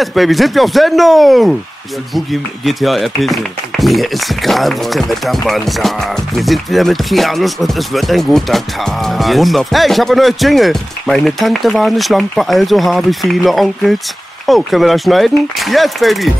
Yes, Baby, sind wir auf Sendung? Ich will Boogie GTA RP sehen. Mir ist egal, was der Wettermann sagt. Wir sind wieder mit Kianus und es wird ein guter Tag. Wundervoll. Hey, ich habe ein neues Jingle. Meine Tante war eine Schlampe, also habe ich viele Onkels. Oh, können wir das schneiden? Yes, Baby.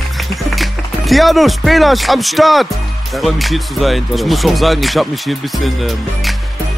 Kianus, Spelasch am Start. Ich freue mich hier zu sein. Ich muss auch sagen, ich habe mich hier ein bisschen, ähm,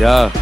ja,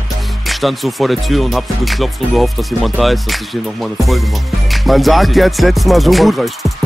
stand so vor der Tür und habe so geklopft und gehofft, dass jemand da ist, dass ich hier nochmal eine Folge mache. Man sagt dir jetzt letztes Mal so gut,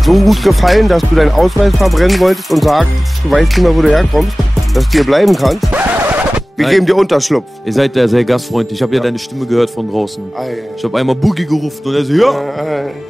so gut gefallen, dass du deinen Ausweis verbrennen wolltest und sagst, du weißt nicht mehr, wo du herkommst, dass du hier bleiben kannst. Wir Nein. geben dir Unterschlupf. Ihr seid ja sehr gastfreundlich. Ich habe ja deine Stimme gehört von draußen. Ei, Ich habe einmal Boogie gerufen und er so, ja.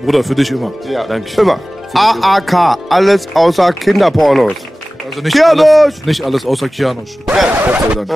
Bruder, für dich immer. Ja, Dankeschön. Immer. AAK, alles außer Kinderpornos. Also nicht Kianosch! alles, nicht alles außer Kianosch. Gott sei Dank.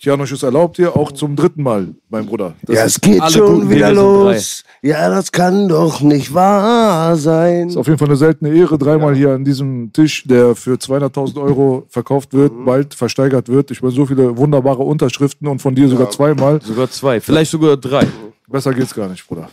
Kianosch ist erlaubt hier, auch zum dritten Mal, mein Bruder. Das Ja, ist es geht schon wieder Dinge los. Ja, das kann doch nicht wahr sein. auf jeden Fall eine seltene Ehre, dreimal hier an diesem Tisch, der für 200.000 Euro verkauft wird, Mhm. bald versteigert wird. Ich meine, so viele wunderbare Unterschriften und von dir sogar zweimal. Sogar zwei, vielleicht sogar drei. Besser geht's gar nicht, Bruder.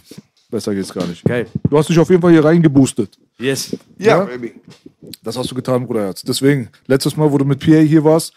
Besser geht's gar nicht. Geil. Du hast dich auf jeden Fall hier reingeboostet. Yes. Ja, Ja? Baby. Das hast du getan, Bruderherz. Deswegen, letztes Mal, wo du mit Pierre hier warst,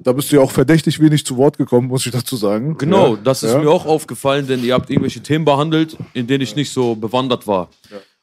da bist du ja auch verdächtig wenig zu Wort gekommen, muss ich dazu sagen. Genau, Ja. das ist Ja. mir auch aufgefallen, denn ihr habt irgendwelche Themen behandelt, in denen ich nicht so bewandert war.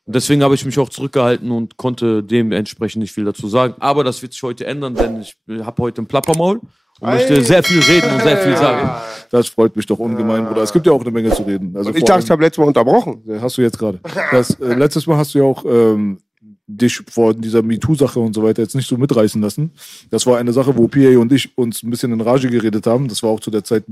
Und deswegen habe ich mich auch zurückgehalten und konnte dementsprechend nicht viel dazu sagen. Aber das wird sich heute ändern, denn ich habe heute ein Plappermaul und möchte sehr viel reden und sehr viel sagen. Das freut mich doch ungemein, Bruder. Es gibt ja auch eine Menge zu reden. Also Ich vor dachte, ich habe letztes Mal unterbrochen. hast du jetzt gerade. Das, äh, letztes Mal hast du ja auch ähm, dich vor dieser MeToo-Sache und so weiter jetzt nicht so mitreißen lassen. Das war eine Sache, wo PA und ich uns ein bisschen in Rage geredet haben. Das war auch zu der Zeit ein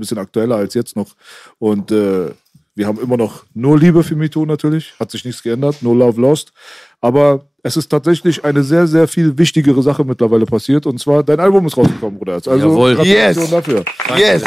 bisschen aktueller als jetzt noch. Und äh, wir haben immer noch nur Liebe für MeToo natürlich. Hat sich nichts geändert. No love lost. Aber es ist tatsächlich eine sehr, sehr viel wichtigere Sache mittlerweile passiert. Und zwar, dein Album ist rausgekommen, Bruder. Also Jawohl. Yes. dafür. Yes.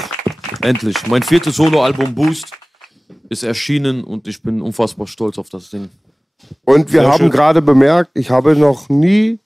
Endlich. Mein viertes Soloalbum Boost ist erschienen und ich bin unfassbar stolz auf das Ding. Und wir Sehr haben schön. gerade bemerkt, ich habe noch nie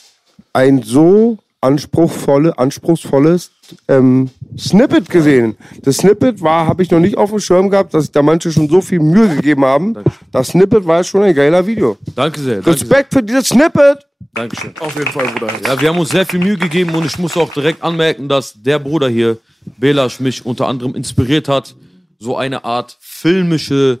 ein so anspruchsvolle, anspruchsvolles ähm, Snippet gesehen. Das Snippet war, habe ich noch nicht auf dem Schirm gehabt, dass da manche schon so viel Mühe gegeben haben. Das Snippet war schon ein geiler Video. Danke sehr. Danke sehr. Respekt für dieses Snippet. Dankeschön. Auf jeden Fall, Bruder. Ja, wir haben uns sehr viel Mühe gegeben und ich muss auch direkt anmerken, dass der Bruder hier, Belasch, mich unter anderem inspiriert hat, so eine Art filmische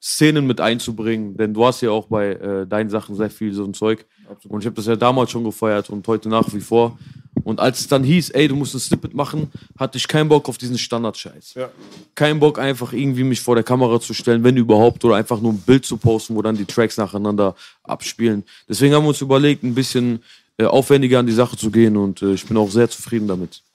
Szenen mit einzubringen. Denn du hast ja auch bei äh, deinen Sachen sehr viel so ein Zeug. Und ich habe das ja damals schon gefeiert und heute nach wie vor. Und als es dann hieß, ey, du musst ein Snippet machen, hatte ich keinen Bock auf diesen Standardscheiß. Ja. Keinen Bock, einfach irgendwie mich vor der Kamera zu stellen, wenn überhaupt, oder einfach nur ein Bild zu posten, wo dann die Tracks nacheinander abspielen. Deswegen haben wir uns überlegt, ein bisschen äh, aufwendiger an die Sache zu gehen und äh, ich bin auch sehr zufrieden damit.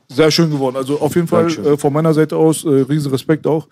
Sehr schön geworden. Also auf jeden Fall äh, von meiner Seite aus äh, riesen Respekt auch.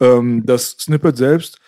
Ähm, das Snippet selbst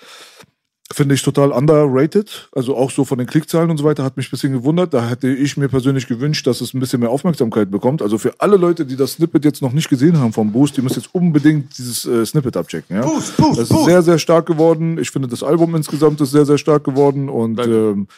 finde ich total underrated. Also auch so von den Klickzahlen und so weiter hat mich ein bisschen gewundert. Da hätte ich mir persönlich gewünscht, dass es ein bisschen mehr Aufmerksamkeit bekommt. Also für alle Leute, die das Snippet jetzt noch nicht gesehen haben vom Boost, die müssen jetzt unbedingt dieses äh, Snippet abchecken. Ja? Boost, Boost, das ist Boost. sehr, sehr stark geworden. Ich finde, das Album insgesamt ist sehr, sehr stark geworden. Und ähm,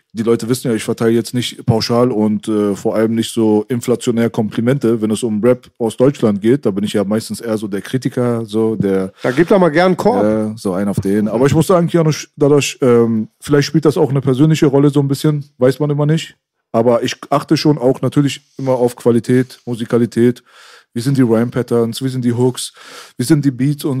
die Leute wissen ja, ich verteile jetzt nicht pauschal und äh, vor allem nicht so inflationär Komplimente, wenn es um Rap aus Deutschland geht. Da bin ich ja meistens eher so der Kritiker, so der Da gibt er mal gern einen Korb. äh, so ein auf den. Aber ich muss sagen, Kianosch, dadurch, ähm, vielleicht spielt das auch eine persönliche Rolle so ein bisschen, weiß man immer nicht. Aber ich achte schon auch natürlich immer auf Qualität, Musikalität. Wie sind die Rhyme-Patterns, wie sind die Hooks, wie sind die Beats und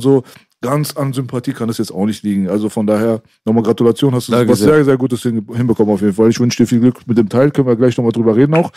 so. Ganz an Sympathie kann es jetzt auch nicht liegen. Also von daher, nochmal Gratulation, hast du Danke was sehr. sehr, sehr Gutes hin- hinbekommen auf jeden Fall. Ich wünsche dir viel Glück mit dem Teil, können wir gleich nochmal drüber reden auch.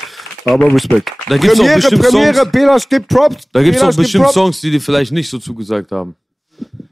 Aber Respekt. Da gibt es auch Premiere, bestimmt Premiere, Songs, Belasch gibt Props. da gibt's auch Belasch gibt bestimmt. Songs, die dir vielleicht nicht so zugesagt haben.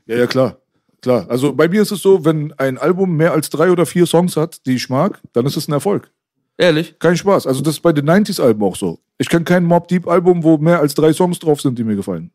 Ja, ja, klar. Klar. Also bei mir ist es so, wenn ein Album mehr als drei oder vier Songs hat, die ich mag, dann ist es ein Erfolg. Ehrlich? Kein Spaß. Also das ist bei den 90s-Alben auch so. Ich kenne kein Mob Deep-Album, wo mehr als drei Songs drauf sind, die mir gefallen.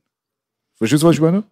Verstehst du, was ich meine?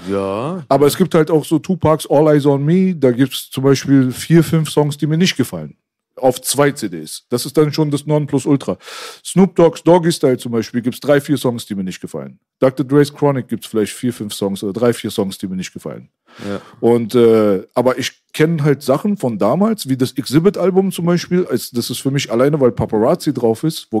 Ja. Aber es gibt halt auch so Tupacs All Eyes on Me, da gibt es zum Beispiel vier, fünf Songs, die mir nicht gefallen. Auf zwei CDs. Das ist dann schon das Nonplusultra. Snoop Dogg's Doggy Style zum Beispiel gibt es drei, vier Songs, die mir nicht gefallen. Dr. Dre's Chronic gibt es vielleicht vier, fünf Songs oder drei, vier Songs, die mir nicht gefallen. Ja. Und äh, aber ich kenne halt Sachen von damals, wie das Exhibit-Album zum Beispiel. Das ist für mich alleine, weil Paparazzi drauf ist, wo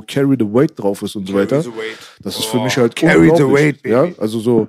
Carry the Weight drauf ist und so weiter. Das ist für mich halt Carry the weight. Ja, also so.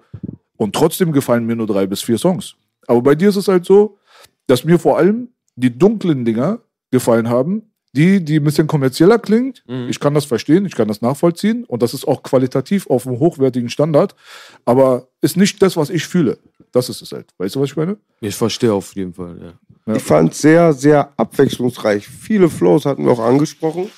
Und trotzdem gefallen mir nur drei bis vier Songs. Aber bei dir ist es halt so, dass mir vor allem die dunklen Dinger gefallen haben. Die, die ein bisschen kommerzieller klingt. Ich kann das verstehen, ich kann das nachvollziehen. Und das ist auch qualitativ auf einem hochwertigen Standard. Aber ist nicht das, was ich fühle. Das ist es halt. Weißt du, was ich meine? Ich verstehe auf jeden Fall, ja. Ich fand es sehr, sehr abwechslungsreich. Viele Flows hatten wir auch angesprochen.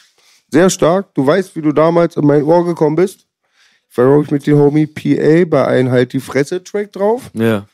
Sehr stark. Du weißt, wie du damals in mein Ohr gekommen bist. Ich, mit dem Homie PA bei einem halt die Fresse-Track drauf. Ja.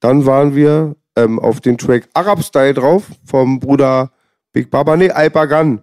Dann waren wir ähm, auf den Track Arab Style drauf vom Bruder Big Baba, nee, Alpagan.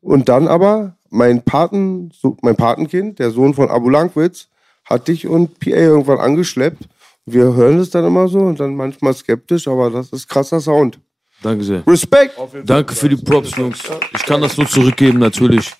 Und dann aber mein Paten, so, mein Patenkind, der Sohn von Abu Langwitz, hat dich und PA irgendwann angeschleppt. Wir hören es dann immer so und dann manchmal skeptisch, aber das ist krasser Sound. Danke sehr. Respekt! Danke für die Props, Jungs. Ich kann das nur zurückgeben, natürlich.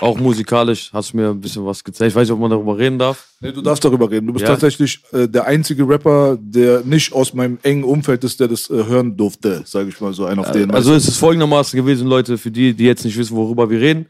Auch musikalisch hast du mir ein bisschen was gezeigt. Ich weiß nicht, ob man darüber reden darf. Nee, du darfst darüber reden. Du bist Ja. tatsächlich äh, der einzige Rapper, der nicht aus meinem engen Umfeld ist, der das äh, hören durfte, sage ich mal so. Ein auf den. Also es ist folgendermaßen gewesen, Leute, für die, die jetzt nicht wissen, worüber wir reden.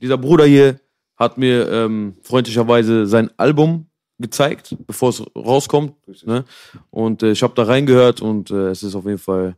Dieser Bruder hier hat mir ähm, freundlicherweise sein Album gezeigt, bevor es rauskommt. Ne? Und äh, ich habe da reingehört und äh, es ist auf jeden Fall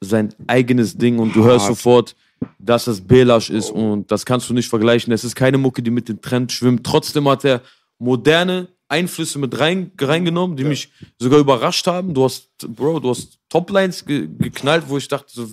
sein eigenes Ding und du hörst sofort, dass es Belash ist und das kannst du nicht vergleichen. Es ist keine Mucke, die mit dem Trend schwimmt. Trotzdem hat er moderne Einflüsse mit rein, reingenommen, die mich sogar überrascht haben. Du hast, Bro, du hast Toplines ge geknallt, wo ich dachte, so,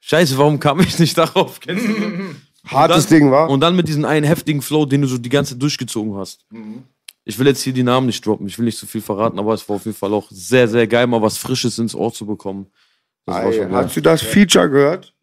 Scheiße, warum kam ich nicht darauf? So? Hartes dann, Ding, war. Und dann mit diesem einen heftigen Flow, den du so die ganze Zeit durchgezogen hast. Ich will jetzt hier die Namen nicht droppen, ich will nicht zu viel verraten, aber es war auf jeden Fall auch sehr, sehr geil, mal was Frisches ins Ohr zu bekommen. Das geil. Hast du das Feature gehört?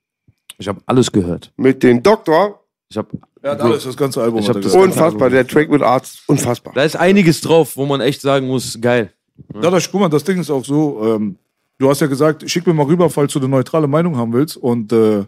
Ich habe alles gehört. Mit dem Doktor? Ich habe er hat alles, das ganze Album. Ich hab das-. Unfassbar. Der Track mit Arzt, unfassbar. Da ist einiges drauf, wo man echt sagen muss, geil. Dadasch, guck mal, das Ding ist auch so, ähm, du hast ja gesagt, schick mir mal rüber, falls du eine neutrale Meinung haben willst. Und äh,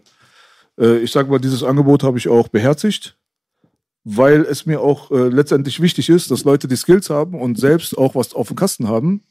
äh, ich sag mal, dieses Angebot habe ich auch beherzigt, weil es mir auch äh, letztendlich wichtig ist, dass Leute die Skills haben und selbst auch was auf dem Kasten haben,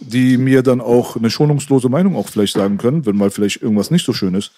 die mir dann auch eine schonungslose Meinung auch vielleicht sagen können, wenn mal vielleicht irgendwas nicht so schön ist.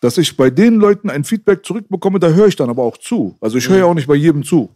Dass ich bei den Leuten ein Feedback zurückbekomme, da höre ich dann aber auch zu. Also ich höre ja auch nicht bei jedem zu.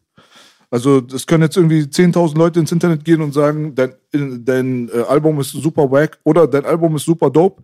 Also es können jetzt irgendwie 10.000 Leute ins Internet gehen und sagen, dein, dein äh, Album ist super wack oder dein Album ist super dope.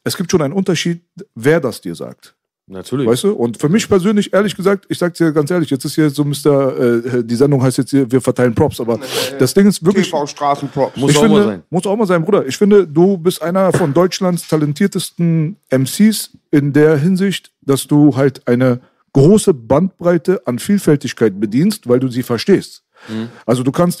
Es gibt schon einen Unterschied, wer das dir sagt. Natürlich. Weißt du? Und für mich persönlich, ehrlich gesagt, ich sag's dir ganz ehrlich, jetzt ist hier so Mr., äh, die Sendung heißt jetzt hier, wir verteilen Props, aber das Ding ist wirklich. TV Straßenprops. Muss ich auch finde, mal sein. Muss auch mal sein, Bruder. Ich finde, du bist einer von Deutschlands talentiertesten MCs in der Hinsicht, dass du halt eine große Bandbreite an Vielfältigkeit bedienst, weil du sie verstehst. Mhm. Also du kannst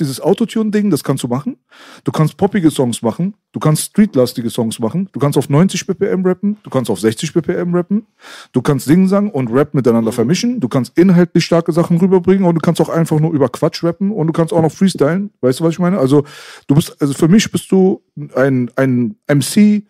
dieses Autotune-Ding, das kannst du machen. Du kannst poppige Songs machen. Du kannst streetlastige Songs machen. Du kannst auf 90 BPM rappen. Du kannst auf 60 BPM rappen. Du kannst Singsang und Rap miteinander Mhm. vermischen. Du kannst inhaltlich starke Sachen rüberbringen und du kannst auch einfach nur über Quatsch rappen und du kannst auch noch freestylen. Weißt du, was ich meine? Also du bist, also für mich bist du ein, ein MC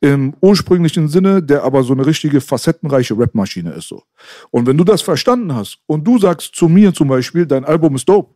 im ursprünglichen Sinne, der aber so eine richtige facettenreiche Rapmaschine ist so. Und wenn du das verstanden hast und du sagst zu mir zum Beispiel, dein Album ist dope,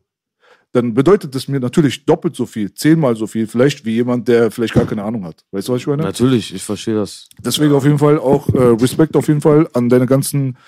dann bedeutet das mir natürlich doppelt so viel, zehnmal so viel, vielleicht wie jemand, der vielleicht gar keine Ahnung hat. Weißt du, was ich meine? Natürlich, ich verstehe das. Deswegen auf jeden Fall auch äh, Respekt auf jeden Fall an deine ganzen,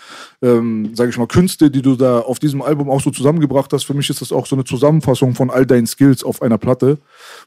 ähm, sage ich mal, Künste, die du da auf diesem Album auch so zusammengebracht hast. Für mich ist das auch so eine Zusammenfassung von all deinen Skills auf einer Platte,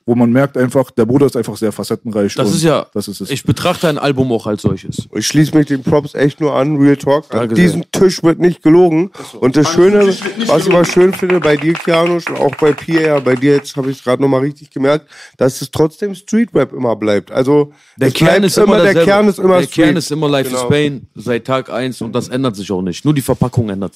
wo man merkt einfach, der Bruder ist einfach sehr facettenreich. Das und ist ja, das ist es. ich betrachte ein Album auch als solches. Ich schließe mich den Props echt nur an, Real Talk. An Danke diesem Tisch wird nicht gelogen. Und das Schöne, was ich aber schön finde bei dir, Kianosch, und auch bei Pierre, bei dir jetzt habe ich es gerade nochmal richtig gemerkt, dass es trotzdem Street Rap immer bleibt. Also Der Kern bleibt ist immer, der. Kern ist immer Der Street. Kern ist immer Life Genau. is Pain seit Tag 1 und das ändert sich auch nicht. Nur die Verpackung ändert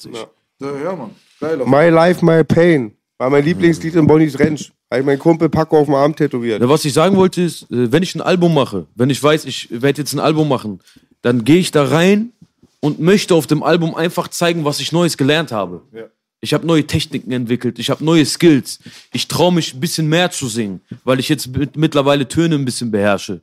sich. Ja, ja Mann. Geil. My Life, My Pain war mein Lieblingslied in Bonnie's Ranch. Habe ich meinen Kumpel Paco auf dem Arm tätowiert. Ja, was ich sagen wollte ist, äh, wenn ich ein Album mache, wenn ich weiß, ich werde jetzt ein Album machen, dann gehe ich da rein und möchte auf dem Album einfach zeigen, was ich Neues gelernt habe. Ja. Ich habe neue Techniken entwickelt, ich habe neue Skills. Ich traue mich ein bisschen mehr zu singen, weil ich jetzt mit, mittlerweile Töne ein bisschen beherrsche.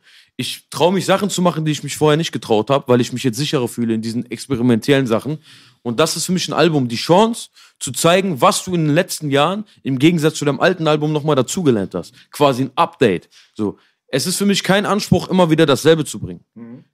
Ich traue mich Sachen zu machen, die ich mich vorher nicht getraut habe, weil ich mich jetzt sicherer fühle in diesen experimentellen Sachen. Und das ist für mich ein Album, die Chance zu zeigen, was du in den letzten Jahren im Gegensatz zu deinem alten Album nochmal dazugelernt hast. Quasi ein Update. So. Es ist für mich kein Anspruch, immer wieder dasselbe zu bringen.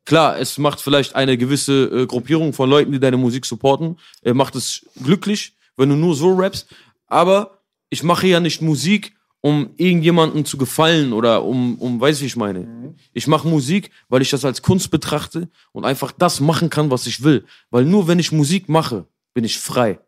Klar, es macht vielleicht eine gewisse äh, Gruppierung von Leuten, die deine Musik supporten, äh, macht es glücklich, wenn du nur so rappst. Aber ich mache ja nicht Musik, um irgendjemandem zu gefallen oder um, um weiß ich, wie ich meine. Ich mache Musik, weil ich das als Kunst betrachte und einfach das machen kann, was ich will. Weil nur wenn ich Musik mache, bin ich frei.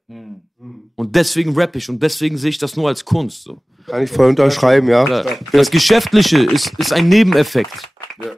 Und deswegen rapp ich und deswegen sehe ich das nur als Kunst. So. Kann ich voll unterschreiben, ja. Klar. Das Geschäftliche ist, ist ein Nebeneffekt,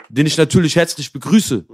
den ich natürlich herzlich begrüße.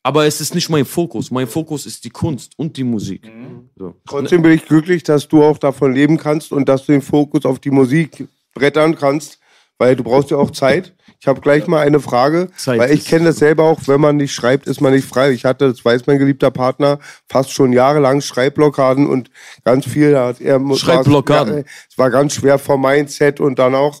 Aber es ist nicht mein Fokus. Mein Fokus ist die Kunst und die Musik. So. Trotzdem bin ich glücklich, dass du auch davon leben kannst und dass du den Fokus auf die Musik brettern kannst, weil du brauchst ja auch Zeit. Ich habe gleich mal eine Frage, Zeit weil ich kenne das selber auch, wenn man nicht schreibt, ist man nicht frei. Ich hatte, das weiß mein geliebter Partner, fast schon jahrelang Schreibblockaden und ganz viel er Schreibblockaden. Ja, es war ganz schwer vom Mindset und dann auch,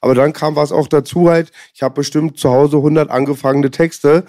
aber dann kam was auch dazu halt, ich habe bestimmt zu Hause 100 angefangene Texte,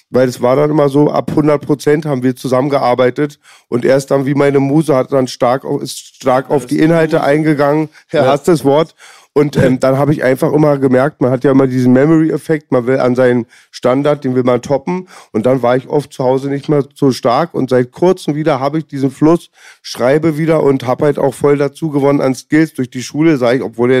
weil es war dann immer so, ab 100 Prozent haben wir zusammengearbeitet und erst dann, wie meine Muse hat dann stark, auf- ist stark auf die Inhalte eingegangen, Herr hasst das Wort. Und ähm, dann habe ich einfach immer gemerkt, man hat ja immer diesen Memory-Effekt, man will an seinen Standard, den will man toppen. Und dann war ich oft zu Hause nicht mehr so stark. Und seit kurzem wieder habe ich diesen Fluss, schreibe wieder und habe halt auch voll dazu gewonnen an Skills durch die Schule, sage ich, obwohl er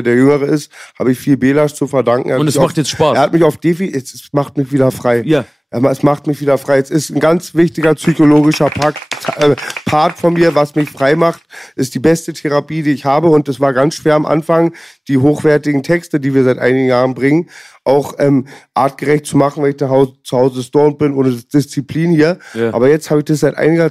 der Jüngere ist, habe ich viel Belasch zu verdanken. Er Und es macht auf, jetzt Spaß. Er hat mich auf Defi, es, es macht mich wieder frei. Ja. Es macht mich wieder frei. Es ist ein ganz wichtiger psychologischer Part, äh, Part von mir, was mich frei macht, ist die beste Therapie, die ich habe. Und es war ganz schwer am Anfang, die hochwertigen Texte, die wir seit einigen Jahren bringen, auch ähm, artgerecht zu machen, weil ich zu Hause, zu Hause stoned bin, ohne Disziplin hier. Ja. Aber jetzt habe ich das seit einiger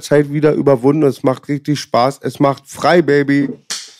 Zeit wieder überwunden. Es macht richtig Spaß. Es macht frei, Baby.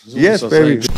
yes, das baby. eigentlich.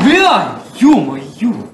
Wer? Junge, Junge.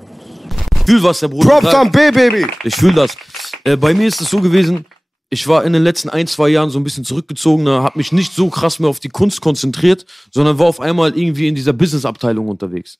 Ich fühl was, der Bruder. Props am B, Baby. Ich fühle das. Äh, bei mir ist es so gewesen, ich war in den letzten ein, zwei Jahren so ein bisschen zurückgezogener, habe mich nicht so krass mehr auf die Kunst konzentriert, sondern war auf einmal irgendwie in dieser Business-Abteilung unterwegs.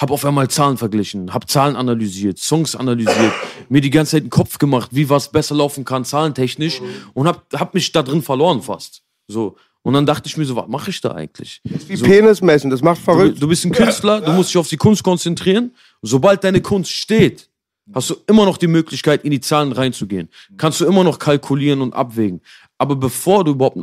Hab auf einmal Zahlen verglichen, hab Zahlen analysiert, Songs analysiert, mir die ganze Zeit den Kopf gemacht, wie was besser laufen kann, zahlentechnisch und hab, hab mich da drin verloren fast. So. Und dann dachte ich mir so, was mache ich da eigentlich? Wie Penis messen, das macht Du, verrückt. du bist ein Künstler, du musst dich auf die Kunst konzentrieren. Sobald deine Kunst steht, hast du immer noch die Möglichkeit, in die Zahlen reinzugehen. Kannst du immer noch kalkulieren und abwägen. Aber bevor du überhaupt ein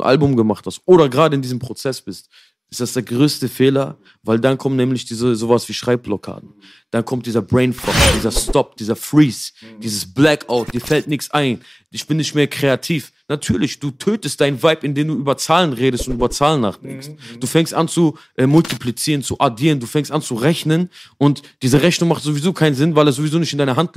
Album gemacht hast oder gerade in diesem Prozess bist, ist das der größte Fehler, weil dann kommen nämlich diese sowas wie Schreibblockaden. Dann kommt dieser Brainfuck, dieser Stop, dieser Freeze, dieses Blackout, dir fällt nichts ein. Ich bin nicht mehr kreativ. Natürlich, du tötest dein Vibe, indem du über Zahlen redest und über Zahlen nachdenkst. Du fängst an zu äh, multiplizieren, zu addieren, du fängst an zu rechnen und diese Rechnung macht sowieso keinen Sinn, weil er sowieso nicht in deiner Hand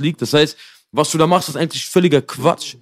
liegt. Das heißt, was du da machst, ist eigentlich völliger Quatsch.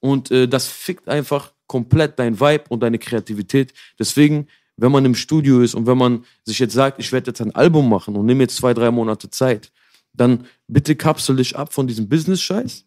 Und äh, das fickt einfach komplett dein Vibe und deine Kreativität. Deswegen, wenn man im Studio ist und wenn man sich jetzt sagt, ich werde jetzt ein Album machen und nehme jetzt zwei, drei Monate Zeit, dann bitte kapsel dich ab von diesem Business-Scheiß,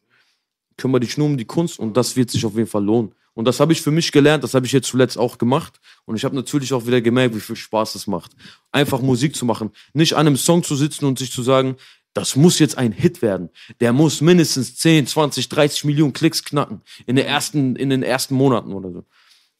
kümmere dich nur um die Kunst und das wird sich auf jeden Fall lohnen. Und das habe ich für mich gelernt, das habe ich jetzt zuletzt auch gemacht. Und ich habe natürlich auch wieder gemerkt, wie viel Spaß es macht. Einfach Musik zu machen. Nicht an einem Song zu sitzen und sich zu sagen, das muss jetzt ein Hit werden. Der muss mindestens 10, 20, 30 Millionen Klicks knacken. In, der ersten, in den ersten Monaten oder so.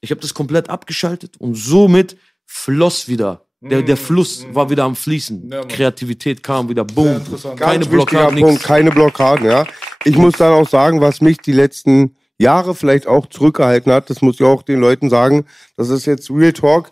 Ich habe das komplett abgeschaltet und somit floss wieder. Der, der Fluss war wieder am Fließen. Ja. Kreativität kam wieder, boom. Keine Blockaden, Punkt, keine Blockaden, ja. Ich muss dann auch sagen, was mich die letzten Jahre vielleicht auch zurückgehalten hat, das muss ich auch den Leuten sagen, das ist jetzt Real Talk.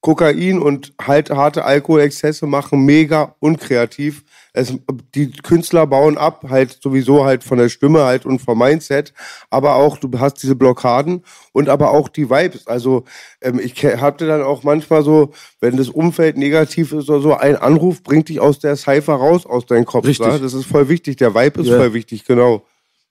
Kokain und halt harte Alkoholexzesse machen mega unkreativ. Es, die Künstler bauen ab, halt sowieso halt von der Stimme halt und vom Mindset, aber auch du hast diese Blockaden und aber auch die Vibes. Also ähm, ich hatte dann auch manchmal so, wenn das Umfeld negativ ist oder so, ein Anruf bringt dich aus der Cypher raus, aus deinem Kopf. Richtig. wa? Das ist voll wichtig. Der Vibe ist Ja. voll wichtig, genau.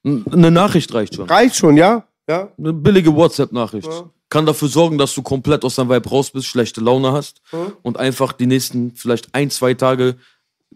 Eine Nachricht reicht schon. Reicht schon, ja? Ja. Eine billige WhatsApp-Nachricht. Ja. Kann dafür sorgen, dass du komplett aus deinem Vibe raus bist, schlechte Laune hast Ja. und einfach die nächsten vielleicht ein, zwei Tage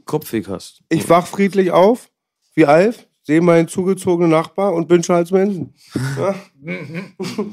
kopfweg hast. Ich wach friedlich auf, wie Alf, sehe meinen zugezogenen Nachbar und bin Charles Manson. Ja.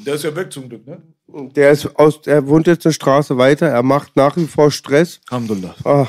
Der ist ja weg zum Glück, ne? Der ist aus, er wohnt jetzt eine Straße weiter, er macht nach wie vor Stress. Alhamdulillah. Ah.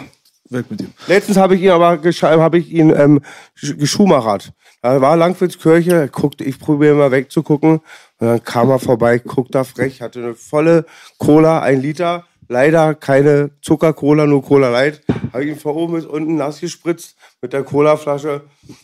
Weg mit ihm. Letztens habe ich ihn aber habe ich ihn ähm, sch- geschumachert. Da war Langwitzkirche, guckte, ich probiere mal wegzugucken. Und dann kam er vorbei, guckt da frech, hatte eine volle Cola, ein Liter. Leider keine Zucker-Cola, nur Cola Light. Habe ich ihn von oben bis unten nass gespritzt mit der Colaflasche.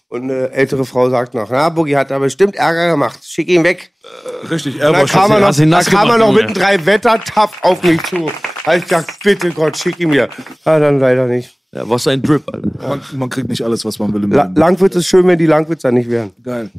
Und eine ältere Frau sagt noch, na, Boogie hat da bestimmt Ärger gemacht. Schick ihn weg. Richtig, er war kam er schon. noch, nass kam er noch mit einem drei wetter auf mich zu. Habe ich gedacht, bitte Gott, schick ihn mir. Ja, dann leider nicht. Ja, was ein Drip, Alter. Man, man kriegt nicht alles, was man will im La Leben. Langwitz ist schön, wenn die Langwitzer nicht wären. Geil.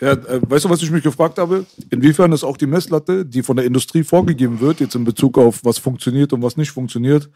Ja, äh, weißt du, was ich mich gefragt habe? Inwiefern ist auch die Messlatte, die von der Industrie vorgegeben wird, jetzt in Bezug auf was funktioniert und was nicht funktioniert,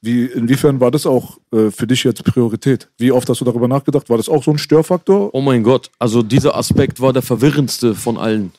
wie, inwiefern war das auch äh, für dich jetzt Priorität? Wie oft hast du darüber nachgedacht? War das auch so ein Störfaktor? Oh mein Gott, also dieser Aspekt war der verwirrendste von allen.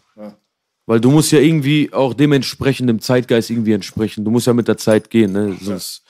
Weil du musst ja irgendwie auch dementsprechend dem Zeitgeist irgendwie entsprechen. Du musst ja mit der Zeit gehen, ne? Sonst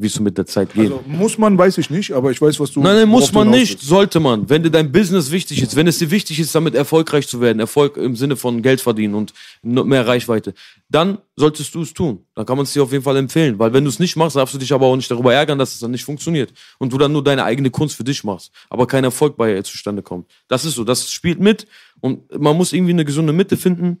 wirst du mit der Zeit gehen. Also, muss man, weiß ich nicht, aber ich weiß, was du. Nein, nein, muss man nicht, sollte man. Wenn dir dein Business wichtig ist, wenn es dir wichtig ist, damit erfolgreich zu werden, Erfolg im Sinne von Geld verdienen und mehr Reichweite, dann solltest du es tun. Dann kann man es dir auf jeden Fall empfehlen. Weil wenn du es nicht machst, darfst du dich aber auch nicht darüber ärgern, dass es dann nicht funktioniert. Und du dann nur deine eigene Kunst für dich machst, aber kein Erfolg bei ihr zustande kommt. Das ist so, das spielt mit und man muss irgendwie eine gesunde Mitte finden,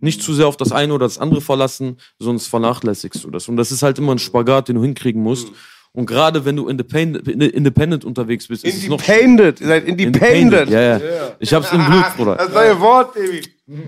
nicht zu sehr auf das eine oder das andere verlassen, sonst vernachlässigst du das. Und das ist halt immer ein Spagat, den du hinkriegen musst. Und gerade wenn du independent, independent unterwegs bist, ist es noch Independent, ihr seid independent. ja, ja. Ich hab's im Blut, Bruder. Das neue Wort, Baby.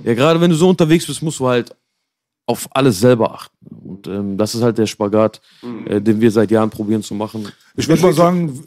Ja, gerade wenn du so unterwegs bist, musst du halt auf alles selber achten. Und ähm, das ist halt der Spagat, äh, den wir seit Jahren probieren zu machen. Ich würde mal sagen,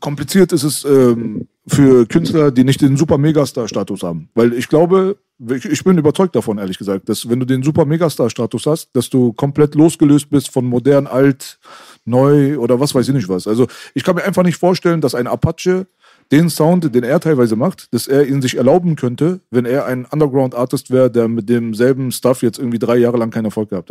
kompliziert ist es ähm, für Künstler, die nicht den Super-Megastar-Status haben. Weil ich glaube, ich, bin überzeugt davon, ehrlich gesagt, dass wenn du den Super-Megastar-Status hast, dass du komplett losgelöst bist von modern, alt, neu oder was weiß ich nicht was. Also ich kann mir einfach nicht vorstellen, dass ein Apache den Sound, den er teilweise macht, dass er ihn sich erlauben könnte, wenn er ein Underground-Artist wäre, der mit demselben Stuff jetzt irgendwie drei Jahre lang keinen Erfolg gehabt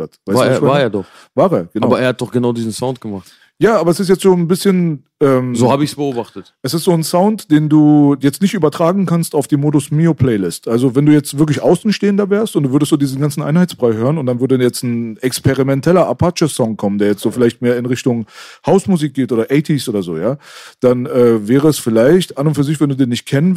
hat. Weißt War er, war er doch. War er, genau. Aber er hat doch genau diesen Sound gemacht. Ja, aber es ist jetzt so ein bisschen... Ähm, So habe ich es beobachtet. es ist so ein Sound, den du jetzt nicht übertragen kannst auf die Modus Mio Playlist. Also wenn du jetzt wirklich Außenstehender wärst und du würdest so diesen ganzen Einheitsbrei hören und dann würde jetzt ein experimenteller Apache-Song kommen, der jetzt so vielleicht mehr in Richtung Hausmusik geht oder 80s oder so, ja, dann äh, wäre es vielleicht an und für sich, wenn du den nicht kennen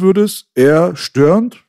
würdest, eher störend.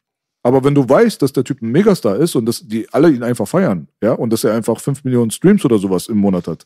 Aber wenn du weißt, dass der Typ ein Megastar ist und dass die alle ihn einfach feiern, ja, und dass er einfach 5 Millionen Streams oder sowas im Monat hat,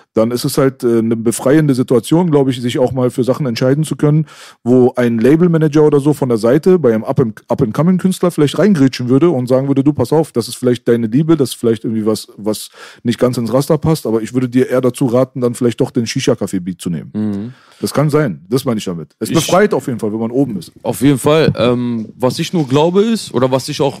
dann ist es halt äh, eine befreiende Situation, glaube ich, sich auch mal für Sachen entscheiden zu können, wo ein Labelmanager oder so von der Seite bei einem Up-and-Coming-Künstler vielleicht reingrätschen würde und sagen würde, du, pass auf, das ist vielleicht deine Liebe, das ist vielleicht irgendwie was, was nicht ganz ins Raster passt, aber ich würde dir eher dazu raten, dann vielleicht doch den Shisha-Café-Beat zu nehmen. Das kann sein, das meine ich damit. Es Ich- befreit auf jeden Fall, wenn man oben ist. Auf jeden Fall. Ähm, was ich nur glaube ist, oder was ich auch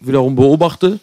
wiederum beobachte,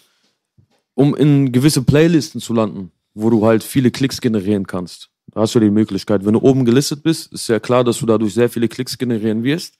um in gewisse Playlisten zu landen, wo du halt viele Klicks generieren kannst. Da hast du die Möglichkeit. Wenn du oben gelistet bist, ist ja klar, dass du dadurch sehr viele Klicks generieren wirst.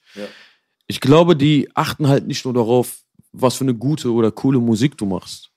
Ich glaube, die achten halt nicht nur darauf, was für eine gute oder coole Musik du machst.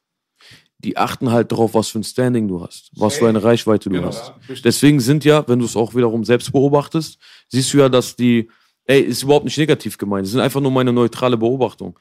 Die achten halt darauf, was für ein Standing du hast, was für eine Reichweite du hast. Deswegen sind ja, wenn du es auch wiederum selbst beobachtest, siehst du ja, dass die, ey, ist überhaupt nicht negativ gemeint, das sind einfach nur meine neutrale Beobachtung.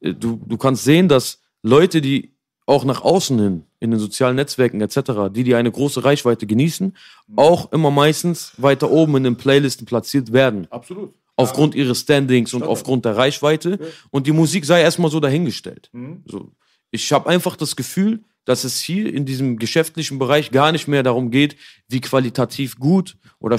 Äh, Du, du kannst sehen, dass Leute, die auch nach außen hin, in den sozialen Netzwerken etc., die, die eine große Reichweite genießen, auch immer meistens weiter oben in den Playlisten platziert werden. Absolut. Aufgrund ihres Standings und aufgrund der Reichweite. Und die Musik sei erstmal so dahingestellt. So. Ich habe einfach das Gefühl, dass es hier in diesem geschäftlichen Bereich gar nicht mehr darum geht, wie qualitativ gut oder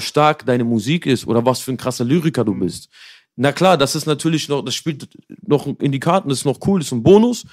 stark deine Musik ist oder was für ein krasser Lyriker du bist. Na klar, das ist natürlich noch, das spielt noch in die Karten, das ist noch cool, das ist ein Bonus.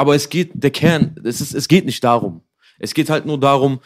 Aber es geht, der Kern, es, ist, es geht nicht darum. Es geht halt nur darum,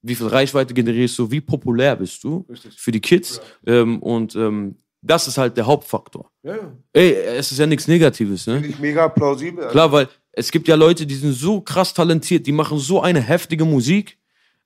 wie viel Reichweite generierst du, wie populär bist du für die Kids. Ähm, und ähm, das ist halt der Hauptfaktor. Ja, ja. Ey, es ist ja nichts Negatives, ne? Finde ich mega plausibel. Klar, weil es gibt ja Leute, die sind so krass talentiert, die machen so eine heftige Musik,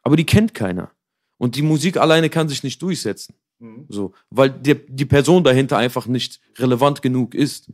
aber die kennt keiner. Und die Musik alleine kann sich nicht durchsetzen. So, weil die, die Person dahinter einfach nicht relevant genug ist.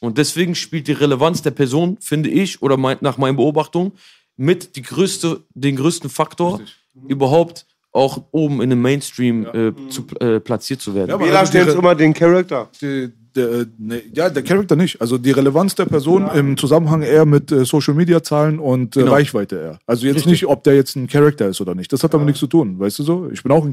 Und deswegen spielt die Relevanz der Person, finde ich, oder mein, nach meinen Beobachtungen, mit die größte, den größten Faktor, überhaupt auch oben in dem Mainstream äh, zu, äh, platziert zu werden. Ja, aber- stellt Re- immer den Charakter. Die, der, nee, ja, der Charakter nicht. Also die Relevanz der Person im Zusammenhang eher mit äh, Social Media Zahlen und äh, Genau. Reichweite eher. Also jetzt nicht, ob der jetzt ein Charakter ist oder nicht. Das hat damit nichts zu tun, weißt du so? Ich bin auch ein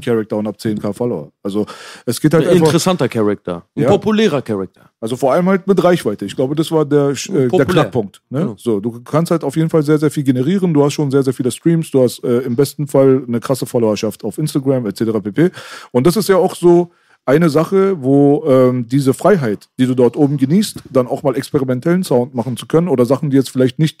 Charakter und hab 10k Follower. Also es geht halt Ein einfach, interessanter Charakter, ein Ja. populärer Charakter. also vor allem halt mit Reichweite. Ich glaube, das war der, äh, der. Knackpunkt. Ne? Genau. So, du kannst halt auf jeden Fall sehr, sehr viel generieren. Du hast schon sehr, sehr viele Streams. Du hast äh, im besten Fall eine krasse Followerschaft auf Instagram etc. pp. Und das ist ja auch so eine Sache, wo ähm, diese Freiheit, die du dort oben genießt, dann auch mal experimentellen Sound machen zu können oder Sachen, die jetzt vielleicht nicht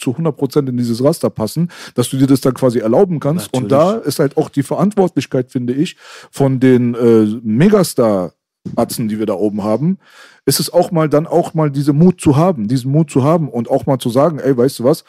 zu 100% in dieses Raster passen, dass du dir das dann quasi erlauben kannst. Und da ist halt auch die Verantwortlichkeit, finde ich, von den äh, Megastar Atzen, die wir da oben haben, ist es auch mal dann auch mal diese Mut zu haben, diesen Mut zu haben und auch mal zu sagen, ey, weißt du was,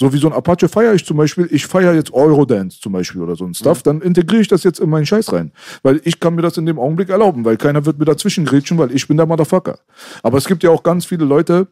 so wie so ein Apache feiere ich zum Beispiel, ich feiere jetzt Eurodance zum Beispiel oder so ein Stuff, dann integriere ich das jetzt in meinen Scheiß rein. Weil ich kann mir das in dem Augenblick erlauben, weil keiner wird mir dazwischen grätschen, weil ich bin der Motherfucker. Aber es gibt ja auch ganz viele Leute,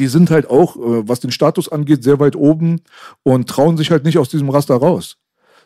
die sind halt auch, äh, was den Status angeht, sehr weit oben und trauen sich halt nicht aus diesem Raster raus.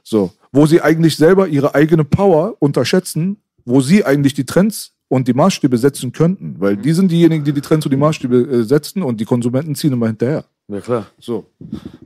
So, wo sie eigentlich selber ihre eigene Power unterschätzen, wo sie eigentlich die Trends und die Maßstäbe setzen könnten, weil die sind diejenigen, die die Trends und die Maßstäbe äh, setzen und die Konsumenten ziehen immer hinterher. Ja, klar. So.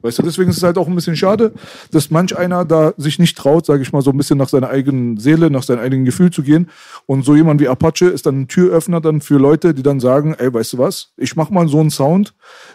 Weißt du, deswegen ist es halt auch ein bisschen schade, dass manch einer da sich nicht traut, sage ich mal, so ein bisschen nach seiner eigenen Seele, nach seinem eigenen Gefühl zu gehen. Und so jemand wie Apache ist dann ein Türöffner dann für Leute, die dann sagen, ey, weißt du was, ich mach mal so einen Sound,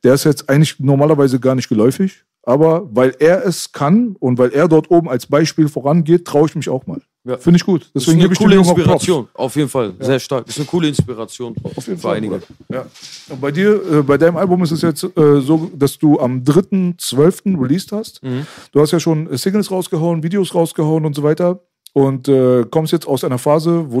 der ist jetzt eigentlich normalerweise gar nicht geläufig, aber weil er es kann und weil er dort oben als Beispiel vorangeht, traue ich mich auch mal. Ja. Finde ich gut. Deswegen eine gebe ich dem coole Props. Inspiration, auf jeden Fall, sehr stark. Das ist eine coole Inspiration Auf jeden für Fall. einige. Ja. Und bei dir, äh, bei deinem Album ist es jetzt äh, so, dass du am 3.12. released hast. Mhm. Du hast ja schon äh, Singles rausgehauen, Videos rausgehauen und so weiter. Und äh, kommst jetzt aus einer Phase, wo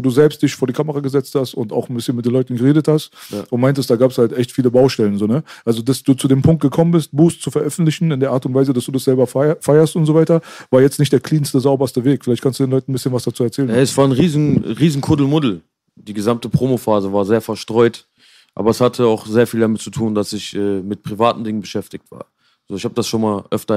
du selbst dich vor die Kamera gesetzt hast und auch ein bisschen mit den Leuten geredet hast und meintest, da gab es halt echt viele Baustellen. So, ne? Also, dass du zu dem Punkt gekommen bist, Boost zu veröffentlichen in der Art und Weise, dass du das selber feier feierst und so weiter, war jetzt nicht der cleanste, sauberste Weg. Vielleicht kannst du den Leuten ein bisschen was dazu erzählen. Ja, es war ein riesen, riesen Kuddelmuddel. Die gesamte Promophase war sehr verstreut. Aber es hatte auch sehr viel damit zu tun, dass ich äh, mit privaten Dingen beschäftigt war. So, ich habe das schon mal öfter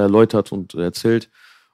erläutert und erzählt.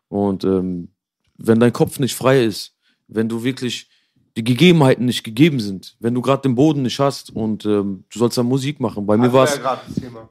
Und ähm, wenn dein Kopf nicht frei ist, wenn du wirklich die Gegebenheiten nicht gegeben sind, wenn du gerade den Boden nicht hast und ähm, du sollst dann Musik machen. Bei mir war es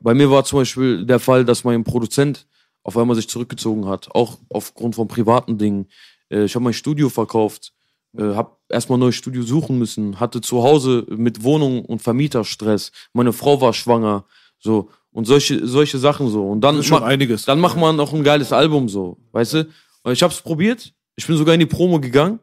bei mir war zum Beispiel der Fall, dass mein Produzent auf einmal sich zurückgezogen hat, auch aufgrund von privaten Dingen. Äh, ich habe mein Studio verkauft, äh, habe erstmal ein neues Studio suchen müssen, hatte zu Hause mit Wohnung und Vermieterstress. Meine Frau war schwanger, so und solche solche Sachen so. Und dann Das ist schon ma- einiges. Dann macht man noch ein geiles Album so, weißt du? Ich habe es probiert. Ich bin sogar in die Promo gegangen,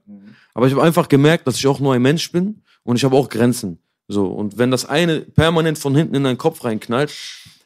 aber ich habe einfach gemerkt, dass ich auch nur ein Mensch bin und ich habe auch Grenzen. So und wenn das eine permanent von hinten in deinen Kopf reinknallt,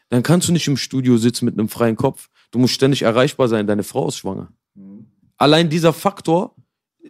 dann kannst du nicht im Studio sitzen mit einem freien Kopf. Du musst ständig erreichbar sein. Deine Frau ist schwanger. Allein dieser Faktor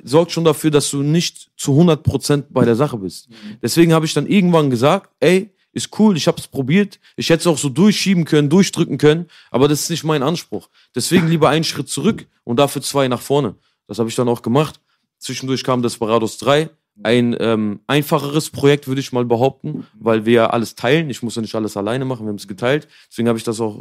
sorgt schon dafür, dass du nicht zu 100% bei der Sache bist. Deswegen habe ich dann irgendwann gesagt, ey, ist cool, ich habe es probiert. Ich hätte es auch so durchschieben können, durchdrücken können, aber das ist nicht mein Anspruch. Deswegen lieber einen Schritt zurück und dafür zwei nach vorne. Das habe ich dann auch gemacht. Zwischendurch kam Desperados 3. Ein ähm, einfacheres Projekt, würde ich mal behaupten, weil wir ja alles teilen. Ich muss ja nicht alles alleine machen, wir haben es geteilt. Deswegen habe ich das auch,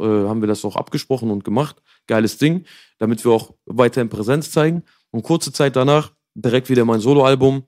äh, haben wir das auch abgesprochen und gemacht. Geiles Ding, damit wir auch weiterhin Präsenz zeigen. Und kurze Zeit danach direkt wieder mein Soloalbum.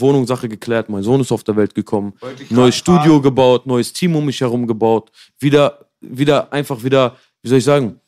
Wohnungssache geklärt, mein Sohn ist auf der Welt gekommen, neues Studio gebaut, neues Team um mich herum gebaut, wieder, wieder einfach wieder, wie soll ich sagen,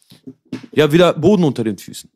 ja, wieder Boden unter den Füßen.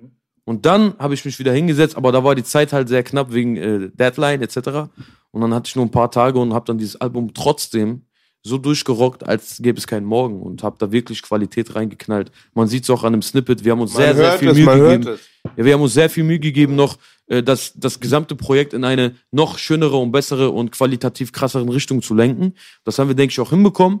Und dann habe ich mich wieder hingesetzt, aber da war die Zeit halt sehr knapp wegen äh, Deadline etc. Und dann hatte ich nur ein paar Tage und habe dann dieses Album trotzdem so durchgerockt, als gäbe es keinen Morgen und habe da wirklich Qualität reingeknallt. Man sieht es auch an dem Snippet, wir haben uns sehr, sehr viel es, Mühe man gegeben. Ja, wir haben uns sehr viel Mühe gegeben, noch äh, das, das gesamte Projekt in eine noch schönere und bessere und qualitativ krasseren Richtung zu lenken. Das haben wir, denke ich, auch hinbekommen.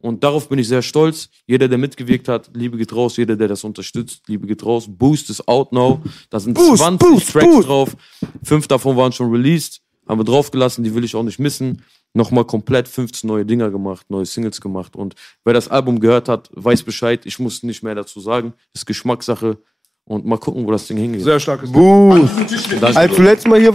Und darauf bin ich sehr stolz. Jeder, der mitgewirkt hat, Liebe geht raus. Jeder, der das unterstützt, Liebe geht raus. Boost ist out now. Da sind Boost, 20 Boost, Tracks Boost. drauf. Fünf davon waren schon released. Haben wir draufgelassen, die will ich auch nicht missen. Nochmal komplett 15 neue Dinger gemacht, neue Singles gemacht. Und wer das Album gehört hat, weiß Bescheid. Ich muss nicht mehr dazu sagen. Ist Geschmackssache. Und mal gucken, wo das Ding hingeht. Sehr starkes. Danke. Als du letztes Mal hier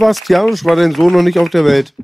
warst, Janusz, war dein Sohn noch nicht auf der Welt.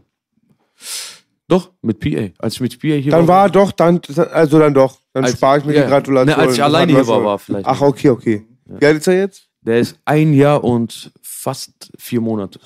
Doch, mit PA. Als ich mit PA hier Dann war doch, dann, also dann doch. Dann Als- spare ich mir ja. die Gratulation. Ne, als ich alleine hier war, war vielleicht Ach, okay, okay. Wie alt ist er jetzt? Der ist ein Jahr und fast vier Monate.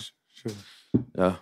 Ja,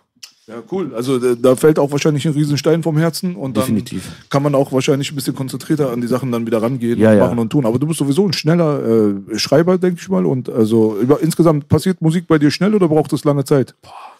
Ja, cool. Also äh, da fällt auch wahrscheinlich ein Riesenstein vom Herzen und dann Definitiv. kann man auch wahrscheinlich ein bisschen konzentrierter an die Sachen dann wieder rangehen Ja, und ja. machen und tun. Aber du bist sowieso ein schneller äh, Schreiber, denke ich mal. Und also über, insgesamt passiert Musik bei dir schnell oder braucht es lange Zeit?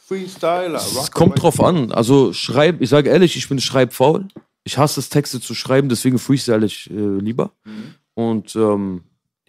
Freestyler. Es kommt drauf an. Also schreib, ich sage ehrlich, ich bin schreibfaul. Ich hasse es, Texte zu schreiben, deswegen freestyle ich äh, lieber. Und ähm,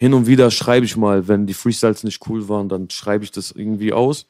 hin und wieder schreibe ich mal, wenn die Freestyles nicht cool waren, dann schreibe ich das irgendwie aus.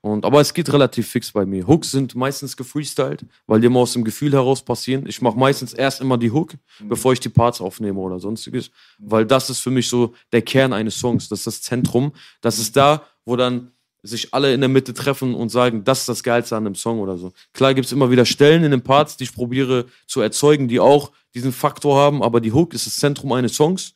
Und, aber es geht relativ fix bei mir. Hooks sind meistens gefreestylt, weil die immer aus dem Gefühl heraus passieren. Ich mache meistens erst immer die Hook, bevor ich die Parts aufnehme oder sonstiges. Weil das ist für mich so der Kern eines Songs. Das ist das Zentrum. Das ist da, wo dann sich alle in der Mitte treffen und sagen, das ist das Geilste an dem Song oder so. Klar gibt es immer wieder Stellen in den Parts, die ich probiere zu erzeugen, die auch diesen Faktor haben, aber die Hook ist das Zentrum eines Songs.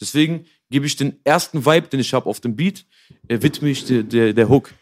Deswegen gebe ich den ersten Vibe, den ich habe auf dem Beat, äh, widme ich der, der, der Hook.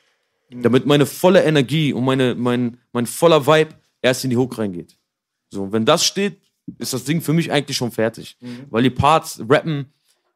Damit meine volle Energie und meine, mein, mein voller Vibe erst in die Hook reingeht. So, und wenn das steht, ist das Ding für mich eigentlich schon fertig. Weil die Parts rappen,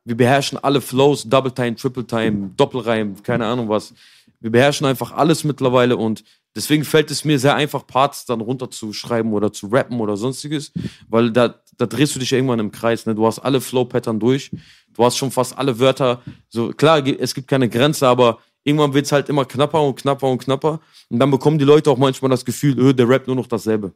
wir beherrschen alle Flows, Double Time, Triple Time, Doppelreim, keine Ahnung was. Wir beherrschen einfach alles mittlerweile und deswegen fällt es mir sehr einfach, Parts dann runterzuschreiben oder zu rappen oder sonstiges, weil da, da drehst du dich irgendwann im Kreis. Ne? Du hast alle Flow-Pattern durch, du hast schon fast alle Wörter. So klar, es gibt keine Grenze, aber irgendwann wird es halt immer knapper und knapper und knapper und dann bekommen die Leute auch manchmal das Gefühl, öh, der rappt nur noch dasselbe.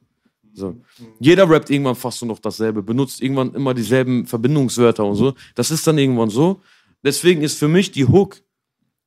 So. Jeder rappt irgendwann fast nur noch dasselbe, benutzt irgendwann immer dieselben Verbindungswörter und so. Das ist dann irgendwann so. Deswegen ist für mich die Hook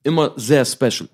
immer sehr special.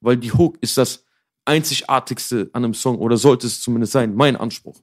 Weil die Hook ist das einzigartigste an einem Song oder sollte es zumindest sein, mein Anspruch.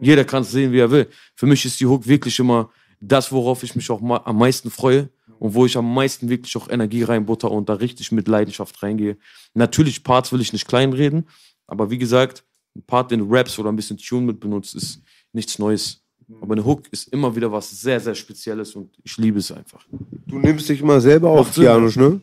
Jeder kann es sehen, wie er will. Für mich ist die Hook wirklich immer das, worauf ich mich auch am meisten freue und wo ich am meisten wirklich auch Energie reinbutter und da richtig mit Leidenschaft reingehe. Natürlich, Parts will ich nicht kleinreden, aber wie gesagt, ein Part, den du raps oder ein bisschen Tune mit benutzt, ist nichts Neues. Aber eine Hook ist immer wieder was sehr, sehr Spezielles und ich liebe es einfach. Du nimmst dich mal selber auf, Janusz, ne?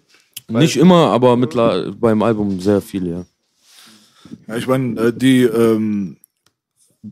Nicht immer, aber mittler beim Album sehr viel, ja. Ja, ich meine, äh, die, ähm,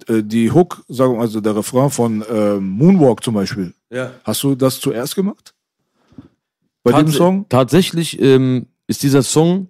äh, die Hook, sagen wir mal, also der Refrain von ähm, Moonwalk zum Beispiel. Ja. Hast du das zuerst gemacht? Bei dem Tats- Song? Tatsächlich ähm, ist dieser Song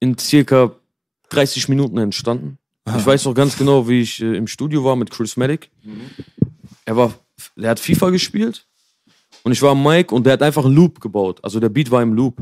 in circa 30 Minuten entstanden. Ich weiß noch ganz genau, wie ich äh, im Studio war mit Chris Medic. Er war, der hat FIFA gespielt und ich war am Mic und der hat einfach einen Loop gebaut. Also der Beat war im Loop.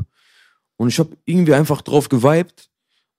Und ich habe irgendwie einfach drauf geweibt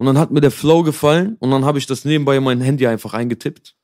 und dann hat mir der Flow gefallen und dann habe ich das nebenbei in mein Handy einfach eingetippt.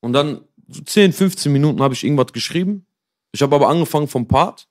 Und dann so 10, 15 Minuten habe ich irgendwas geschrieben. Ich habe aber angefangen vom Part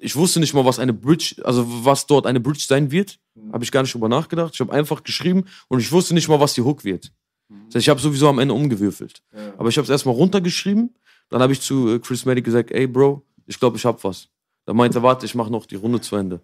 ich wusste nicht mal, was eine Bridge, also was dort eine Bridge sein wird. Habe ich gar nicht drüber nachgedacht. Ich habe einfach geschrieben und ich wusste nicht mal, was die Hook wird. Das heißt, ich habe sowieso am Ende umgewürfelt. Aber ich habe es erstmal runtergeschrieben. Dann habe ich zu äh, Chris Medic gesagt, ey Bro, ich glaube, ich habe was. Dann meinte er, warte, ich mache noch die Runde zu Ende.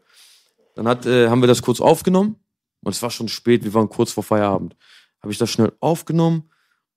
Dann hat, äh, haben wir das kurz aufgenommen und es war schon spät, wir waren kurz vor Feierabend. Habe ich das schnell aufgenommen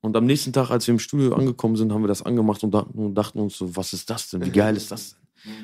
und am nächsten Tag, als wir im Studio angekommen sind, haben wir das angemacht und dachten, und dachten uns so, was ist das denn? Wie geil ist das denn?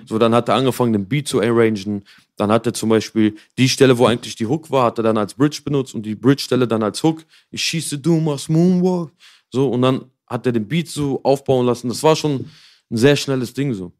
So, dann hat er angefangen, den Beat zu arrangen. Dann hat er zum Beispiel die Stelle, wo eigentlich die Hook war, hat er dann als Bridge benutzt und die Bridge-Stelle dann als Hook. Ich schieße, du machst Moonwalk. So, und dann hat er den Beat so aufbauen lassen. Das war schon ein sehr schnelles Ding so.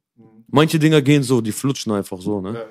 Manche Dinger gehen so, die flutschen einfach so, ne?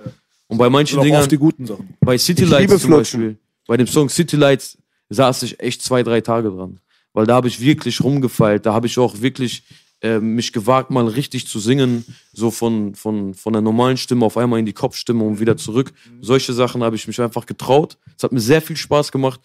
Und bei manchen Dingern, auf die guten Sachen. bei City Lights zum Flutschen. Beispiel, bei dem Song City Lights saß ich echt zwei, drei Tage dran. Weil da habe ich wirklich rumgefeilt, da habe ich auch wirklich äh, mich gewagt, mal richtig zu singen, so von, von, von der normalen Stimme auf einmal in die Kopfstimme und wieder zurück. Solche Sachen habe ich mich einfach getraut. Es hat mir sehr viel Spaß gemacht,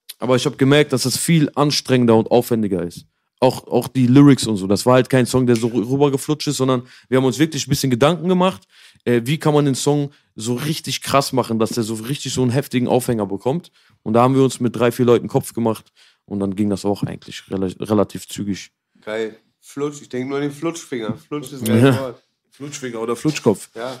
aber ich habe gemerkt, dass es viel anstrengender und aufwendiger ist. Auch, auch die Lyrics und so. Das war halt kein Song, der so rübergeflutscht ist, sondern wir haben uns wirklich ein bisschen Gedanken gemacht, äh, wie kann man den Song so richtig krass machen, dass der so richtig so einen heftigen Aufhänger bekommt. Und da haben wir uns mit drei, vier Leuten Kopf gemacht und dann ging das auch eigentlich rela relativ zügig. Geil. Flutsch, ich denke nur an den Flutschfinger. Flutsch ist ein ja. Wort. Flutschfinger oder Flutschkopf. Ja.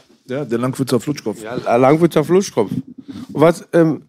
Ja, der Langwitzer Flutschkopf. Ja, Langwitzer Flutschkopf. Und was, ähm,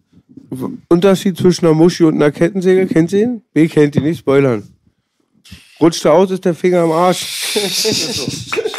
Unterschied zwischen einer Muschi und einer Kettensäge, kennt ihr ihn? B kennt ihn nicht, spoilern. Rutscht er aus, ist der Finger am Arsch.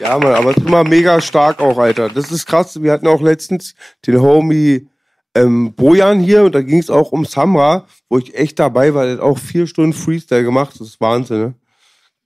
ja, Mann, aber es ist immer mega stark auch, Alter. Das ist krass. Wir hatten auch letztens den Homie ähm, Bojan hier und da ging es auch um Samra, wo ich echt dabei war. Der hat auch vier Stunden Freestyle gemacht. Das ist Wahnsinn, ne?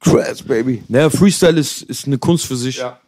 Crash, Baby. Naja, Freestyle ist, ist eine Kunst für sich. Ja.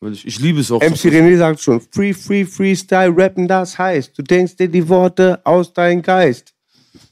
Weil Ich, ich liebe es auch. MC René sagt schon, Free, Free, Freestyle, rappen, das heißt, du denkst dir die Worte aus deinem Geist.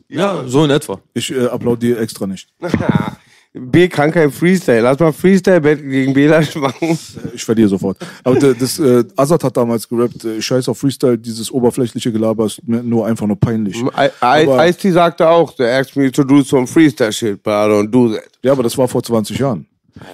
ja, so in etwa. Ich äh, applaudiere extra nicht. B kann kein Freestyle. Lass mal Freestyle-Battle gegen Belasch machen. Ich verliere sofort. Aber das, äh, Azad hat damals gerappt, äh, scheiß auf Freestyle, dieses oberflächliche Gelaber ist mir nur einfach nur peinlich. Ice-T sagte auch, they asked me to do some Freestyle-Shit, but I don't do that. Ja, aber das war vor 20 Jahren.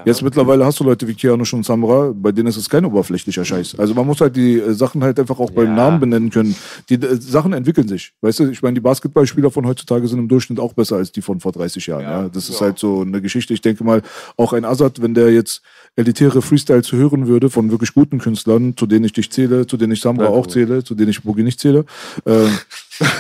Jetzt mittlerweile hast du Leute wie Keanu und Samra, bei denen ist es kein oberflächlicher Scheiß. Also man muss halt die äh, Sachen halt einfach auch beim Ja. Namen benennen können. Die äh, Sachen entwickeln sich. Weißt du, ich meine, die Basketballspieler von heutzutage sind im Durchschnitt auch besser als die von vor 30 Jahren. Ja, Das ist halt so eine Geschichte. Ich denke mal, auch ein Azad, wenn der jetzt elitäre Freestyles hören würde von wirklich guten Künstlern, zu denen ich dich zähle, zu denen ich Samra auch zähle, zu denen ich Boogie nicht zähle. Ähm,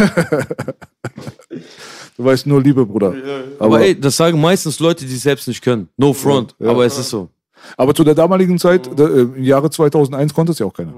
du weißt nur Liebe, Bruder. Aber, ey, das sagen meistens Leute, die es selbst nicht können. No front. Aber es ist so. Aber zu der damaligen Zeit, da, äh, im Jahre 2001, konnte es ja auch keiner.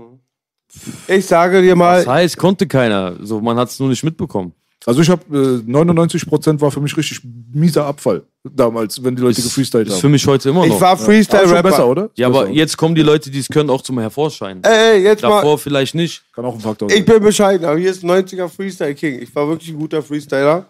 Ich sage dir Das mal, heißt, konnte keiner. So, man hat es nur nicht mitbekommen. Also ich habe äh, 99% war für mich richtig mieser Abfall damals, wenn die Leute gefreestylt Ist haben. für mich heute immer noch. ich war Freestyle-Rapper. besser, oder? ja, aber jetzt kommen die Leute, die es können, auch zum Hervorscheinen. Ey, jetzt mal, Davor vielleicht nicht. kann auch ein Faktor ich sein. bin bescheiden, aber hier ist 90er Freestyle King. Ich war wirklich ein guter Freestyler.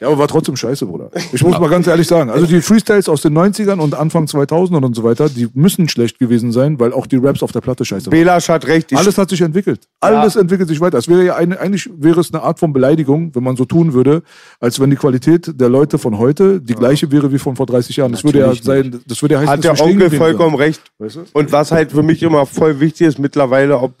Ja, aber war trotzdem scheiße, Bruder. Ich muss mal ganz ehrlich sagen. Also die Freestyles aus den 90ern und Anfang 2000 und so weiter, die müssen schlecht gewesen sein, weil auch die Raps auf der Platte scheiße waren. Belasch hat recht. Ich Alles hat sich entwickelt. Alles entwickelt sich weiter. Es wäre ja eine, eigentlich wäre es eine Art von Beleidigung, wenn man so tun würde, als wenn die Qualität der Leute von heute die gleiche wäre wie von vor 30 Jahren. Das würde ja sein, das würde ja heißen, hat dass der wir stehen Onkel geblieben vollkommen recht. Weißt du? Und was halt für mich immer voll wichtig ist mittlerweile, ob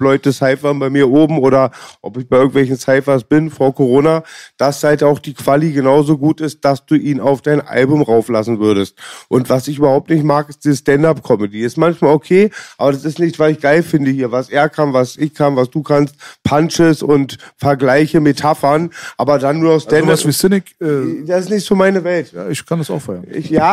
Leute cyphern bei mir oben oder ob ich bei irgendwelchen Cyphers bin vor Corona, dass halt auch die Quali genauso gut ist, dass du ihn auf dein Album rauflassen würdest. Und was ich überhaupt nicht mag, ist die Stand-Up-Comedy. Ist manchmal okay, aber das ist nicht, weil ich geil finde hier, was er kann, was ich kann, was du kannst. Punches und Vergleiche, Metaphern, aber dann nur Also Stand-Up. was wie Cynic, äh, das ist nicht so meine Welt. ja, ich kann das auch feiern. Ich, ja,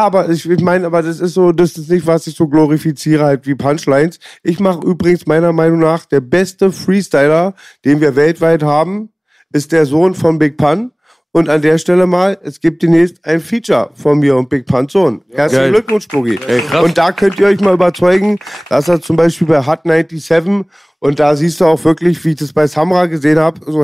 aber ich, ich meine, aber das ist so, das ist nicht, was ich so glorifiziere, halt wie Punchlines. Ich mache übrigens meiner Meinung nach der beste Freestyler, den wir weltweit haben, ist der Sohn von Big Pun. Und an der Stelle mal, es gibt demnächst ein Feature von mir und Big Puns Sohn. Herzlichen Geil. Glückwunsch, Boogie. und da könnt ihr euch mal überzeugen, dass er zum Beispiel bei Hot 97 und da siehst du auch wirklich, wie ich das bei Samra gesehen habe, so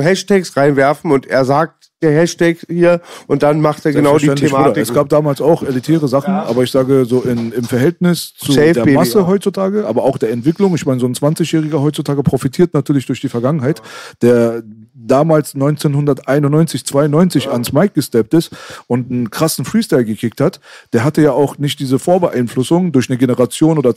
Hashtags reinwerfen und er sagt der Hashtag hier und dann macht er genau die Selbstverständlich, Bruder. Thematik. Es gab damals auch elitäre Sachen, aber ich sage so in, im Verhältnis zu Safe, der Baby, Masse ja. heutzutage, aber auch der Entwicklung. Ich meine, so ein 20-Jähriger heutzutage profitiert natürlich durch die Vergangenheit, der damals 1991, 92 ans Mic gesteppt ist und einen krassen Freestyle gekickt hat, der hatte ja auch nicht diese Vorbeeinflussung durch eine Generation oder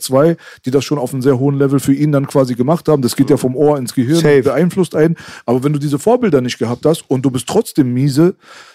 zwei, die das schon auf einem sehr hohen Level für ihn dann quasi gemacht haben. Das geht ja vom Ohr ins Gehirn, Safe. beeinflusst einen. Aber wenn du diese Vorbilder nicht gehabt hast und du bist trotzdem miese,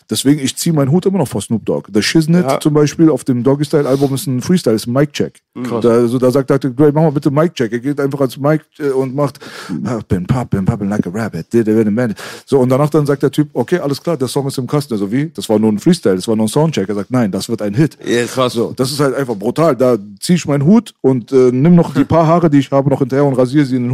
deswegen, ich ziehe meinen Hut immer noch vor Snoop Dogg. The Shiznit Ja. zum Beispiel auf dem Doggy Style Album ist ein Freestyle, ist ein Mic-Check. Da, also, da sagt Dr. Dre, mach mal bitte Mic-Check. Er geht einfach als Mic äh, und macht Poppin', poppin', poppin' like a rabbit. did it in a minute. So, und danach dann sagt der Typ, okay, alles klar, der Song ist im Kasten. Also wie? Das war nur ein Freestyle, das war nur ein Soundcheck. Er sagt, nein, das wird ein Hit. Krass. So, das ist halt einfach brutal. Da ziehe ich meinen Hut und äh, nimm noch die paar Haare, die ich habe, noch hinterher und rasiere sie in den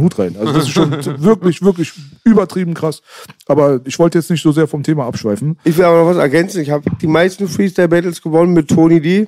Hut rein. Also das ist schon wirklich, wirklich übertrieben krass. Aber ich wollte jetzt nicht so sehr vom Thema abschweifen. Ich will aber noch was ergänzen. Ich habe die meisten Freestyle-Battles gewonnen mit Tony D.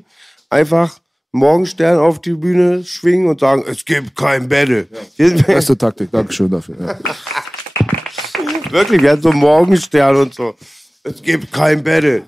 Einfach Morgenstern auf die Bühne schwingen und sagen, es gibt kein Battle. Hier- Beste Taktik, Dankeschön dafür. Ja. Wirklich, wir hatten so Morgenstern und so. Es gibt kein Battle.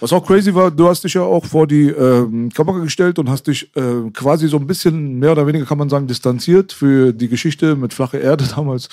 Was auch crazy war, du hast dich ja auch vor die ähm, Kamera gestellt und hast dich äh, quasi so ein bisschen mehr oder weniger, kann man sagen, distanziert für die Geschichte mit flache Erde damals.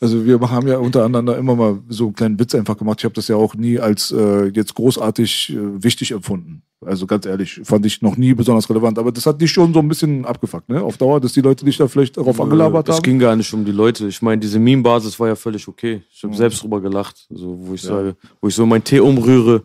Also wir haben ja untereinander immer mal so einen kleinen Witz einfach gemacht. Ich habe das ja auch nie als äh, jetzt großartig äh, wichtig empfunden. Also ganz ehrlich, fand ich noch nie besonders relevant. Aber das hat dich schon so ein bisschen abgefuckt, ne? Auf Dauer, dass die Leute dich da vielleicht darauf angelabert Es haben. ging gar nicht um die Leute. Ich meine, diese Meme-Basis war ja völlig okay. Ich habe selbst drüber gelacht, so, wo ich sage, wo ich so meinen Tee umrühre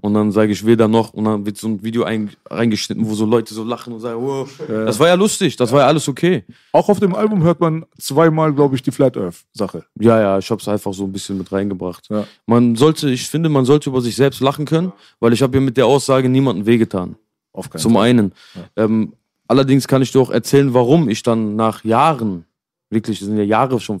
Und dann sage ich weder noch und dann wird so ein Video ein, reingeschnitten, wo so Leute so lachen und sagen, wow. Das war ja lustig, das war ja alles okay. Auch auf dem Album hört man zweimal, glaube ich, die Flat Earth Sache. Ja, ja, ich habe es einfach so ein bisschen mit reingebracht. Ja. Man sollte, ich finde, man sollte über sich selbst lachen können, weil ich habe ja mit der Aussage niemanden wehgetan. Auf keinen Zum Fall. einen. Ähm, allerdings kann ich dir auch erzählen, warum ich dann nach Jahren, wirklich, es sind ja Jahre schon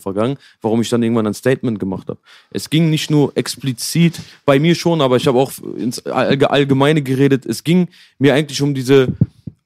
vergangen, warum ich dann irgendwann ein Statement gemacht habe. Es ging nicht nur explizit, bei mir schon, aber ich habe auch ins Allge- Allgemeine geredet. Es ging mir eigentlich um diese,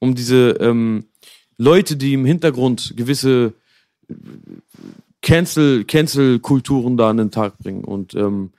um diese ähm, Leute, die im Hintergrund gewisse Cancel, Cancel-Kulturen da an den Tag bringen. Und ähm,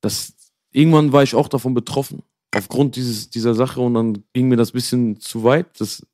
das, irgendwann war ich auch davon betroffen, aufgrund dieses, dieser Sache. Und dann ging mir das bisschen zu weit. Das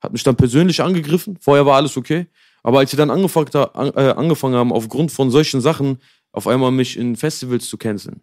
hat mich dann persönlich angegriffen. Vorher war alles okay. Aber als sie dann angefangen, äh, angefangen haben, aufgrund von solchen Sachen auf einmal mich in Festivals zu canceln.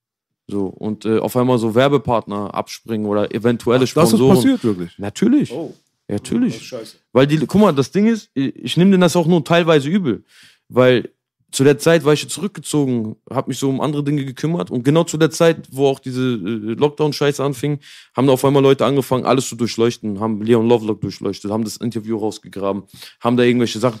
So, und äh, auf einmal so Werbepartner abspringen oder eventuelle Das ist Sponsoren. passiert wirklich. Natürlich. Oh. Natürlich. scheiße. Weil die, guck mal, das Ding ist, ich, ich nehme denen das auch nur teilweise übel. Weil zu der Zeit war ich zurückgezogen, habe mich so um andere Dinge gekümmert und genau zu der Zeit, wo auch diese äh, Lockdown-Scheiße anfing, haben auf einmal Leute angefangen, alles zu durchleuchten, haben Leon Lovelock durchleuchtet, haben das Interview rausgegraben, haben da irgendwelche Sachen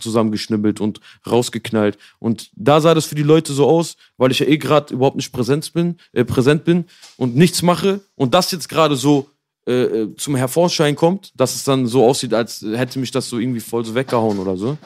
zusammengeschnibbelt und rausgeknallt. Und da sah das für die Leute so aus, weil ich ja eh gerade überhaupt nicht präsent bin, äh, präsent bin und nichts mache und das jetzt gerade so äh, äh, zum Hervorschein kommt, dass es dann so aussieht, als hätte mich das so irgendwie voll so weggehauen oder so.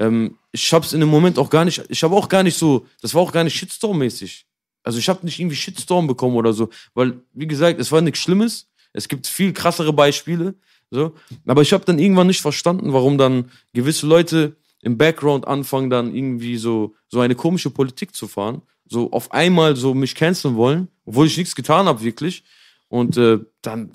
Ähm, ich hab's in dem Moment auch gar nicht, ich habe auch gar nicht so, das war auch gar nicht Shitstorm-mäßig. Also ich habe nicht irgendwie Shitstorm bekommen oder so, weil, wie gesagt, es war nichts Schlimmes. Es gibt viel krassere Beispiele. So. Aber ich habe dann irgendwann nicht verstanden, warum dann gewisse Leute im Background anfangen, dann irgendwie so, so eine komische Politik zu fahren. So auf einmal so mich canceln wollen, obwohl ich nichts getan habe, wirklich. Und äh, dann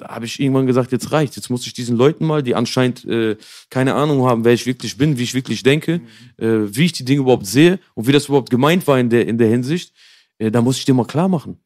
habe ich irgendwann gesagt, jetzt reicht. Jetzt muss ich diesen Leuten mal, die anscheinend äh, keine Ahnung haben, wer ich wirklich bin, wie ich wirklich denke, äh, wie ich die Dinge überhaupt sehe und wie das überhaupt gemeint war in der, in der Hinsicht, äh, da muss ich dir mal klar machen.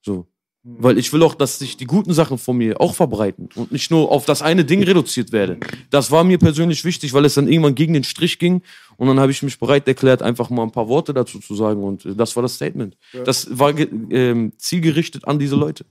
So. Weil ich will auch, dass sich die guten Sachen von mir auch verbreiten und nicht nur auf das eine Ding reduziert werde. Das war mir persönlich wichtig, weil es dann irgendwann gegen den Strich ging und dann habe ich mich bereit erklärt, einfach mal ein paar Worte dazu zu sagen und äh, das war das Statement. Das war ähm, zielgerichtet an diese Leute.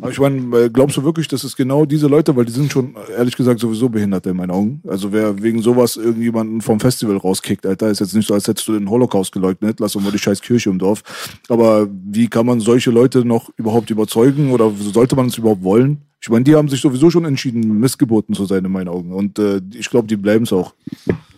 Aber ich meine, äh, glaubst du wirklich, das ist genau diese Leute, weil die sind schon, äh, ehrlich gesagt, sowieso behindert in meinen Augen. Also wer wegen sowas irgendjemanden vom Festival rauskickt, Alter, ist jetzt nicht so, als hättest du den Holocaust geleugnet, lass uns mal die scheiß Kirche im Dorf. Aber wie kann man solche Leute noch überhaupt überzeugen oder sollte man es überhaupt wollen? Ich meine, die haben sich sowieso schon entschieden, Missgeboten zu sein in meinen Augen. Und äh, ich glaube, die bleiben es auch.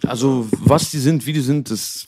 Also, was die sind, wie die sind, das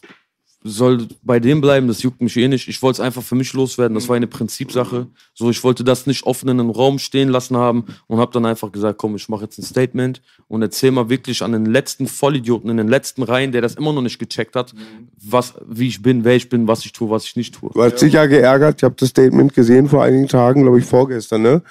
soll bei dem bleiben, das juckt mich eh nicht. Ich wollte es einfach für mich loswerden, das war eine Prinzipsache. So, ich wollte das nicht offen in einem Raum stehen lassen haben und habe dann einfach gesagt, komm, ich mache jetzt ein Statement und erzähl mal wirklich an den letzten Vollidioten in den letzten Reihen, der das immer noch nicht gecheckt hat, was, wie ich bin, wer ich bin, was ich tue, was ich nicht tue. Du hast dich ja geärgert. Ich habe das Statement gesehen vor einigen Tagen, glaube ich, vorgestern, ne?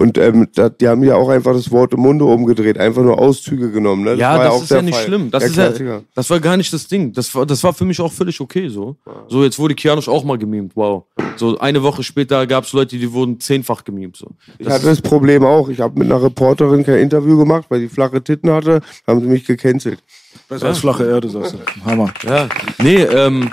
Und ähm, da, die haben ja auch einfach das Wort im Munde umgedreht, einfach nur Auszüge genommen. Ne? Ja, war das auch ist ja nicht Fall. schlimm. Das, Der ist ja, das war gar nicht das Ding. Das war, das war für mich auch völlig okay so. So, jetzt wurde Kianosch auch mal gemimt. Wow. So, eine Woche später gab es Leute, die wurden zehnfach gemimt. So. Ich hatte das Problem auch. Ich habe mit einer Reporterin kein Interview gemacht, weil die flache Titten hatte. Haben sie mich gecancelt. Besser als flache Erde, sagst du. Hammer. Ja, nee, ähm,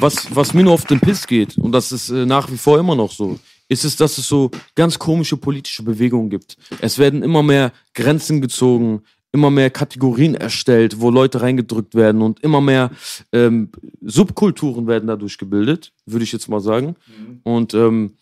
was, was mir nur auf den Piss geht, und das ist äh, nach wie vor immer noch so, ist es, dass es so ganz komische politische Bewegungen gibt. Es werden immer mehr Grenzen gezogen, immer mehr Kategorien erstellt, wo Leute reingedrückt werden und immer mehr ähm, Subkulturen werden dadurch gebildet, würde ich jetzt mal sagen. Und ähm,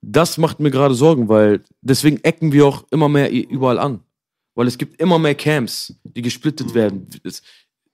das macht mir gerade Sorgen, weil deswegen ecken wir auch immer mehr überall an. Weil es gibt immer mehr Camps, die gesplittet werden. Es,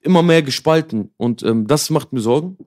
immer mehr gespalten. Und ähm, das macht mir Sorgen.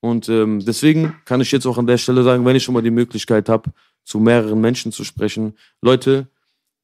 Und ähm, deswegen kann ich jetzt auch an der Stelle sagen, wenn ich schon mal die Möglichkeit habe, zu mehreren Menschen zu sprechen, Leute,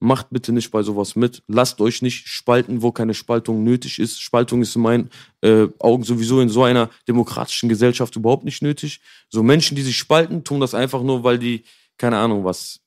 macht bitte nicht bei sowas mit. Lasst euch nicht spalten, wo keine Spaltung nötig ist. Spaltung ist in meinen äh, Augen sowieso in so einer demokratischen Gesellschaft überhaupt nicht nötig. So Menschen, die sich spalten, tun das einfach nur, weil die, keine Ahnung, was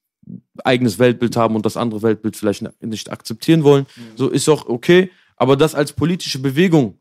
eigenes Weltbild haben und das andere Weltbild vielleicht nicht akzeptieren wollen. So ist auch okay. Aber das als politische Bewegung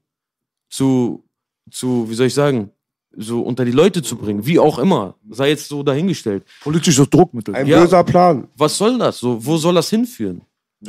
zu, zu, wie soll ich sagen, so unter die Leute zu bringen, wie auch immer, sei jetzt so dahingestellt. Politisches Druckmittel. Ein Ja. böser Plan. Was soll das? So, wo soll das hinführen?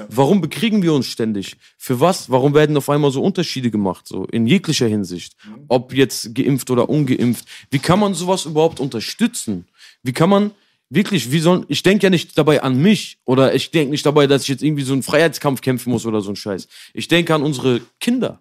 Warum bekriegen wir uns ständig? Für was? Warum werden auf einmal so Unterschiede gemacht? So in jeglicher Hinsicht. Ob jetzt geimpft oder ungeimpft. Wie kann man sowas überhaupt unterstützen? Wie kann man, wirklich, wie soll, ich denke ja nicht dabei an mich oder ich denke nicht dabei, dass ich jetzt irgendwie so einen Freiheitskampf kämpfen muss oder so ein Scheiß. Ich denke an unsere Kinder,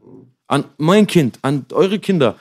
an mein Kind, an eure Kinder.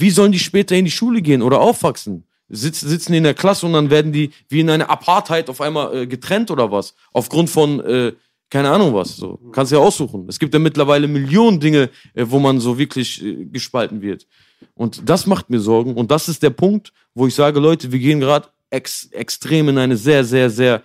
Wie sollen die später in die Schule gehen oder aufwachsen? Sitz, sitzen in der Klasse und dann werden die wie in einer Apartheid auf einmal äh, getrennt oder was? Aufgrund von, äh, keine Ahnung was. So. Kannst ja aussuchen. Es gibt ja mittlerweile Millionen Dinge, äh, wo man so wirklich äh, gespalten wird. Und das macht mir Sorgen. Und das ist der Punkt, wo ich sage, Leute, wir gehen gerade ex extrem in eine sehr, sehr, sehr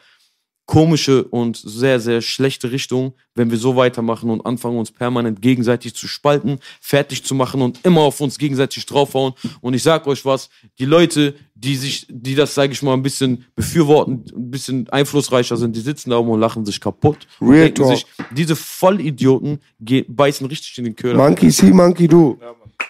komische und sehr, sehr schlechte Richtung, wenn wir so weitermachen und anfangen, uns permanent gegenseitig zu spalten, fertig zu machen und immer auf uns gegenseitig draufhauen. Und ich sag euch was, die Leute, die sich, die das, sage ich mal, ein bisschen befürworten, ein bisschen einflussreicher sind, die sitzen da oben und lachen sich kaputt. Real talk. sich, diese Vollidioten beißen richtig in den Köder. Monkey see, Monkey do.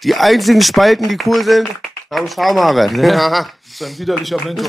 Die einzigen Spalten, die cool sind, haben Schamhaare. Das ist ein widerlicher Mensch.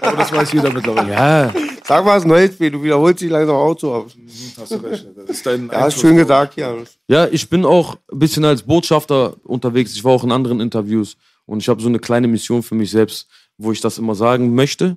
Aber das weiß jeder mittlerweile. Ja, Sag was Neues, du wiederholst dich langsam auch zu oft. Hast du recht. Das ist dein Ja, ist schön gesagt, ja. Ja, ich bin auch ein bisschen als Botschafter unterwegs. Ich war auch in anderen Interviews und ich habe so eine kleine Mission für mich selbst, wo ich das immer sagen möchte,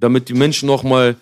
damit die Menschen noch mal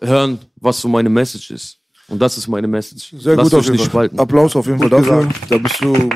hören, was so meine Message ist. Und das ist meine Message. Sehr Lasst gut auf jeden Fall. spalten. Applaus auf jeden Fall dafür. Da bist du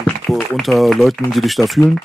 unter Leuten, die dich da fühlen.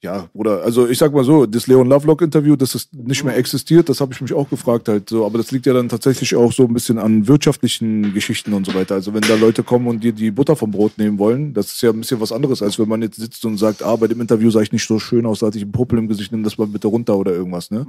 Ja, Bruder, also ich sag mal so, das Leon Lovelock Interview, dass es nicht mehr existiert, das habe ich mich auch gefragt halt so, aber das liegt ja dann tatsächlich auch so ein bisschen an wirtschaftlichen Geschichten und so weiter. Also wenn da Leute kommen und dir die Butter vom Brot nehmen wollen, das ist ja ein bisschen was anderes, als wenn man jetzt sitzt und sagt, ah, bei dem Interview sah ich nicht so schön aus, da hatte ich einen Popel im Gesicht, nimm das mal bitte runter oder irgendwas, ne?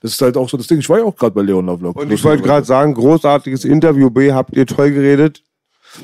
Das ist halt auch so das Ding. Ich war ja auch gerade bei Leon Lovelock. Und ich wollte gerade sagen, großartiges Interview, B, habt ihr toll geredet.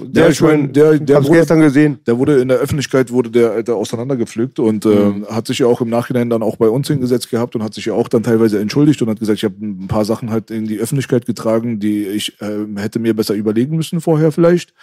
Der, ich mein, der, der wurde- gestern gesehen. Der wurde in der Öffentlichkeit wurde der Alter auseinandergepflückt und Mhm. äh, hat sich ja auch im Nachhinein dann auch bei uns hingesetzt gehabt und hat sich ja auch dann teilweise entschuldigt und hat gesagt, ich habe ein paar Sachen halt in die Öffentlichkeit getragen, die ich äh, hätte mir besser überlegen müssen vorher vielleicht.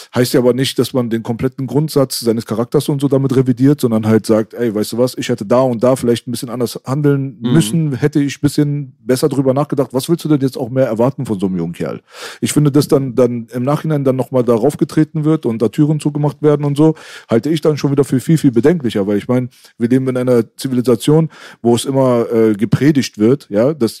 Heißt ja aber nicht, dass man den kompletten Grundsatz seines Charakters und so damit revidiert, sondern halt sagt, ey, weißt du was, ich hätte da und da vielleicht ein bisschen anders handeln Mhm. müssen, hätte ich ein bisschen besser drüber nachgedacht, was willst du denn jetzt auch mehr erwarten von so einem jungen Kerl? Ich finde, dass dann, dann im Nachhinein dann nochmal darauf getreten wird und da Türen zugemacht werden und so, halte ich dann schon wieder für viel, viel bedenklicher, weil ich meine, wir leben in einer Zivilisation, wo es immer äh, gepredigt wird, ja, dass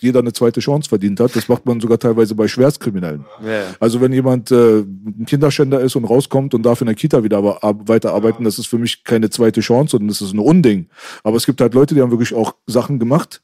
jeder eine zweite Chance verdient hat. Das macht man sogar teilweise bei Schwerstkriminellen. Ja. Also wenn jemand äh, ein Kinderschänder ist und rauskommt und darf in der Kita wieder weiterarbeiten, das ist für mich keine zweite Chance, sondern das ist ein Unding. Aber es gibt halt Leute, die haben wirklich auch Sachen gemacht,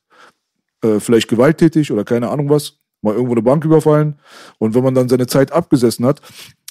äh, vielleicht gewalttätig oder keine Ahnung was, mal irgendwo eine Bank überfallen. Und wenn man dann seine Zeit abgesessen hat,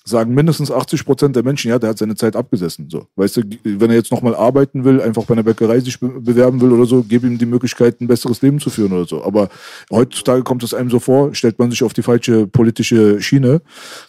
sagen mindestens 80 Prozent der Menschen, ja, der hat seine Zeit abgesessen. So, weißt du, wenn er jetzt nochmal arbeiten will, einfach bei einer Bäckerei sich be bewerben will oder so, gib ihm die Möglichkeit, ein besseres Leben zu führen oder so. Aber heutzutage kommt es einem so vor, stellt man sich auf die falsche politische Schiene,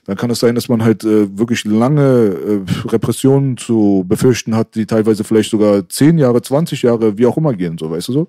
dann kann es sein, dass man halt äh, wirklich lange äh, Repressionen zu befürchten hat, die teilweise vielleicht sogar 10 Jahre, 20 Jahre, wie auch immer gehen, so, weißt du so.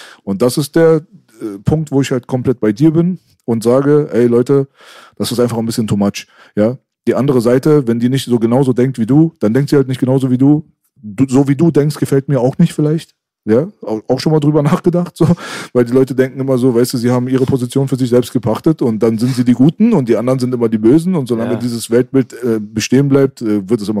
Und das ist der äh, Punkt, wo ich halt komplett bei dir bin und sage, ey Leute, das ist einfach ein bisschen too much, ja. Die andere Seite, wenn die nicht so genauso denkt wie du, dann denkt sie halt nicht genauso wie du. du so wie du denkst, gefällt mir auch nicht vielleicht. Ja, auch, schon mal drüber nachgedacht, so, weil die Leute denken immer so, weißt du, sie haben ihre Position für sich selbst gepachtet und dann sind sie die Guten und die anderen sind immer die Bösen und solange Ja. dieses Weltbild äh, bestehen bleibt, äh, wird es immer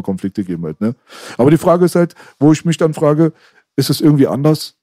Konflikte geben halt, ne? Aber die Frage ist halt, wo ich mich dann frage, ist es irgendwie anders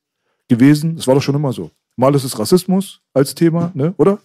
gewesen? Es war doch schon immer so. Mal ist es Rassismus als Thema, ne, oder?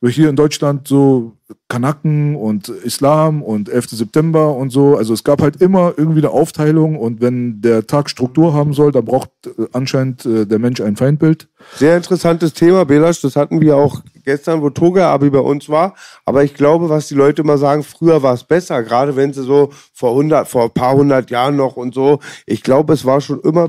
Weil Hier in Deutschland so Kanaken und Islam und 11. September und so. Also es gab halt immer irgendwie eine Aufteilung und wenn der Tag Struktur haben soll, dann braucht äh, anscheinend äh, der Mensch ein Feindbild. Sehr interessantes Thema, Belasch. Das hatten wir auch gestern, wo Toga Abi bei uns war. Aber ich glaube, was die Leute immer sagen, früher war es besser. Gerade wenn sie so vor hundert, vor ein paar hundert Jahren noch und so. Ich glaube, es war schon immer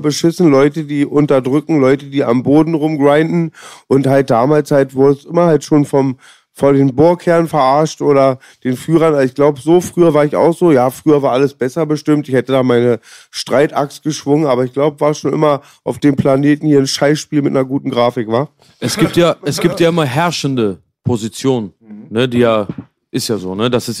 beschissen. Leute, die unterdrücken, Leute, die am Boden rumgrinden. Und halt damals halt, wo es immer halt schon vom, vor den Bohrkernen verarscht oder den Führern. Also Ich glaube, so früher war ich auch so. Ja, früher war alles besser bestimmt. Ich hätte da meine Streitaxt geschwungen, aber ich glaube, war schon immer auf dem Planeten hier ein Scheißspiel mit einer guten Grafik, war? Es gibt ja, es gibt ja immer herrschende Positionen, ne, die ja, ist ja so, ne, das ist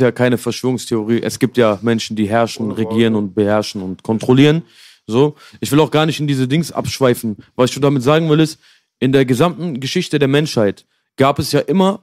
ja keine Verschwörungstheorie. Es gibt ja Menschen, die herrschen, regieren und beherrschen und kontrollieren. So, ich will auch gar nicht in diese Dings abschweifen. Was ich schon damit sagen will, ist, in der gesamten Geschichte der Menschheit gab es ja immer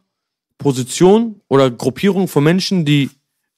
Positionen oder Gruppierungen von Menschen, die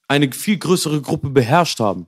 eine viel größere Gruppe beherrscht haben.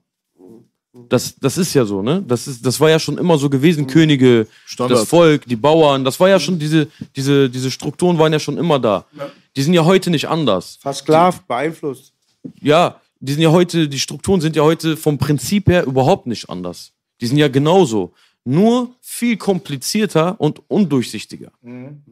Das, das ist ja so, ne? Das, ist, das war ja schon immer so gewesen. Könige, Standard. das Volk, die Bauern, das war ja schon, diese, diese, diese Strukturen waren ja schon immer da. Die sind ja heute nicht anders. Versklavt, beeinflusst. Ja, die sind ja heute, die Strukturen sind ja heute vom Prinzip her überhaupt nicht anders. Die sind ja genauso. Nur viel komplizierter und undurchsichtiger.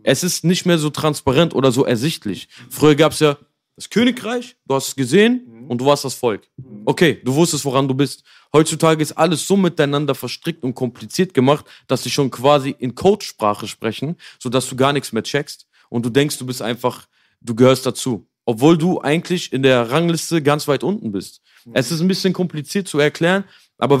Es ist nicht mehr so transparent oder so ersichtlich. Früher gab es ja das Königreich, du hast es gesehen und du warst das Volk. Okay, du wusstest, woran du bist. Heutzutage ist alles so miteinander verstrickt und kompliziert gemacht, dass sie schon quasi in Codesprache sprechen, sodass du gar nichts mehr checkst und du denkst, du bist einfach, du gehörst dazu. Obwohl du eigentlich in der Rangliste ganz weit unten bist. Es ist ein bisschen kompliziert zu erklären, aber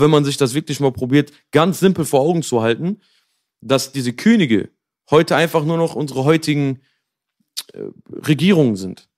wenn man sich das wirklich mal probiert, ganz simpel vor Augen zu halten, dass diese Könige heute einfach nur noch unsere heutigen äh, Regierungen sind.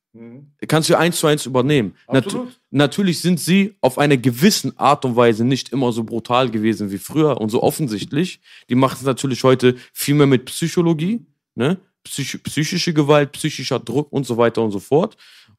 Kannst du eins zu eins übernehmen. Natu natürlich sind sie auf eine gewissen Art und Weise nicht immer so brutal gewesen wie früher und so offensichtlich. Die machen es natürlich heute viel mehr mit Psychologie, ne? Psych psychische Gewalt, psychischer Druck und so weiter und so fort.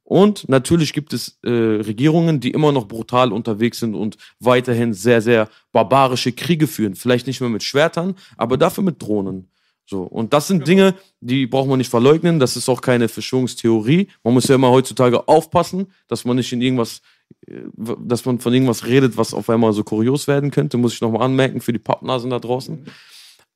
Und natürlich gibt es äh, Regierungen, die immer noch brutal unterwegs sind und weiterhin sehr, sehr barbarische Kriege führen. Vielleicht nicht mehr mit Schwertern, aber dafür mit Drohnen. So. Und das sind Dinge, die braucht man nicht verleugnen. Das ist auch keine Verschwörungstheorie. Man muss ja immer heutzutage aufpassen, dass man nicht in irgendwas, äh, dass man von irgendwas redet, was auf einmal so kurios werden könnte. Muss ich nochmal anmerken für die Pappnasen da draußen.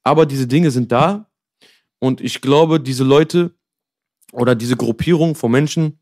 Aber diese Dinge sind da. Und ich glaube, diese Leute oder diese Gruppierung von Menschen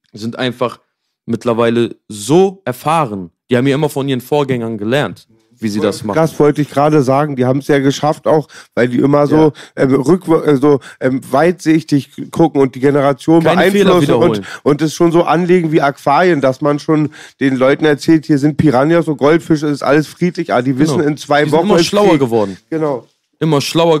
sind einfach mittlerweile so erfahren. Die haben ja immer von ihren Vorgängern gelernt, wie sie das machen. Das wollte ich gerade sagen. Die haben es ja geschafft auch, weil die immer so ähm, rückwir äh, so ähm, weitsichtig gucken und die Generation Keine beeinflussen und, und es schon so anlegen wie Aquarien, dass man schon den Leuten erzählt, hier sind Piranhas und Goldfische, es ist alles friedlich. Ah, die wissen Genau. in zwei Die sind Wochen immer ist schlauer Krieg. geworden. Genau. immer schlauer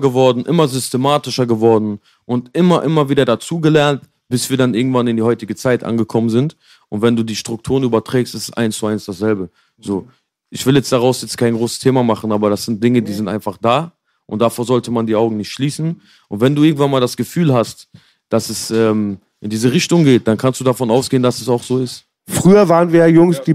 geworden, immer systematischer geworden und immer, immer wieder dazugelernt, bis wir dann irgendwann in die heutige Zeit angekommen sind. Und wenn du die Strukturen überträgst, ist es eins zu eins dasselbe. So. Ich will jetzt daraus jetzt kein großes Thema machen, aber das sind Dinge, die sind einfach da und davor sollte man die Augen nicht schließen. Und wenn du irgendwann mal das Gefühl hast, dass es ähm, in diese Richtung geht, dann kannst du davon ausgehen, dass es auch so ist. Früher waren wir ja Jungs, die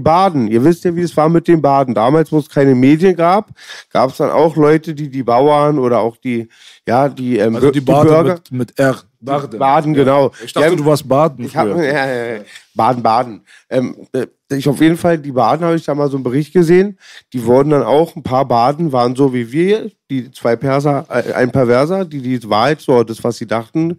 baden. Ihr wisst ja, wie es war mit den Baden. Damals, wo es keine Medien gab, gab es dann auch Leute, die die Bauern oder auch die, ja, die, ähm, Also die. Baden mit, mit R. Baden. Baden, genau. Ich dachte, Ja, du warst Baden Ich früher. ja, ja. Baden, Baden. Ähm, äh, ich auf jeden Fall, die Baden habe ich da mal so einen Bericht gesehen. Die wurden dann auch, ein paar Baden waren so wie wir, die zwei Perser, äh, ein Perverser, die die Wahrheit, so das, was sie dachten,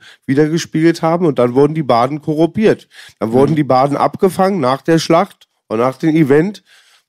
wiedergespiegelt haben. Und dann wurden die Baden korruptiert. Dann wurden die Baden abgefangen nach der Schlacht und nach dem Event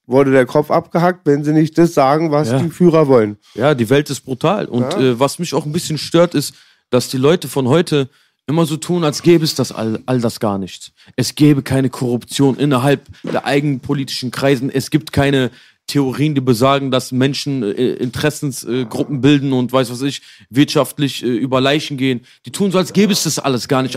wurde der Kopf abgehackt, wenn sie nicht das sagen, was Ja. die Führer wollen. Ja, die Welt ist brutal. Und Ja. äh, was mich auch ein bisschen stört, ist, dass die Leute von heute immer so tun, als gäbe es das all, all das gar nicht. Es gäbe keine Korruption innerhalb der eigenen politischen Kreisen. Es gibt keine Theorien, die besagen, dass Menschen äh, Interessensgruppen äh, bilden und weiß was ich, wirtschaftlich äh, über Leichen gehen. Die tun so, als gäbe es das alles gar nicht,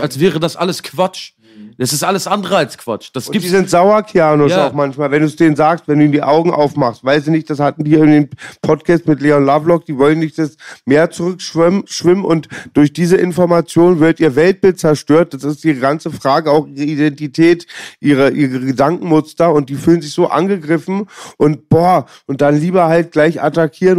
als wäre das alles Quatsch. Das ist alles andere als Quatsch. Das Und die sind sauer, Kianos, Ja. auch manchmal, wenn du es denen sagst, wenn du ihnen die Augen aufmachst. Weiß ich nicht, das hatten die in dem Podcast mit Leon Lovelock, die wollen nicht das Meer zurückschwimmen schwimmen und durch diese Information wird ihr Weltbild zerstört. Das ist die ganze Frage, auch ihre Identität, ihre, ihre Gedankenmuster und die fühlen sich so angegriffen und boah, und dann lieber halt gleich attackieren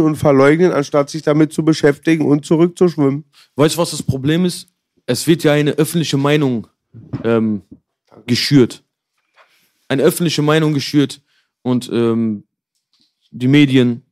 und verleugnen, anstatt sich damit zu beschäftigen und zurückzuschwimmen. Weißt du, was das Problem ist? Es wird ja eine öffentliche Meinung ähm, geschürt. Eine öffentliche Meinung geschürt und ähm, die Medien,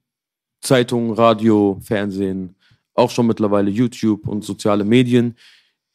Zeitungen, Radio, Fernsehen, auch schon mittlerweile YouTube und soziale Medien,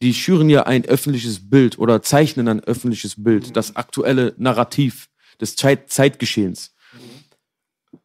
die schüren ja ein öffentliches Bild oder zeichnen ein öffentliches Bild, das aktuelle Narrativ des Zeit Zeitgeschehens.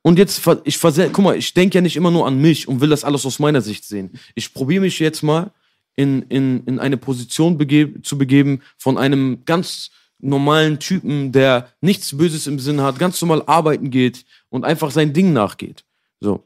Und jetzt, ich guck mal, ich denke ja nicht immer nur an mich und will das alles aus meiner Sicht sehen. Ich probiere mich jetzt mal in, in, in eine Position begeb zu begeben von einem ganz normalen Typen, der nichts Böses im Sinn hat, ganz normal arbeiten geht und einfach sein Ding nachgeht. So.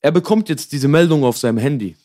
Er bekommt jetzt diese Meldung auf seinem Handy.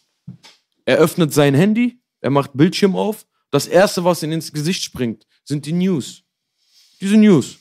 Er öffnet sein Handy, er macht Bildschirm auf. Das erste, was ihm ins Gesicht springt, sind die News. Diese News.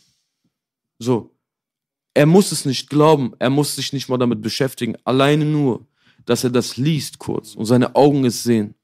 So. Er muss es nicht glauben, er muss sich nicht mal damit beschäftigen. Alleine nur, dass er das liest kurz und seine Augen es sehen,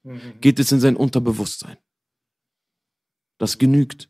geht es in sein Unterbewusstsein. Das genügt.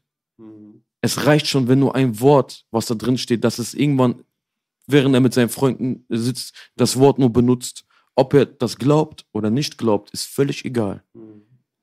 Es reicht schon, wenn nur ein Wort, was da drin steht, dass es irgendwann während er mit seinen Freunden sitzt, das Wort nur benutzt. Ob er das glaubt oder nicht glaubt, ist völlig egal.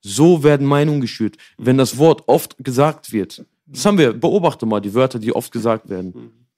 So werden Meinungen geschürt. Wenn das Wort oft gesagt wird, das haben wir, beobachte mal die Wörter, die oft gesagt werden.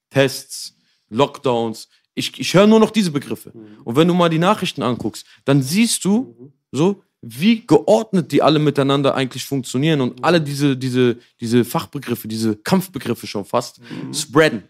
Tests, Lockdowns. Ich, ich höre nur noch diese Begriffe. Und wenn du mal die Nachrichten anguckst, dann siehst du so, wie geordnet die alle miteinander eigentlich funktionieren und alle diese, diese, diese Fachbegriffe, diese Kampfbegriffe schon fast spreaden.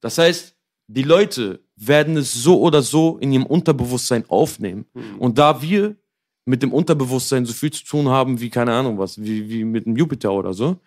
Das heißt, die Leute werden es so oder so in ihrem Unterbewusstsein aufnehmen. Und da wir mit dem Unterbewusstsein so viel zu tun haben wie, keine Ahnung was, wie, wie mit dem Jupiter oder so,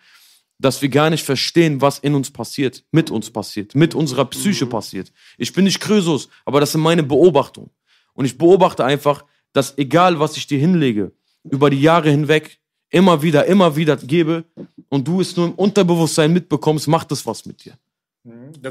dass wir gar nicht verstehen, was in uns passiert, mit uns passiert, mit unserer Psyche passiert. Ich bin nicht Krösus, aber das sind meine Beobachtungen. Und ich beobachte einfach, dass egal, was ich dir hinlege, über die Jahre hinweg, immer wieder, immer wieder gebe und du es nur im Unterbewusstsein mitbekommst, macht es was mit dir.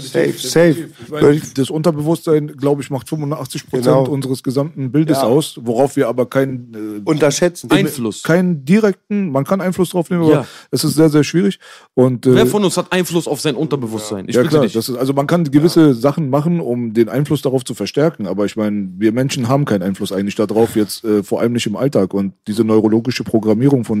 Safe, safe. Weil das Unterbewusstsein, glaube ich, macht 85 Prozent Genau. unseres gesamten Bildes Ja. aus, worauf wir aber keinen äh, Unterschätzen. Einfluss. keinen direkten, man kann Einfluss drauf nehmen, aber Ja. es ist sehr, sehr schwierig. Und, äh, Wer von uns hat Einfluss auf sein Unterbewusstsein? Ich ja klar, das ist, also man kann gewisse Sachen machen, um den Einfluss darauf zu verstärken, aber ich meine, wir Menschen haben keinen Einfluss eigentlich darauf, jetzt äh, vor allem nicht im Alltag. Und diese neurologische Programmierung, von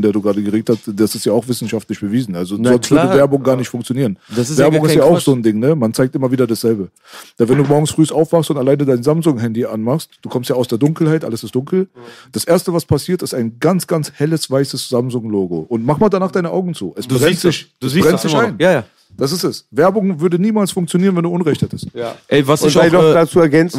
der du gerade geredet hast, das ist ja auch wissenschaftlich bewiesen. Also Na sonst klar. würde Werbung gar nicht funktionieren. Das ist ja Werbung ist ja auch Quatsch. so ein Ding, ne? Man zeigt immer wieder dasselbe. Da wenn du morgens früh aufwachst und alleine dein Samsung-Handy anmachst, du kommst ja aus der Dunkelheit, alles ist dunkel. Das erste, was passiert, ist ein ganz, ganz helles weißes Samsung-Logo. Und mach mal danach deine Augen zu. Es Du brennt sich, Du es siehst brennt das sich ein. Ja, ja. Das ist es. Werbung würde niemals funktionieren, wenn du Unrecht hättest. Ja. Ey, was Und ich auch, noch äh, dazu ergänzen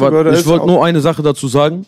würde, ich ist wollte nur eine Sache dazu sagen.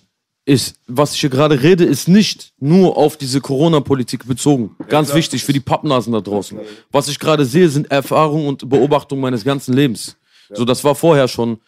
Ist, was ich hier gerade rede, ist nicht nur auf diese Corona-Politik bezogen. Ganz wichtig für die Pappnasen da draußen. Was ich gerade sehe, sind Erfahrungen und Beobachtungen meines ganzen Lebens. So, das war vorher schon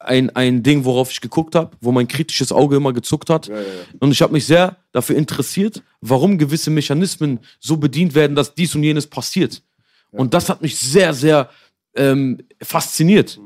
ein, ein Ding, worauf ich geguckt habe, wo mein kritisches Auge immer gezuckt hat. Und ich habe mich sehr dafür interessiert, warum gewisse Mechanismen so bedient werden, dass dies und jenes passiert. Und das hat mich sehr, sehr ähm, fasziniert.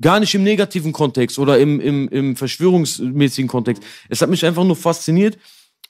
Gar nicht im negativen Kontext oder im, im, im verschwörungsmäßigen Kontext. Es hat mich einfach nur fasziniert,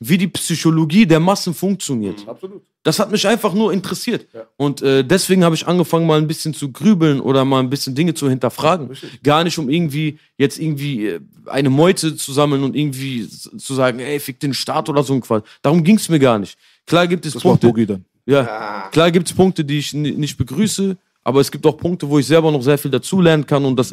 wie die Psychologie der Massen funktioniert. Absolut. Das hat mich einfach nur interessiert. Und äh, deswegen habe ich angefangen, mal ein bisschen zu grübeln oder mal ein bisschen Dinge zu hinterfragen. Gar nicht, um irgendwie jetzt irgendwie äh, eine Meute zu sammeln und irgendwie zu sagen, ey, fick den Staat oder so ein Quatsch. Darum ging es mir gar nicht. Klar gibt es Das Punkte. Boogie dann. Ja, klar gibt es Punkte, die ich ni- nicht begrüße, aber es gibt auch Punkte, wo ich selber noch sehr viel dazulernen kann und das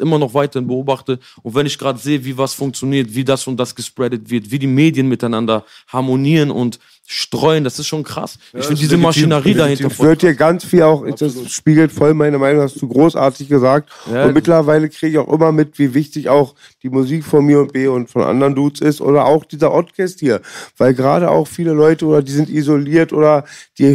immer noch weiterhin beobachte. Und wenn ich gerade sehe, wie was funktioniert, wie das und das gespreadet wird, wie die Medien miteinander harmonieren und streuen, das ist schon krass. ich finde diese legitim, Maschinerie legitim. dahinter Ich voll würde dir ganz viel auch, das spiegelt voll meine Meinung, hast du großartig gesagt. Ja. und mittlerweile kriege ich auch immer mit, wie wichtig auch die Musik von mir und B und von anderen Dudes ist oder auch dieser Podcast hier. Weil gerade auch viele Leute oder die sind isoliert oder die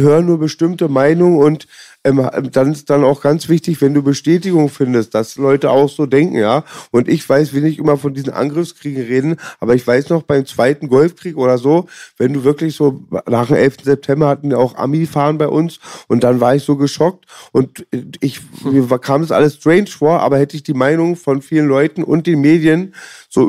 hören nur bestimmte Meinungen und dann ist dann auch ganz wichtig, wenn du Bestätigung findest, dass Leute auch so denken, ja. Und ich weiß, will nicht immer von diesen Angriffskriegen reden, aber ich weiß noch beim zweiten Golfkrieg oder so, wenn du wirklich so nach dem 11. September hatten wir auch Ami-Fahren bei uns und dann war ich so geschockt und ich, mir kam das alles strange vor, aber hätte ich die Meinung von vielen Leuten und den Medien so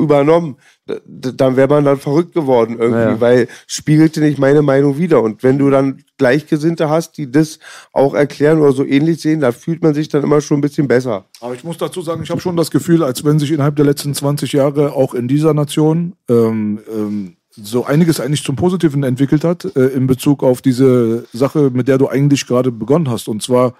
übernommen, dann wäre man dann verrückt geworden irgendwie, Ja. weil spiegelte nicht meine Meinung wider. Und wenn du dann Gleichgesinnte hast, die das auch erklären oder so ähnlich sehen, da fühlt man sich dann immer schon ein bisschen besser. Aber ich muss dazu sagen, ich habe schon das Gefühl, als wenn sich innerhalb der letzten 20 Jahre auch in dieser Nation ähm, ähm, so einiges eigentlich zum Positiven entwickelt hat äh, in Bezug auf diese Sache, mit der du eigentlich gerade begonnen hast. Und zwar,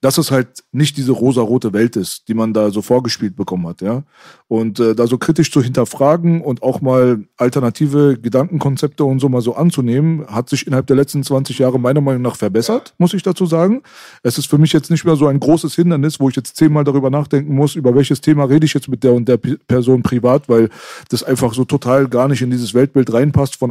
dass es halt nicht diese rosa-rote Welt ist, die man da so vorgespielt bekommen hat, ja. Und äh, da so kritisch zu hinterfragen und auch mal alternative Gedankenkonzepte und so mal so anzunehmen, hat sich innerhalb der letzten 20 Jahre meiner Meinung nach verbessert, muss ich dazu sagen. Es ist für mich jetzt nicht mehr so ein großes Hindernis, wo ich jetzt zehnmal darüber nachdenken muss, über welches Thema rede ich jetzt mit der und der P Person privat, weil das einfach so total gar nicht in dieses Weltbild reinpasst von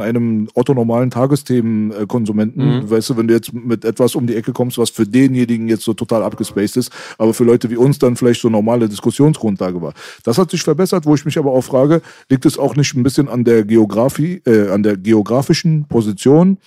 einem otto-normalen Tagesthemenkonsumenten. Weißt du, wenn du jetzt mit etwas um die Ecke kommst, was für denjenigen jetzt so total abgespaced ist, aber für Leute wie uns dann vielleicht so normale Diskussionsgrundlage war. Das hat sich verbessert, wo ich mich aber auch frage, liegt es auch nicht ein bisschen an der Geografie, äh, an der geografischen Position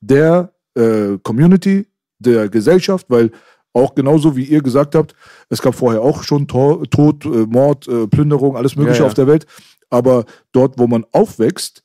der äh, Community, der Gesellschaft, weil auch genauso wie ihr gesagt habt, es gab vorher auch schon Tor, Tod, äh, Mord, äh, Plünderung, alles Mögliche Ja, ja. auf der Welt. Aber dort, wo man aufwächst,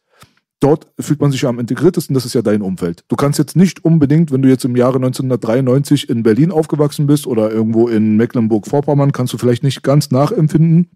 dort fühlt man sich ja am integriertesten, das ist ja dein Umfeld. Du kannst jetzt nicht unbedingt, wenn du jetzt im Jahre 1993 in Berlin aufgewachsen bist oder irgendwo in Mecklenburg-Vorpommern, kannst du vielleicht nicht ganz nachempfinden,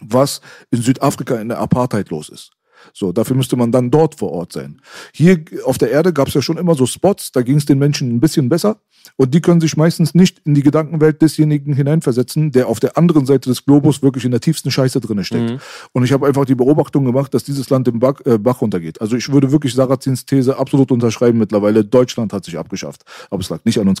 was in Südafrika in der Apartheid los ist. So, dafür müsste man dann dort vor Ort sein. Hier auf der Erde gab es ja schon immer so Spots, da ging es den Menschen ein bisschen besser. Und die können sich meistens nicht in die Gedankenwelt desjenigen hineinversetzen, der auf der anderen Seite des Globus wirklich in der tiefsten Scheiße drin steckt. Mhm. Und ich habe einfach die Beobachtung gemacht, dass dieses Land im Bach, äh, Bach runtergeht. Also ich würde wirklich Sarrazins These absolut unterschreiben mittlerweile. Deutschland hat sich abgeschafft. Aber es lag nicht an uns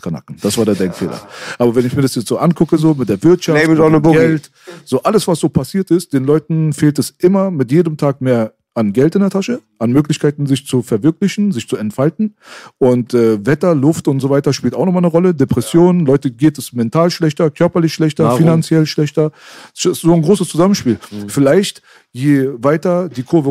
Kanaken. Das war der Denkfehler. Aber wenn ich mir das jetzt so angucke, so mit der Wirtschaft, mit dem. Geld, so alles, was so passiert ist, den Leuten fehlt es immer mit jedem Tag mehr an Geld in der Tasche, an Möglichkeiten, sich zu verwirklichen, sich zu entfalten. Und äh, Wetter, Luft und so weiter spielt auch nochmal eine Rolle. Depressionen, Leute geht es mental schlechter, körperlich schlechter, Nahrung. finanziell schlechter. So ein großes Zusammenspiel. Vielleicht, je weiter die Kurve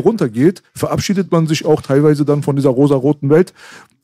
runtergeht, verabschiedet man sich auch teilweise dann von dieser rosa-roten Welt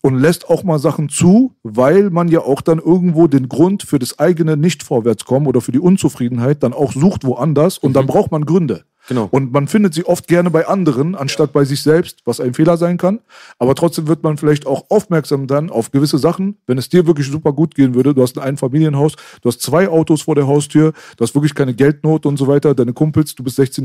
und lässt auch mal Sachen zu, weil man ja auch dann irgendwo den Grund für das eigene Nicht-Vorwärtskommen oder für die Unzufriedenheit dann auch sucht woanders und dann braucht man Gründe. Genau. Und man findet sie oft gerne bei anderen, anstatt bei sich selbst, was ein Fehler sein kann. Aber trotzdem wird man vielleicht auch aufmerksam dann auf gewisse Sachen, wenn es dir wirklich super gut gehen würde. Du hast ein Einfamilienhaus, du hast zwei Autos vor der Haustür, du hast wirklich keine Geldnot und so weiter. Deine Kumpels, du bist 16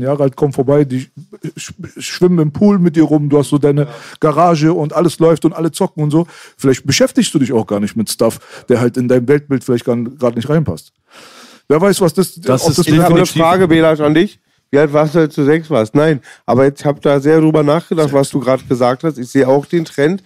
Jahre alt, komm vorbei, die sch- schwimmen im Pool mit dir rum, du hast so deine Garage und alles läuft und alle zocken und so. Vielleicht beschäftigst du dich auch gar nicht mit Stuff, der halt in dein Weltbild vielleicht gerade nicht reinpasst. Wer weiß, was das, Das ist das Ich habe eine Frage, Belasch, an dich. Wie alt warst du, als du sechs warst? Nein, aber jetzt habe da sehr drüber nachgedacht, was du gerade gesagt hast. Ich sehe auch den Trend.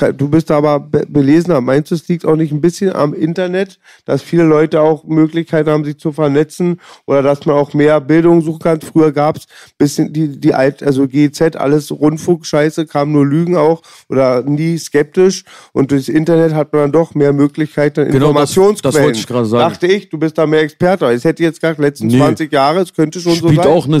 Du bist aber be belesener. Meinst du, es liegt auch nicht ein bisschen am Internet, dass viele Leute auch Möglichkeiten haben, sich zu vernetzen oder dass man auch mehr Bildung suchen kann? Früher gab es bisschen die, die alt, also GZ, alles Rundfunkscheiße, kam nur Lügen auch oder nie skeptisch. Und durchs Internet hat man dann doch mehr Möglichkeiten, Genau das- Informationsquellen. das wollte ich gerade sagen. Dachte ich, du bist da mehr Experte. Ich hätte jetzt gesagt, letzten Nee. 20 Jahre, es könnte schon so spielt sein. auch eine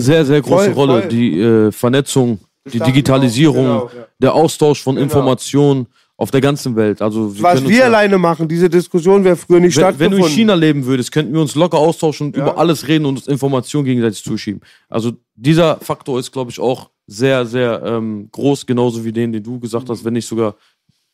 sehr, sehr große Voll, Rolle. voll. Die äh, Vernetzung, die dachte Digitalisierung, genau. der Austausch von Informationen auf der ganzen Welt. Also wir Was wir ja- alleine machen, diese Diskussion wäre früher nicht wenn, wenn stattgefunden. du in China leben würdest, könnten wir uns locker austauschen und über alles reden und uns Informationen gegenseitig zuschieben. Also dieser Faktor ist, glaube ich, auch sehr, sehr ähm, groß, genauso wie den, den du gesagt hast, wenn nicht sogar,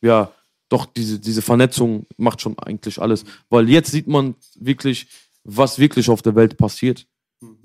ja, doch diese, diese Vernetzung macht schon eigentlich alles. Weil jetzt sieht man wirklich, was wirklich auf der Welt passiert.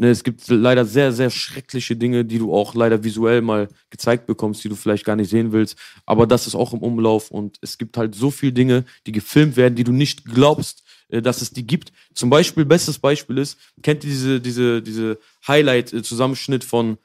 Ne, es gibt leider sehr, sehr schreckliche Dinge, die du auch leider visuell mal gezeigt bekommst, die du vielleicht gar nicht sehen willst. Aber das ist auch im Umlauf und es gibt halt so viele Dinge, die gefilmt werden, die du nicht glaubst, äh, dass es die gibt. Zum Beispiel, bestes Beispiel ist, kennt ihr diese, diese, diese Highlight-Zusammenschnitt von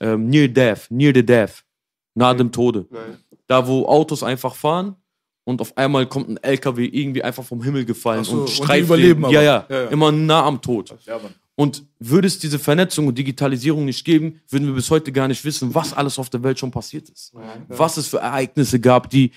ähm, Near Death, Near the Death, nahe dem Tode. Da, wo Autos einfach fahren und auf einmal kommt ein LKW irgendwie einfach vom Himmel gefallen so, und und streift überleben den. Ja, ja, Ja, ja. immer nah am Tod. Ja, Mann. Und würde es diese Vernetzung und Digitalisierung nicht geben, würden wir bis heute gar nicht wissen, was alles auf der Welt schon passiert ist. Was es für Ereignisse gab, die,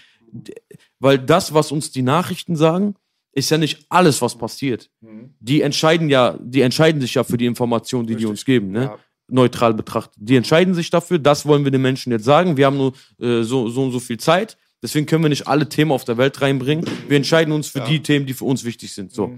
weil das, was uns die Nachrichten sagen, ist ja nicht alles, was passiert. Die entscheiden ja, die entscheiden sich ja für die Informationen, die die uns geben, ne? Neutral betrachtet. Die entscheiden sich dafür, das wollen wir den Menschen jetzt sagen. Wir haben nur äh, so, so und so viel Zeit. Deswegen können wir nicht alle Themen auf der Welt reinbringen. Wir entscheiden uns für die Themen, die für uns wichtig sind. So.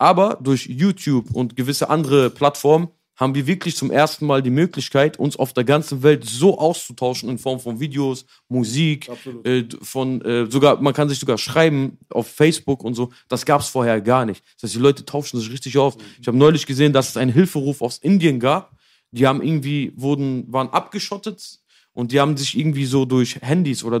Aber durch YouTube und gewisse andere Plattformen haben wir wirklich zum ersten Mal die Möglichkeit, uns auf der ganzen Welt so auszutauschen in Form von Videos, Musik, äh, von äh, sogar, man kann sich sogar schreiben auf Facebook und so. Das gab es vorher gar nicht. Das heißt, die Leute tauschen sich richtig auf. Ich habe neulich gesehen, dass es einen Hilferuf aus Indien gab. Die haben irgendwie, wurden, waren abgeschottet und die haben sich irgendwie so durch Handys oder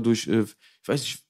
durch, äh, ich weiß nicht,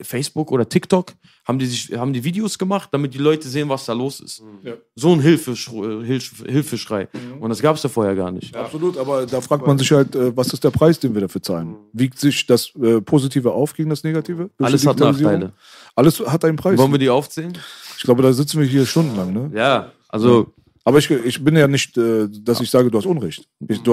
Facebook oder TikTok, haben die sich, haben die Videos gemacht, damit die Leute sehen, was da los ist. Ja. So ein Hilfeschrei, Hilf, Hilfeschrei. Und das gab es ja vorher gar nicht. Absolut, aber da fragt man sich halt, äh, was ist der Preis, den wir dafür zahlen? Wiegt sich das äh, Positive auf gegen das Negative? Alles hat? Nachteile. Alles hat einen Preis. Wollen wir die aufzählen? Ich glaube, da sitzen wir hier stundenlang, ne? Ja, also Aber ich, ich bin ja nicht, äh, dass ich sage, du hast Unrecht. Ich, du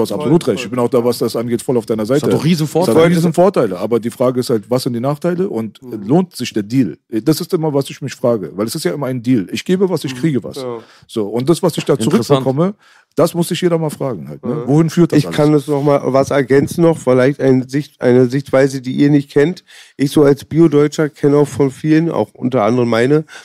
hast absolut recht. Ich bin auch da, was das angeht, voll auf deiner Seite. hat doch riesen Es hat Vorteile. riesen Vorteile. Aber die Frage ist halt, was sind die Nachteile und äh, lohnt sich der Deal? Das ist immer, was ich mich frage. Weil es ist ja immer ein Deal. Ich gebe was, ich kriege was. So. Und das, was ich da zurückbekomme, Das muss sich jeder mal fragen. Halt, ne? Wohin führt das Ich alles? kann das noch mal was ergänzen noch, vielleicht eine, Sicht, eine Sichtweise, die ihr nicht kennt. Ich so als Bio-Deutscher kenne auch von vielen, auch unter anderem meine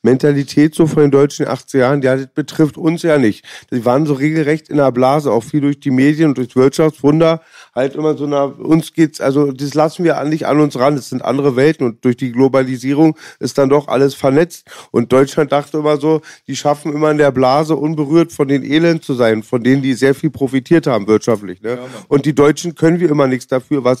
Mentalität so von den deutschen 80er Jahren, ja, das betrifft uns ja nicht. Die waren so regelrecht in der Blase, auch viel durch die Medien und durch Wirtschaftswunder. Halt immer so nach uns geht's, also das lassen wir an- nicht an uns ran. Das sind andere Welten und durch die Globalisierung ist dann doch alles vernetzt. Und Deutschland dachte immer so, die schaffen immer in der Blase unberührt von den Elend zu sein, von denen die sehr viel profitiert haben wirtschaftlich. Ne? und die Deutschen können wir immer nichts dafür, was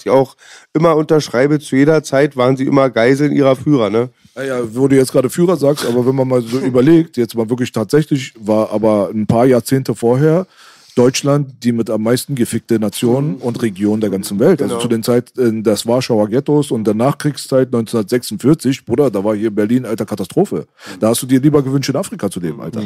ich auch immer unterschreibe. Zu jeder Zeit waren sie immer Geiseln ihrer Führer. Ne? Naja, wo du jetzt gerade Führer sagst, aber wenn man mal so überlegt, jetzt mal wirklich tatsächlich war aber ein paar Jahrzehnte vorher Deutschland die mit am meisten gefickte Nation und Region der ganzen Welt. Also zu den Zeiten des Warschauer Ghettos und der Nachkriegszeit 1946, Bruder, da war hier Berlin, alter Katastrophe. Da hast du dir lieber gewünscht, in Afrika zu leben, Alter.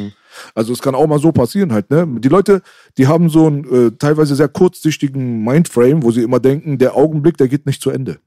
Also es kann auch mal so passieren halt, ne? Die Leute, die haben so einen äh, teilweise sehr kurzsichtigen Mindframe, wo sie immer denken, der Augenblick, der geht nicht zu Ende.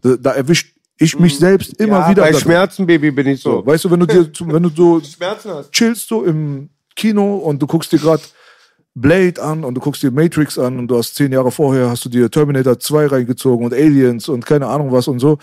Da, da erwischt ich mich selbst immer ja, wieder. Bei Schmerzen, Baby, bin ich so. so, weißt du, wenn du dir, wenn du so Schmerzen hast. chillst so im Kino und du guckst dir gerade Blade an und du guckst dir Matrix an und du hast zehn Jahre vorher hast du dir Terminator 2 reingezogen und Aliens und keine Ahnung was und so.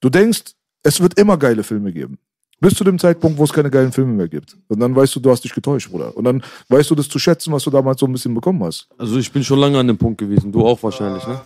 Du denkst, es wird immer geile Filme geben. Bis zu dem Zeitpunkt, wo es keine geilen Filme mehr gibt. Und dann weißt du, du hast dich getäuscht, Bruder. Und dann weißt du das zu schätzen, was du damals so ein bisschen bekommen hast. Also ich bin schon lange an dem Punkt gewesen. Du auch wahrscheinlich, ne?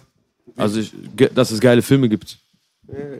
Also ich, dass es geile Filme gibt.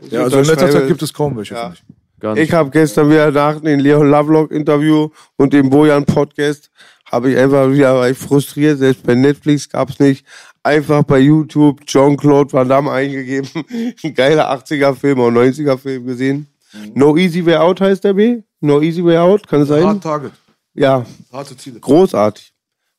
Ja, also in letzter Zeit gibt es kaum welche, Ja. finde ich. Gar nicht. Ich habe gestern wieder nach dem Leon Lovelock Interview und dem Bojan Podcast habe ich einfach wieder war ich frustriert. Selbst bei Netflix gab's nicht. Einfach bei YouTube Jean-Claude Van Damme eingegeben. Ein geiler 80er Film oder 90er Film gesehen. No Easy Way Out heißt der B. No Easy Way Out, kann es sein? Hard Target, Ja, harte Ziele. großartig.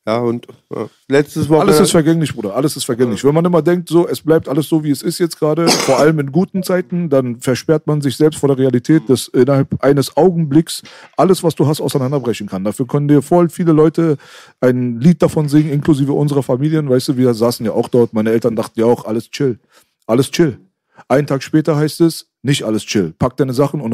Ja, und ja. letztes Wochenende. Alles ist vergänglich, Bruder. Alles ist vergänglich. Wenn man immer denkt, so, es bleibt alles so, wie es ist jetzt gerade, vor allem in guten Zeiten, dann versperrt man sich selbst vor der Realität, dass innerhalb eines Augenblicks alles, was du hast, auseinanderbrechen kann. Dafür können dir voll viele Leute ein Lied davon singen, inklusive unserer Familien. Weißt du, wir saßen ja auch dort. Meine Eltern dachten ja auch, alles chill. Alles chill. Einen Tag später heißt es, nicht alles chill. Pack deine Sachen und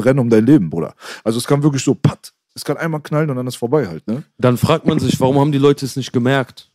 renn um dein Leben, Bruder. Also es kann wirklich so, patt. Es kann einmal knallen und dann ist vorbei halt, ne? Dann fragt man sich, warum haben die Leute es nicht gemerkt?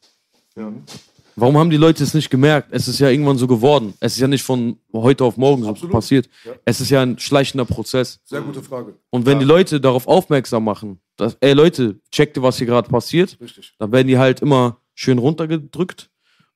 Warum haben die Leute es nicht gemerkt? Es ist ja irgendwann so geworden. Es ist ja nicht von heute auf morgen so passiert. Es ist ja ein schleichender Prozess. Sehr gute Frage. Und wenn die Leute darauf aufmerksam machen, dass, ey Leute, checkt ihr, was hier gerade passiert, Richtig. dann werden die halt immer schön runtergedrückt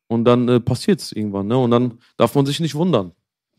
und dann äh, passiert es irgendwann. Ne? Und dann darf man sich nicht wundern.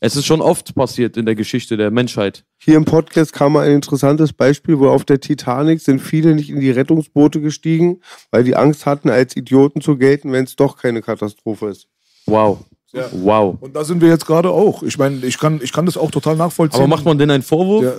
Es ist schon oft passiert in der Geschichte der Menschheit. Hier im Podcast kam mal ein interessantes Beispiel, wo auf der Titanic sind viele nicht in die Rettungsboote gestiegen, weil die Angst hatten, als Idioten zu gelten, wenn es doch keine Katastrophe ist. Wow. Ja. Wow. Und da sind wir jetzt gerade auch. Ich meine, ich kann, ich kann das auch total nachvollziehen. Aber macht man denn einen Vorwurf? Ja,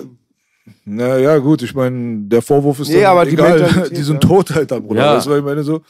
na ja, gut, ich meine, der Vorwurf ist Nee, dann aber die egal. Mentalität, die sind ja. tot halt dann, Bruder. Ja. Weißt du, was ich meine so?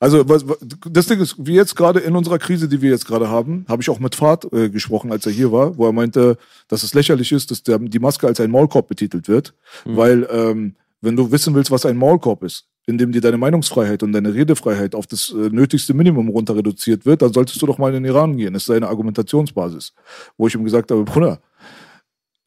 Also, was, was, das Ding ist, wie jetzt gerade in unserer Krise, die wir jetzt gerade haben, habe ich auch mit Fahrt äh, gesprochen, als er hier war, wo er meinte, dass es lächerlich ist, dass der, die Maske als ein Maulkorb betitelt wird. Weil, ähm, wenn du wissen willst, was ein Maulkorb ist, in dem dir deine Meinungsfreiheit und deine Redefreiheit auf das äh, nötigste Minimum runter reduziert wird, dann solltest du doch mal in den Iran gehen. Das ist seine Argumentationsbasis. Wo ich ihm gesagt habe, Bruder,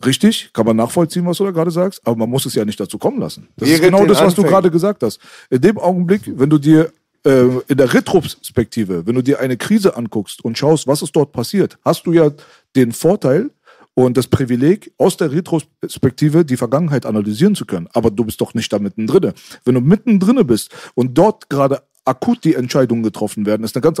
Richtig, kann man nachvollziehen, was du da gerade sagst, aber man muss es ja nicht dazu kommen lassen. Das ist Während genau das, was du Anfängen. gerade gesagt hast. In dem Augenblick, wenn du dir äh, in der Retrospektive, wenn du dir eine Krise anguckst und schaust, was ist dort passiert, hast du ja den Vorteil und das Privileg, aus der Retrospektive die Vergangenheit analysieren zu können. Aber du bist doch nicht da mittendrin. Wenn du mittendrin bist und dort gerade akut die Entscheidungen getroffen werden, ist eine ganz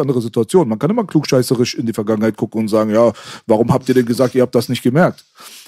andere Situation. Man kann immer klugscheißerisch in die Vergangenheit gucken und sagen, ja, warum habt ihr denn gesagt, ihr habt das nicht gemerkt?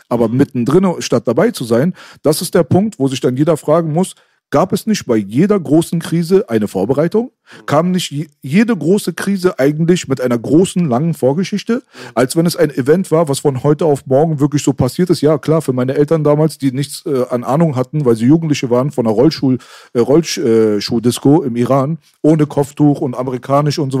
Aber mittendrin statt dabei zu sein, das ist der Punkt, wo sich dann jeder fragen muss, gab es nicht bei jeder großen Krise eine Vorbereitung? Kam nicht je- jede große Krise eigentlich mit einer großen, langen Vorgeschichte? Als wenn es ein Event war, was von heute auf morgen wirklich so passiert ist? Ja, klar, für meine Eltern damals, die nichts äh, an Ahnung hatten, weil sie Jugendliche waren von einer Rollschul, äh, Rollschuhdisco im Iran, ohne Kopftuch und amerikanisch und so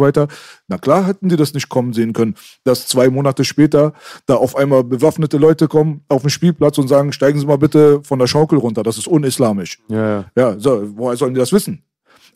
weiter. Na klar hätten die das nicht kommen sehen können, dass zwei Monate später da auf einmal bewaffnete Leute kommen auf den Spielplatz und sagen, steigen Sie mal bitte von der Schaukel runter, das ist unislamisch. Ja, ja. Ja, so, woher sollen die das wissen?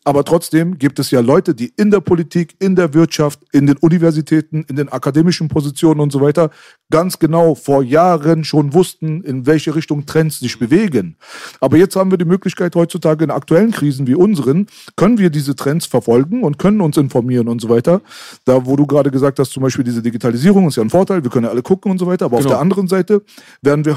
Aber trotzdem gibt es ja Leute, die in der Politik, in der Wirtschaft, in den Universitäten, in den akademischen Positionen und so weiter ganz genau vor Jahren schon wussten, in welche Richtung Trends sich bewegen. Aber jetzt haben wir die Möglichkeit heutzutage in aktuellen Krisen wie unseren, können wir diese Trends verfolgen und können uns informieren und so weiter. Da, wo du gerade gesagt hast, zum Beispiel diese Digitalisierung ist ja ein Vorteil, wir können ja alle gucken und so weiter. Aber Genau. auf der anderen Seite werden wir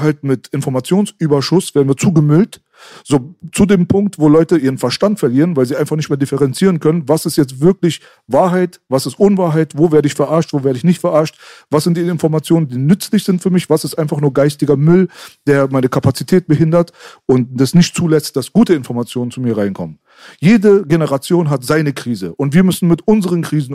halt mit Informationsüberschuss, werden wir zugemüllt so zu dem Punkt, wo Leute ihren Verstand verlieren, weil sie einfach nicht mehr differenzieren können, was ist jetzt wirklich Wahrheit, was ist Unwahrheit, wo werde ich verarscht, wo werde ich nicht verarscht, was sind die Informationen, die nützlich sind für mich, was ist einfach nur geistiger Müll, der meine Kapazität behindert und das nicht zulässt, dass gute Informationen zu mir reinkommen. Jede Generation hat seine Krise und wir müssen mit unseren Krisen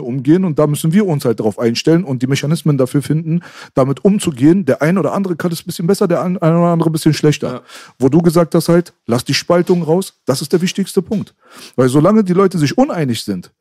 umgehen und da müssen wir uns halt darauf einstellen und die Mechanismen dafür finden, damit umzugehen. Der ein oder andere kann es ein bisschen besser, der ein oder andere ein bisschen schlechter. Wo du gesagt hast halt, lass die Spaltung raus, das ist der wichtigste Punkt. Weil solange die Leute sich uneinig sind,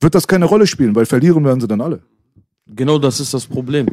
wird das keine Rolle spielen, weil verlieren werden sie dann alle. Genau das ist das Problem.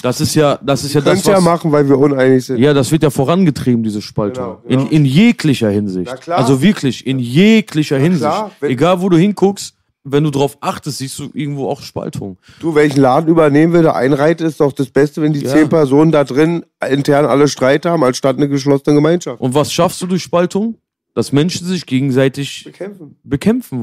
Das ist ja, das ist ja das, ja was, machen, weil wir uneinig sind. Ja, das wird ja vorangetrieben, diese Spaltung. Genau, genau. In, in jeglicher Hinsicht. Na klar. Also wirklich, in jeglicher Hinsicht. klar, Egal, wo du hinguckst, wenn du drauf achtest, siehst du irgendwo auch Spaltung. Du, welchen Laden übernehmen will, der einreiht, ist doch das Beste, wenn die Ja. zehn Personen da drin intern alle Streit haben, anstatt eine geschlossene Gemeinschaft. Und was schaffst du durch Spaltung? Dass Menschen sich gegenseitig Bekämpfen. bekämpfen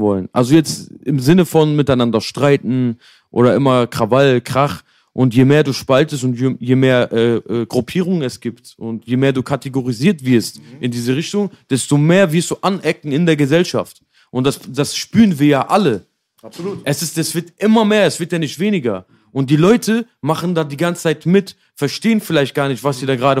wollen. Also jetzt im Sinne von miteinander streiten oder immer Krawall, Krach. Und je mehr du spaltest und je, je mehr äh, äh, Gruppierungen es gibt und je mehr du kategorisiert wirst in diese Richtung, desto mehr wirst du anecken in der Gesellschaft. Und das, das spüren wir ja alle. Absolut. Es ist, es wird immer mehr, es wird ja nicht weniger. Und die Leute machen da die ganze Zeit mit, verstehen vielleicht gar nicht, was sie da gerade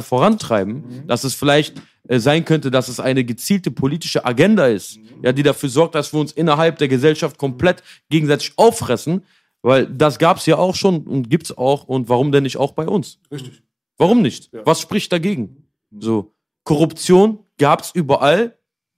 vorantreiben. Dass es vielleicht äh, sein könnte, dass es eine gezielte politische Agenda ist, ja, die dafür sorgt, dass wir uns innerhalb der Gesellschaft komplett gegenseitig auffressen. Weil das gab es ja auch schon und gibt es auch. Und warum denn nicht auch bei uns? Richtig. Warum nicht? Was spricht dagegen? So, Korruption gab es überall,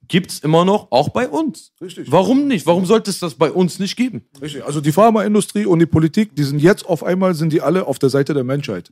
gibt es immer noch, auch bei uns. Richtig. Warum nicht? Warum sollte es das bei uns nicht geben? Richtig. Also die Pharmaindustrie und die Politik, die sind jetzt auf einmal sind die alle auf der Seite der Menschheit.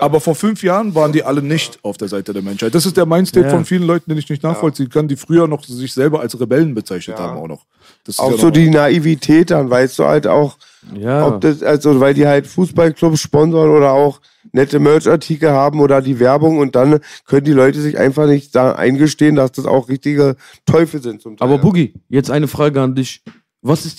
Aber vor fünf Jahren waren die alle nicht auf der Seite der Menschheit. Das ist der Mindstate Ja. von vielen Leuten, den ich nicht nachvollziehen kann, die früher noch sich selber als Rebellen bezeichnet haben auch noch. Das ist Auch ja so noch- die Naivität dann, weißt du halt auch, Ja. ob das, also weil die halt Fußballclubs sponsern oder auch nette Merchartikel haben oder die Werbung und dann können die Leute sich einfach nicht da eingestehen, dass das auch richtige Teufel sind zum Teil. Aber Boogie, jetzt eine Frage an dich. Was ist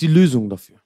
die Lösung dafür?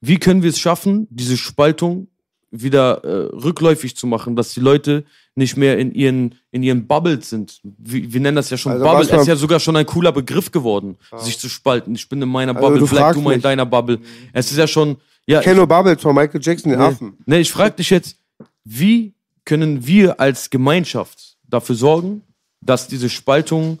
Wie können wir es schaffen, diese Spaltung wieder äh, rückläufig zu machen, dass die Leute nicht mehr in ihren, in ihren Bubbles sind? Wir, wir nennen das ja schon Also Bubble. Es ist ja sogar schon ein cooler Begriff geworden, sich zu spalten. Ich bin in meiner Also Bubble, du vielleicht du mal in deiner Bubble. Es ist ja schon. Ja, ich kenne nur Bubbles von Michael Jackson, den Affen. Ne, ich frage dich jetzt, wie können wir als Gemeinschaft dafür sorgen, dass diese Spaltung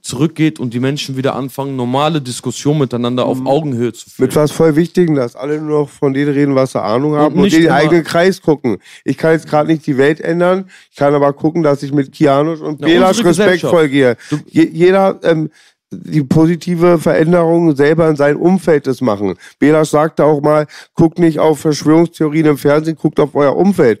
zurückgeht und die Menschen wieder anfangen, normale Diskussionen miteinander auf Augenhöhe zu führen? Mit was voll Wichtigem, dass alle nur noch von denen reden, was sie Ahnung haben und, in den eigenen Kreis gucken. Ich kann jetzt gerade nicht die Welt ändern, ich kann aber gucken, dass ich mit Kianusch und Belasch respektvoll gehe. Je, jeder ähm, die positive Veränderung selber in seinem Umfeld das machen. Belasch sagte auch mal, guckt nicht auf Verschwörungstheorien im Fernsehen, guckt auf euer Umfeld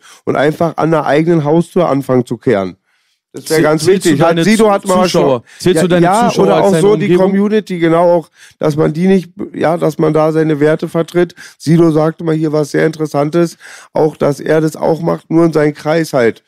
und einfach an der eigenen Haustür anfangen zu kehren. Das wäre ganz wichtig. Hat Sido hat mal Zuschauer? schon, ja, deine ja, Zuschauer oder auch so die Umgebung? Community, genau auch, dass man die nicht, ja, dass man da seine Werte vertritt. Sido sagte mal hier was sehr Interessantes, auch, dass er das auch macht, nur in seinem Kreis halt.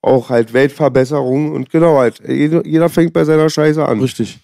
Auch halt Weltverbesserung und genau halt. Jeder, jeder fängt bei seiner Scheiße an. Richtig.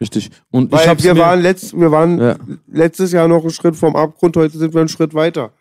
Richtig. Und ich Weil wir waren, letzt, wir waren Ja. letztes Jahr noch einen Schritt vom Abgrund, heute sind wir einen Schritt weiter.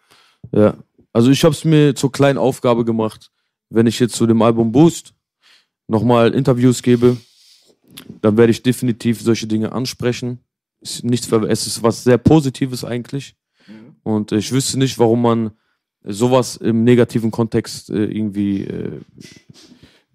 Ja. Also ich habe es mir zur kleinen Aufgabe gemacht, wenn ich jetzt zu dem Album Boost nochmal Interviews gebe, dann werde ich definitiv solche Dinge ansprechen. Ist nichts, es ist was sehr Positives eigentlich. Und ich wüsste nicht, warum man sowas im negativen Kontext äh, irgendwie äh,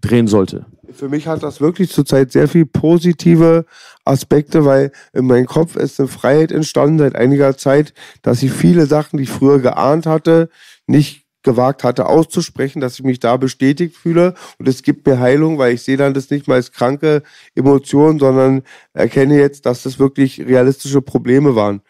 drehen sollte. Für mich hat das wirklich zurzeit sehr viel positive Aspekte, weil in meinem Kopf ist eine Freiheit entstanden seit einiger Zeit, dass ich viele Sachen, die ich früher geahnt hatte, nicht gewagt hatte auszusprechen, dass ich mich da bestätigt fühle und es gibt mir Heilung, weil ich sehe dann das nicht mal als kranke Emotion, sondern erkenne jetzt, dass das wirklich realistische Probleme waren.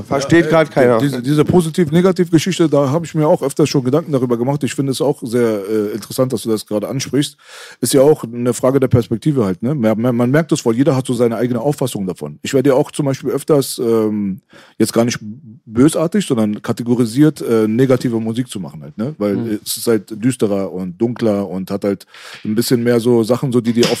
Versteht gerade keiner. Diese, diese positiv-negativ-Geschichte, da habe ich mir auch öfter schon Gedanken darüber gemacht. Ich finde es auch sehr äh, interessant, dass du das gerade ansprichst. Ist ja auch eine Frage der Perspektive halt. Ne? Man, man merkt das wohl, jeder hat so seine eigene Auffassung davon. Ich werde ja auch zum Beispiel öfters, ähm, jetzt gar nicht bösartig, sondern kategorisiert äh, negative Musik zu machen halt. Ne? Weil Mhm. es ist halt düsterer und dunkler und hat halt ein bisschen mehr so Sachen, so die dir auf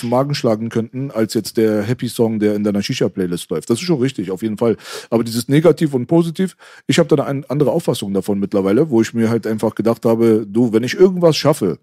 den Magen schlagen könnten, als jetzt der Happy-Song, der in deiner Shisha-Playlist läuft. Das ist schon richtig, auf jeden Fall. Aber dieses Negativ und Positiv, ich habe da eine andere Auffassung davon mittlerweile, wo ich mir halt einfach gedacht habe, du, wenn ich irgendwas schaffe,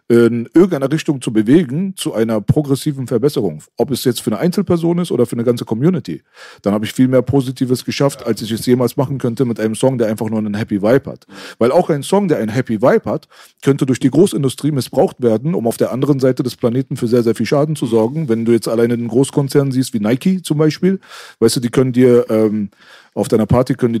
in irgendeiner Richtung zu bewegen zu einer progressiven Verbesserung. Ob es jetzt für eine Einzelperson ist oder für eine ganze Community. Dann habe ich viel mehr Positives geschafft, als ich es jemals machen könnte mit einem Song, der einfach nur einen Happy Vibe hat. Weil auch ein Song, der einen Happy Vibe hat, könnte durch die Großindustrie missbraucht werden, um auf der anderen Seite des Planeten für sehr, sehr viel Schaden zu sorgen. Wenn du jetzt alleine einen Großkonzern siehst, wie Nike zum Beispiel, weißt du, die können dir ähm, auf deiner Party können die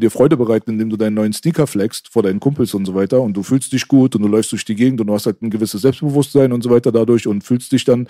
dir Freude bereiten, indem du deinen neuen Sneaker flexst vor deinen Kumpels und so weiter. Und du fühlst dich gut und du läufst durch die Gegend und du hast halt ein gewisses Selbstbewusstsein und so weiter dadurch und fühlst dich dann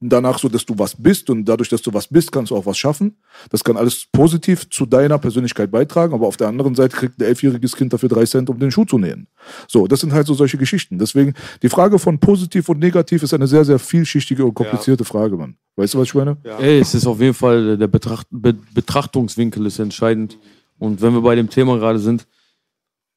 danach so, dass du was bist und dadurch, dass du was bist, kannst du auch was schaffen. Das kann alles positiv zu deiner Persönlichkeit beitragen, aber auf der anderen Seite kriegt ein elfjähriges Kind dafür drei Cent, um den Schuh zu nähen. So, das sind halt so solche Geschichten. Deswegen, die Frage von positiv und negativ ist eine sehr, sehr vielschichtige und komplizierte Frage, Mann. Weißt du, was ich meine? Ey, es ist auf jeden Fall, der Betracht, Be Betrachtungswinkel ist entscheidend. Und wenn wir bei dem Thema gerade sind,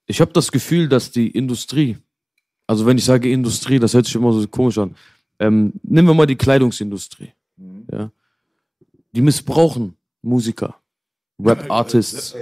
ich habe das Gefühl, dass die Industrie, also wenn ich sage Industrie, das hört sich immer so komisch an. Ähm, nehmen wir mal die Kleidungsindustrie. Ja. Die missbrauchen Musiker, Rap-Artists.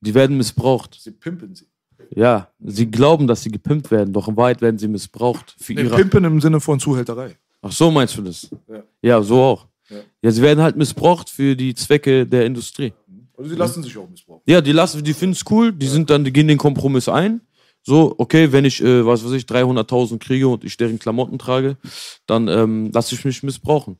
Die werden missbraucht. Sie pimpen sie. Ja, sie glauben, dass sie gepimpt werden, doch in Wahrheit werden sie missbraucht für Nee, ihre. pimpen im Sinne von Zuhälterei. Ach so meinst du das? Ja. Ja, so auch. Ja. Ja, sie werden halt missbraucht für die Zwecke der Industrie. Also sie lassen sich auch missbrauchen. Ja, die lassen, die finden es cool, die sind dann, die gehen den Kompromiss ein. So, okay, wenn ich, äh, was weiß ich, 300.000 kriege und ich deren Klamotten trage, dann ähm, lasse ich mich missbrauchen.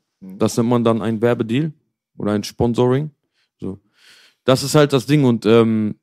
Das nennt man dann ein Werbedeal oder ein Sponsoring. So, das ist halt das Ding und ähm,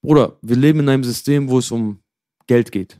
Bruder, wir leben in einem System, wo es um Geld geht.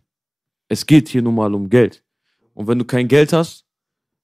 Es geht hier nun mal um Geld. Und wenn du kein Geld hast,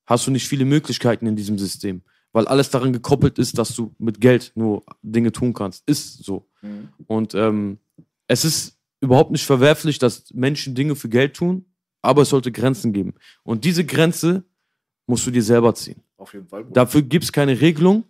hast du nicht viele Möglichkeiten in diesem System, weil alles daran gekoppelt ist, dass du mit Geld nur Dinge tun kannst. Ist so. Und ähm, es ist überhaupt nicht verwerflich, dass Menschen Dinge für Geld tun, aber es sollte Grenzen geben. Und diese Grenze musst du dir selber ziehen. Auf jeden Fall. Dafür gibt es keine Regelung.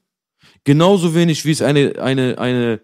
Genauso wenig, wie es eine, eine, eine,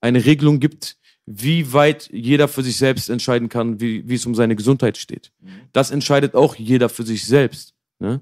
eine Regelung gibt, wie weit jeder für sich selbst entscheiden kann, wie, wie es um seine Gesundheit steht. Das entscheidet auch jeder für sich selbst. Ne?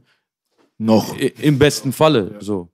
Noch. I- Im besten Falle. So.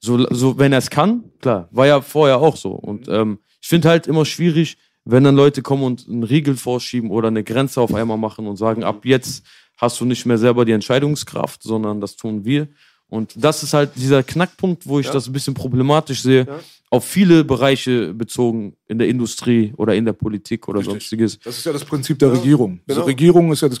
So, so, wenn er es kann, klar. War ja vorher auch so. Und ähm, ich finde halt immer schwierig, wenn dann Leute kommen und einen Riegel vorschieben oder eine Grenze auf einmal machen und sagen, ab jetzt hast du nicht mehr selber die Entscheidungskraft, sondern das tun wir. Und das ist halt dieser Knackpunkt, wo ich das ein bisschen problematisch sehe, auf viele Bereiche bezogen in der Industrie oder in der Politik oder Richtig. sonstiges. Das ist ja das Prinzip der Regierung. genau. Die Regierung ist ja das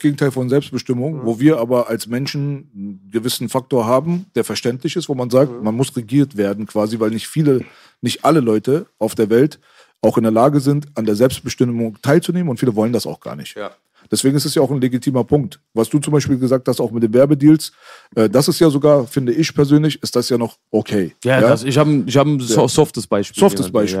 Gegenteil von Selbstbestimmung, wo wir aber als Menschen einen gewissen Faktor haben, der verständlich ist, wo man sagt, man muss regiert werden quasi, weil nicht viele, nicht alle Leute auf der Welt auch in der Lage sind, an der Selbstbestimmung teilzunehmen und viele wollen das auch gar nicht. Ja. Deswegen ist es ja auch ein legitimer Punkt. Was du zum Beispiel gesagt hast, auch mit den Werbedeals, äh, das ist ja sogar, finde ich persönlich, ist das ja noch okay. Ja, Das, ich habe ich hab ein so, softes Beispiel. Softes. Beispiel,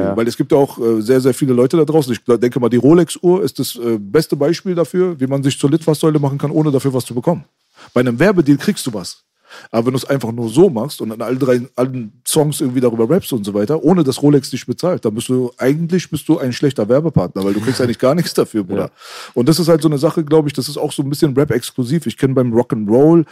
Ja, ja. weil es gibt ja auch äh, sehr, sehr viele Leute da draußen. Ich denke mal, die Rolex-Uhr ist das äh, beste Beispiel dafür, wie man sich zur Litfaßsäule machen kann, ohne dafür was zu bekommen. Bei einem Werbedeal kriegst du was. Aber wenn du es einfach nur so machst und an allen drei allen Songs irgendwie darüber rappst und so weiter, ohne dass Rolex dich bezahlt, dann bist du eigentlich bist du ein schlechter Werbepartner, weil du kriegst eigentlich gar nichts dafür, Bruder. Und das ist halt so eine Sache, glaube ich, das ist auch so ein bisschen Rap-exklusiv. Ich kenne beim Rock'n'Roll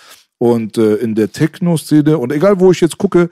und äh, in der Techno-Szene und egal wo ich jetzt gucke,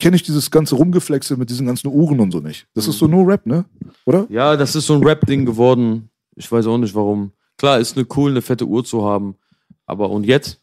kenne ich dieses ganze Rumgeflexe mit diesen ganzen Uhren und so nicht. Das ist so nur Rap, ne? Oder? Ja, das ist so ein Rap-Ding geworden. Ich weiß auch nicht warum. Klar, ist eine cool, eine fette Uhr zu haben. Aber und jetzt?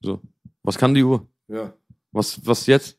So. Was kann die Uhr? Ja. Was, was jetzt?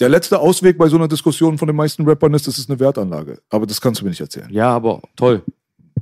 Der letzte Ausweg bei so einer Diskussion von den meisten Rappern ist, das ist eine Wertanlage. Aber das kannst du mir nicht erzählen. Ja, aber toll.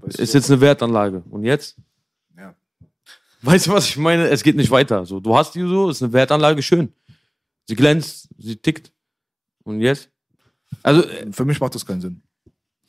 Weißt Ist jetzt eine Wertanlage. Und jetzt? Ja. Weißt du, was ich meine? Es geht nicht weiter. So, du hast die so, ist eine Wertanlage, schön. Sie glänzt, sie tickt. Und jetzt? Also, äh, Für mich macht das keinen Sinn.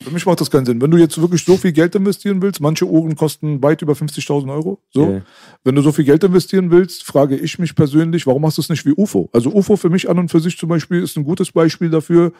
Für mich macht das keinen Sinn. Wenn du jetzt wirklich so viel Geld investieren willst, manche Uhren kosten weit über 50.000 Euro. So. Okay. Wenn du so viel Geld investieren willst, frage ich mich persönlich, warum machst du es nicht wie UFO? Also UFO für mich an und für sich zum Beispiel ist ein gutes Beispiel dafür.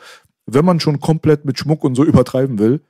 wenn man schon komplett mit Schmuck und so übertreiben will,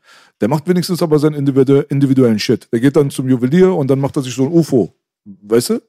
der macht wenigstens aber seinen individu individuellen Shit. Der geht dann zum Juwelier und dann macht er sich so ein UFO. Weißt du?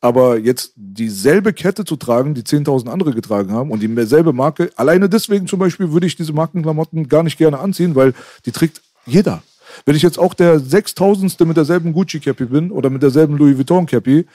Aber jetzt dieselbe Kette zu tragen, die 10.000 andere getragen haben und dieselbe Marke, alleine deswegen zum Beispiel würde ich diese Markenklamotten gar nicht gerne anziehen, weil die trägt jeder. Wenn ich jetzt auch der 6000. mit derselben Gucci-Cappy bin oder mit derselben Louis Vuitton-Cappy,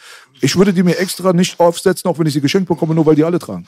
ich würde die mir extra nicht aufsetzen, auch wenn ich sie geschenkt bekomme, nur weil die alle tragen.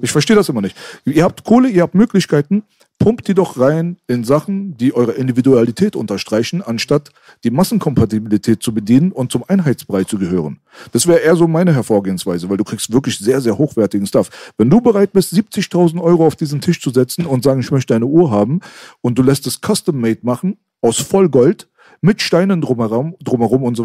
Ich verstehe das immer nicht. Ihr habt Kohle, ihr habt Möglichkeiten, pumpt die doch rein in Sachen, die eure Individualität unterstreichen, anstatt die Massenkompatibilität zu bedienen und zum Einheitsbrei zu gehören. Das wäre eher so meine Hervorgehensweise, weil du kriegst wirklich sehr, sehr hochwertigen Stuff. Wenn du bereit bist, 70.000 Euro auf diesen Tisch zu setzen und sagen, ich möchte eine Uhr haben und du lässt es custom-made machen aus Vollgold, mit Steinen drumherum, drumherum und so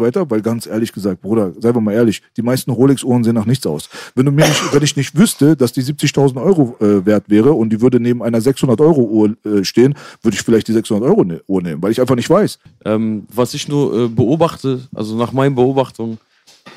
weiter, weil ganz ehrlich gesagt, Bruder, seien wir mal ehrlich, die meisten Rolex-Uhren sehen nach nichts aus. Wenn du mir nicht, wenn ich nicht wüsste, dass die 70.000 Euro äh, wert wäre und die würde neben einer 600 Euro Uhr äh, stehen, würde ich vielleicht die 600 Euro ne Uhr nehmen, weil ich einfach nicht weiß. Ähm, was ich nur äh, beobachte, also nach meinen Beobachtungen,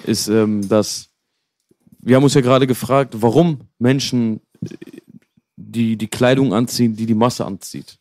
ist, ähm, dass wir haben uns ja gerade gefragt, warum Menschen äh, die, die Kleidung anziehen, die die Masse anzieht.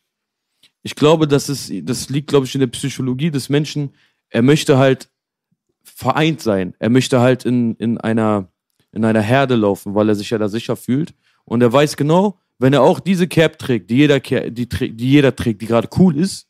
Ich glaube, das, ist, das liegt, glaube ich, in der Psychologie des Menschen. Er möchte halt vereint sein. Er möchte halt in, in, einer, in einer Herde laufen, weil er sich ja da sicher fühlt. Und er weiß genau, wenn er auch diese Cap trägt, die jeder, die, die jeder trägt, die gerade cool ist,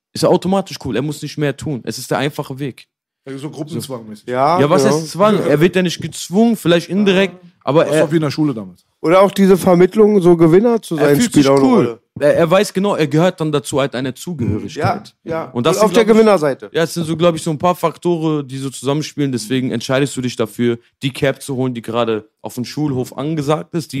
ist er automatisch cool. Er muss nicht mehr tun. Es ist der einfache Weg. So Gruppenzwangmäßig. Ja, Ja, was genau. heißt Zwang? Er wird ja nicht gezwungen, vielleicht indirekt, aber Das war er, wie in der Schule damals. Oder auch diese Vermittlung, so Gewinner zu er sein, fühlt sich cool. Rolle. Er, er weiß genau, er gehört dann dazu halt eine Ja, Zugehörigkeit. ja. Und das sind, auf der glaub ich, Gewinnerseite. Ja, es sind so, glaube ich, so ein paar Faktoren, die so zusammenspielen. Deswegen entscheidest du dich dafür, die Cap zu holen, die gerade auf dem Schulhof angesagt ist, die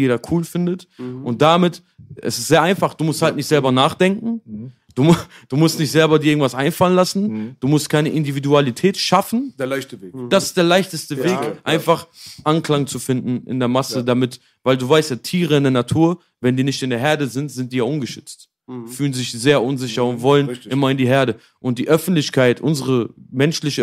jeder cool findet. Und damit, es ist sehr einfach, du musst halt nicht selber nachdenken. Du, du musst nicht selber dir irgendwas einfallen lassen. Du musst keine Individualität schaffen. Der leichte Weg. Das ist der leichteste Weg, einfach Anklang zu finden in der Masse, damit, weil du weißt ja, Tiere in der Natur, wenn die nicht in der Herde sind, sind die ja ungeschützt. Fühlen sich sehr unsicher und wollen Richtig. immer in die Herde. Und die Öffentlichkeit, unsere menschliche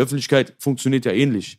Öffentlichkeit funktioniert ja ähnlich.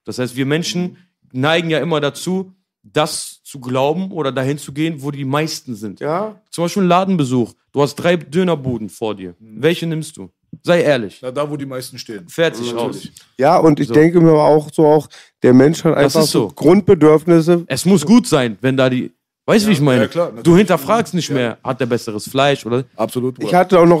Das heißt, wir Menschen neigen ja immer dazu, das zu glauben oder dahin zu gehen, wo die meisten sind. Ja, Zum Beispiel ein Ladenbesuch. Du hast drei Dönerbuden vor dir. Welche nimmst du? Sei ehrlich. Na, da, wo die meisten stehen. Fertig aus. ja, und ich denke mir aber auch so auch, der Mensch hat einfach ist so so. Grundbedürfnisse. Es muss gut sein, wenn da die. Weißt du, wie ich meine? ja, klar, du hinterfragst nicht mehr, hat der besseres Fleisch oder. Absolut. Ich hatte auch noch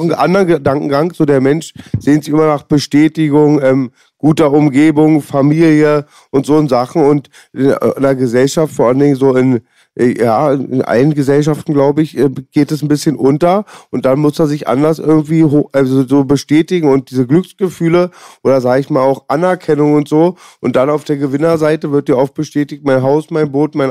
einen anderen Gedankengang, so der Mensch sehnt sich immer nach Bestätigung, ähm, guter Umgebung, Familie und so Sachen und in der Gesellschaft, vor allen Dingen so in, äh, ja, in allen Gesellschaften, glaube ich, äh, geht es ein bisschen unter und dann muss er sich anders irgendwie also so bestätigen und diese Glücksgefühle oder sage ich mal auch Anerkennung und so und dann auf der Gewinnerseite wird dir oft bestätigt, mein Haus, mein Boot, mein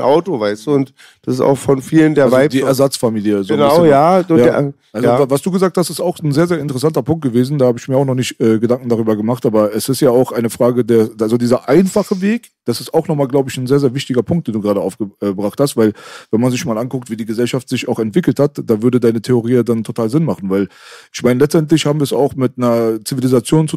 Auto, weißt du, und das ist auch von vielen der also die Ersatzfamilie. So Genau, bisschen. ja. Ja. der- also, ja. wa- was du gesagt hast, ist auch ein sehr, sehr interessanter Punkt gewesen. Da habe ich mir auch noch nicht äh, Gedanken darüber gemacht. Aber es ist ja auch eine Frage der, also dieser einfache Weg, das ist auch nochmal, glaube ich, ein sehr, sehr wichtiger Punkt, den du gerade aufgebracht hast. Weil, wenn man sich mal anguckt, wie die Gesellschaft sich auch entwickelt hat, da würde deine Theorie ja dann total Sinn machen. Weil, ich meine, letztendlich haben wir es auch mit einer Zivilisation zu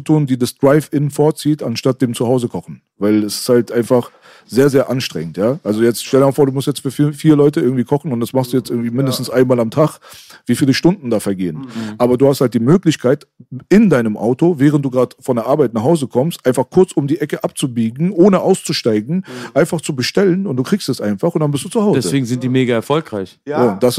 tun, die das Drive-In vorzieht, anstatt dem Zuhause kochen. Weil es ist halt einfach sehr, sehr anstrengend, ja. Also jetzt stell dir mal vor, du musst jetzt für vier, vier Leute irgendwie kochen und das machst du jetzt irgendwie mindestens einmal am Tag, wie viele Stunden da vergehen. Aber du hast halt die Möglichkeit, in deinem Auto, während du gerade von der Arbeit nach Hause kommst, einfach kurz um die Ecke abzubiegen, ohne auszusteigen, einfach zu bestellen und du kriegst es einfach und dann bist du zu Hause. Deswegen sind die mega erfolgreich. Ja. das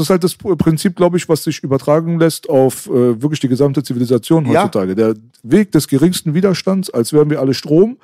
ist halt das Prinzip, glaube ich, was sich übertragen lässt auf äh, wirklich die gesamte Zivilisation Ja. heutzutage. Der Weg des geringsten Widerstands, als wären wir alle Strom.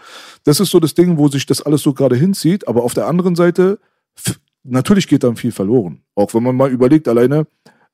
Das ist so das Ding, wo sich das alles so gerade hinzieht. Aber auf der anderen Seite, natürlich geht dann viel verloren. Auch wenn man mal überlegt, alleine,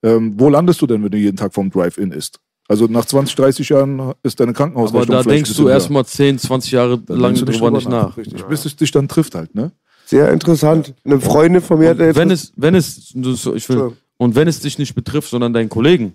ähm, wo landest du denn, wenn du jeden Tag vom Drive-In isst? Also nach 20, 30 Jahren ist deine Aber Krankenhausrechnung da vielleicht ein denkst du erstmal 10, 20 Jahre Da lang du drüber nicht nach. Richtig. Bis es dich dann trifft halt, ne? Sehr interessant. Eine Freundin von mir hat Und wenn es, wenn es, ich will, und wenn es dich nicht betrifft, sondern deinen Kollegen,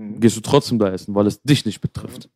Mhm. gehst du trotzdem da essen, weil es dich nicht betrifft.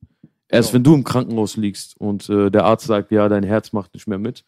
Erst wenn du im Krankenhaus liegst und äh, der Arzt sagt, ja, dein Herz macht nicht mehr mit,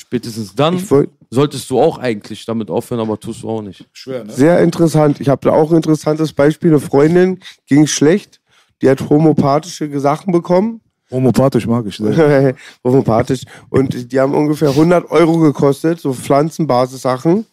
spätestens dann wollt- solltest du auch eigentlich damit aufhören, aber tust du auch nicht. Schwer, ne? sehr interessant. Ich habe da auch ein interessantes Beispiel. Eine Freundin ging schlecht. Die hat homopathische Sachen bekommen. Homopathisch mag ich. Sehr. homopathisch. Und die haben ungefähr 100 Euro gekostet, so Pflanzenbasis-Sachen.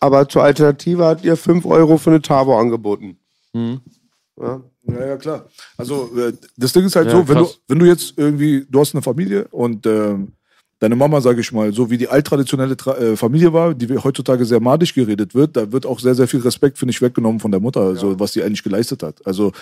aber zur Alternative hat ihr 5 Euro für eine Tavo angeboten. Ja. Ja, ja, klar. Also äh, das Ding ist halt Ja, so, wenn du, wenn du jetzt irgendwie, du hast eine Familie und ähm, deine Mama, sage ich mal, so wie die alttraditionelle Tra äh, Familie war, die heutzutage sehr madig geredet wird, da wird auch sehr, sehr viel Respekt, finde ich, weggenommen von der Mutter, also was sie eigentlich geleistet hat. Also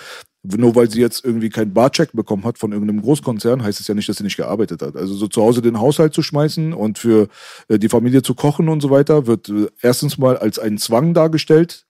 nur weil sie jetzt irgendwie keinen Barcheck bekommen hat von irgendeinem Großkonzern, heißt es ja nicht, dass sie nicht gearbeitet hat. Also so zu Hause den Haushalt zu schmeißen und für äh, die Familie zu kochen und so weiter, wird äh, erstens mal als ein Zwang dargestellt,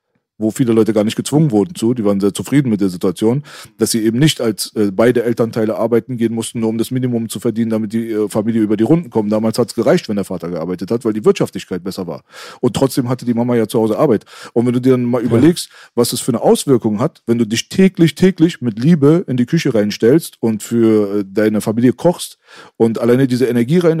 wo viele Leute gar nicht gezwungen wurden zu, die waren sehr zufrieden mit der Situation, dass sie eben nicht als äh, beide Elternteile arbeiten gehen mussten, nur um das Minimum zu verdienen, damit die äh, Familie über die Runden kommt. Damals hat es gereicht, wenn der Vater gearbeitet hat, weil die Wirtschaftlichkeit besser war. Und trotzdem hatte die Mama ja zu Hause Arbeit. Und wenn du dir dann mal überlegst, was das für eine Auswirkung hat, wenn du dich täglich, täglich mit Liebe in die Küche reinstellst und für äh, deine Familie kochst und alleine diese Energie rein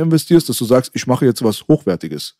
investierst, dass du sagst, ich mache jetzt was Hochwertiges.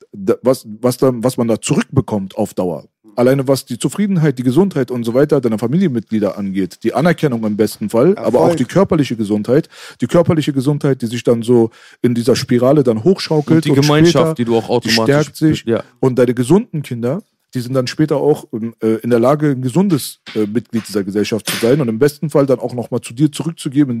Da, was, was, dann, was man da zurückbekommt auf Dauer. Alleine was die Zufriedenheit, die Gesundheit und so weiter deiner Familienmitglieder angeht, die Anerkennung im besten Fall, aber auch Erfolg. die körperliche Gesundheit, die körperliche Gesundheit, die sich dann so in dieser Spirale dann hochschaukelt Und die Gemeinschaft, später, die du auch die automatisch- stärkt sich ja. und deine gesunden Kinder, die sind dann später auch äh, in der Lage, ein gesundes äh, Mitglied dieser Gesellschaft zu sein und im besten Fall dann auch nochmal zu dir zurückzugeben, in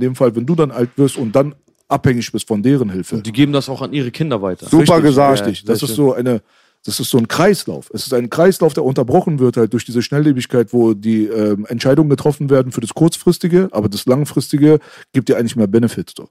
dem Fall, wenn du dann alt wirst und dann abhängig bist von deren Hilfe. Und die geben das auch an ihre Kinder weiter. Super Richtig, gesagt. Richtig. Ja, Das ist so eine, das ist so ein Kreislauf. Es ist ein Kreislauf, der unterbrochen wird halt durch diese Schnelllebigkeit, wo die ähm, Entscheidungen getroffen werden für das Kurzfristige, aber das Langfristige gibt dir eigentlich mehr Benefits. So.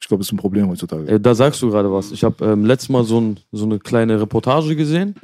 Ich glaube, das ist ein Problem heutzutage. Äh, Da sagst du gerade was. Ich habe ähm, letztes Mal so, ein, so eine kleine Reportage gesehen.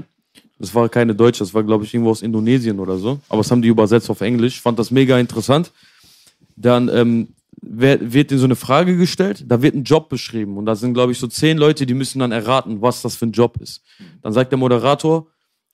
Das war keine deutsche, das war, glaube ich, irgendwo aus Indonesien oder so. Aber das haben die übersetzt auf Englisch. Fand das mega interessant. Dann ähm, wird dir so eine Frage gestellt, da wird ein Job beschrieben. Und da sind, glaube ich, so zehn Leute, die müssen dann erraten, was das für ein Job ist. Dann sagt der Moderator,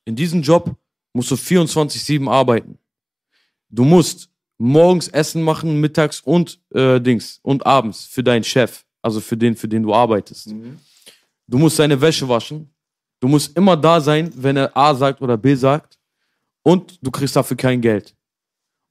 in diesem Job musst du 24-7 arbeiten. Du musst morgens Essen machen, mittags und äh, Dings und abends für deinen Chef, also für den, für den du arbeitest. Du musst deine Wäsche waschen. Du musst immer da sein, wenn er A sagt oder B sagt. Und du kriegst dafür kein Geld.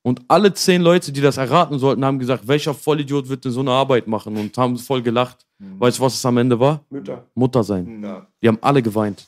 Und alle zehn Leute, die das erraten sollten, haben gesagt, welcher Vollidiot wird denn so eine Arbeit machen? Und haben voll gelacht. Weißt du, was es am Ende war? Mütter. Mutter sein. Ja. Die haben alle geweint.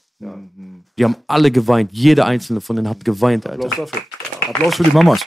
Die haben alle geweint. Jede einzelne von denen hat geweint, Alter. Applaus dafür. Applaus für die Mamas.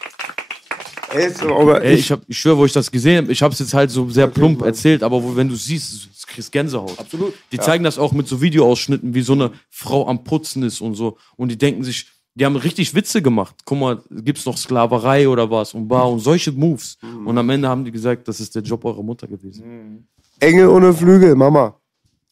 Ey, ist aber Ey, ich, ich, hab, ich schwöre, wo ich das gesehen habe, ich habe es jetzt halt so sehr plump erzählt, aber wo, wenn du siehst, du kriegst Gänsehaut. Absolut. Die zeigen das auch mit so Videoausschnitten, wie so eine Frau am Putzen ist und so. Und die denken sich, die haben richtig Witze gemacht. Guck mal, gibt's noch Sklaverei oder was und bar und solche Moves. Und am Ende haben die gesagt, das ist der Job eurer Mutter gewesen. Engel ohne Flügel, Mama.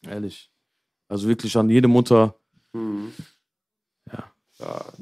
Ehrlich. Also wirklich an jede Mutter.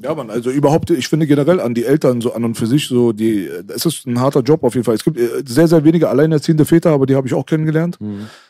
Ja, man, also überhaupt, ich finde generell an die Eltern so an und für sich so, die, es ist ein harter Job auf jeden Fall. Es gibt äh, sehr, sehr wenige alleinerziehende Väter, aber die habe ich auch kennengelernt.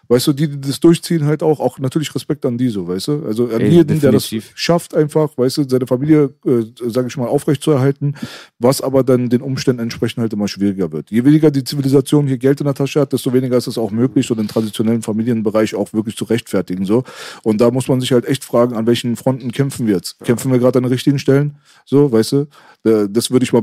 Weißt du, die, die das durchziehen halt auch, auch natürlich Respekt an die so, weißt du? Also an Ey, jeden, der das schafft einfach, weißt du, seine Familie, äh, sage ich mal, aufrechtzuerhalten, was aber dann den Umständen entsprechend halt immer schwieriger wird. Je weniger die Zivilisation hier Geld in der Tasche hat, desto weniger ist es auch möglich, so den traditionellen Familienbereich auch wirklich zu rechtfertigen, so. Und da muss man sich halt echt fragen, an welchen Fronten kämpfen wir jetzt? Kämpfen wir gerade an den richtigen Stellen? So, weißt du? Äh, Das würde ich mal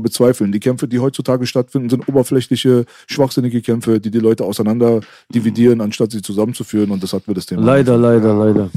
bezweifeln. Die Kämpfe, die heutzutage stattfinden, sind oberflächliche, schwachsinnige Kämpfe, die die Leute auseinander dividieren, anstatt sie zusammenzuführen. Und das hatten wir das Thema. Leider, leider, leider.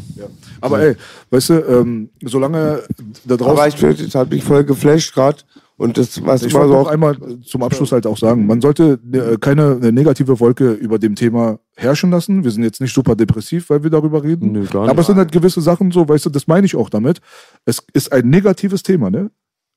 Aber ey, weißt du, ähm, solange da draußen. Aber ich das hat mich voll geflasht gerade. Und das, was ich wollte so auch einmal zum Abschluss halt auch sagen, man sollte äh, keine negative Wolke über dem Thema herrschen lassen. Wir sind jetzt nicht super depressiv, weil wir darüber reden. Nicht. Aber es sind halt gewisse Sachen so, weißt du, das meine ich auch damit. Es ist ein negatives Thema, ne?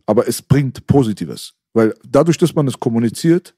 Aber es bringt Positives. Weil dadurch, dass man es kommuniziert,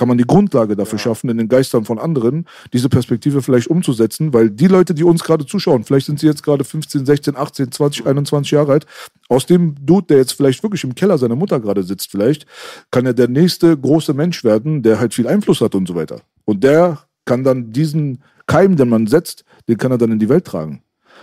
kann man die Grundlage dafür schaffen, in den Geistern von anderen diese Perspektive vielleicht umzusetzen, weil die Leute, die uns gerade zuschauen, vielleicht sind sie jetzt gerade 15, 16, 18, 20, 21 Jahre alt, aus dem Dude, der jetzt vielleicht wirklich im Keller seiner Mutter gerade sitzt, vielleicht, kann er der nächste große Mensch werden, der halt viel Einfluss hat und so weiter. Und der kann dann diesen Keim, den man setzt, den kann er dann in die Welt tragen.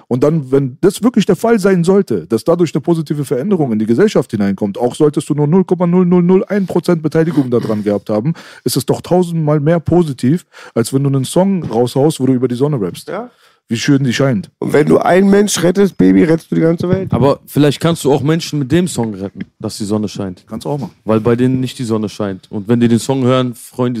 Und dann, wenn das wirklich der Fall sein sollte, dass dadurch eine positive Veränderung in die Gesellschaft hineinkommt, auch solltest du nur 0,0001% Beteiligung daran gehabt haben, ist es doch tausendmal mehr positiv, als wenn du einen Song raushaust, wo du über die Sonne rappst. Ja. Wie schön die scheint. Und wenn du einen Mensch rettest, Baby, rettest du die ganze Welt. Aber vielleicht kannst du auch Menschen mit dem Song retten, dass die Sonne scheint. Kannst du auch machen. Weil bei denen nicht die Sonne scheint. Und wenn die den Song hören, freuen die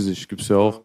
sich. Gibt's ja auch.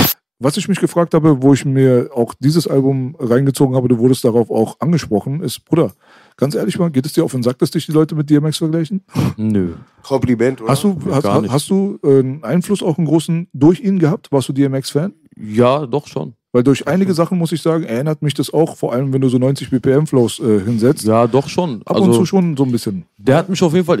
Was ich mich gefragt habe, wo ich mir auch dieses Album reingezogen habe, du wurdest darauf auch angesprochen, ist, Bruder, ganz ehrlich mal, geht es dir auf den Sack, dass dich die Leute mit DMX vergleichen? Nö. Kompliment, oder? Hast du, hast, gar nicht. hast du äh, einen Einfluss auch einen großen durch ihn gehabt? Warst du DMX-Fan? Ja, doch schon. Weil durch einige Sachen, muss ich sagen, erinnert mich das auch, vor allem wenn du so 90 BPM-Flows äh, hinsetzt. Ja, doch schon. Ab und zu schon so ein bisschen. Der hat mich auf jeden Fall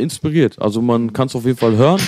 inspiriert. Also man kann es auf jeden Fall hören.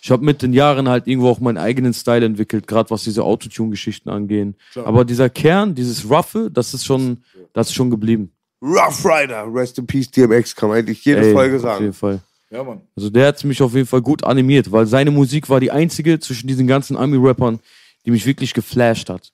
Ich habe mit den Jahren halt irgendwo auch meinen eigenen Style entwickelt, gerade was diese Autotune-Geschichten angehen. Aber dieser Kern, dieses Roughe, das ist schon, das ist schon geblieben. Rough Rider, Rest in Peace, DMX, kann man eigentlich jede Ey, Folge Auf sagen. jeden Fall. Ja, Mann. Also der hat mich auf jeden Fall gut animiert, weil seine Musik war die einzige zwischen diesen ganzen Ami-Rappern, die mich wirklich geflasht hat.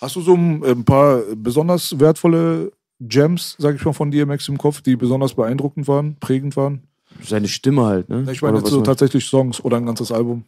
Hast du so ein, ein paar besonders wertvolle Gems, sag ich mal, von DMX im Kopf, die besonders beeindruckend waren, prägend waren? Seine Stimme halt, ne? Ich meine jetzt so tatsächlich Songs oder ein ganzes Album.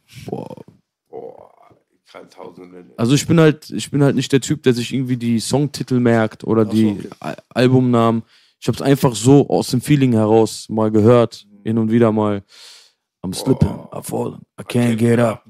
Ich kann tausende. Also ich bin halt, ich bin halt nicht der Typ, der sich irgendwie die Songtitel merkt oder die Al- Albumnamen. Ich habe es einfach so aus dem Feeling heraus mal gehört, hin und wieder mal. I'm slipping, I fallen, I can't get up.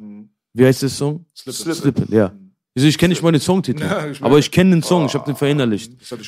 Wie heißt der Song? Slippin'. Slipping, ja. Also ich kenne nicht mal den Songtitel, Ja, ich aber ich kenne den Song, ich habe den verinnerlicht. Das.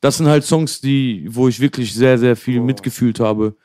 Das sind halt Songs, die, wo ich wirklich sehr, sehr viel mitgefühlt habe.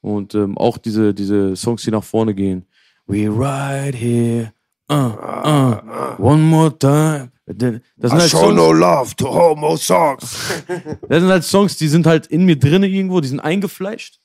Und ähm, auch diese, diese Songs, die nach vorne gehen. We ride here, uh, uh, one more time. Das sind, I halt show no Songs, love to homo songs. das sind halt Songs, die sind halt in mir drinne irgendwo, die sind eingefleischt.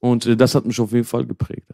Und äh, das hat mich auf jeden Fall geprägt.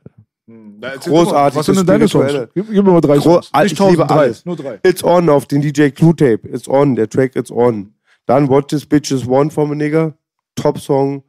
Erzähl Großartig, Was sind denn deine Songs? Gib, gib mir mal drei Gro Songs. ich Nicht tausend, liebe drei. alles. Nur drei. It's on auf den DJ Clue Tape. It's on, der Track It's on. Dann What This Bitch Is One from a Nigga. Top Song.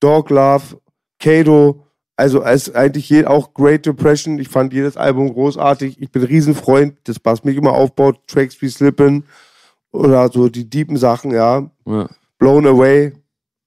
Dog Love. Kato. Also ist eigentlich je, auch Great Depression. Ich fand jedes Album großartig. Ich bin Riesenfreund, das was mich immer aufbaut. Tracks wie Slippin' oder so die deepen Sachen, ja. Ja. Blown Away.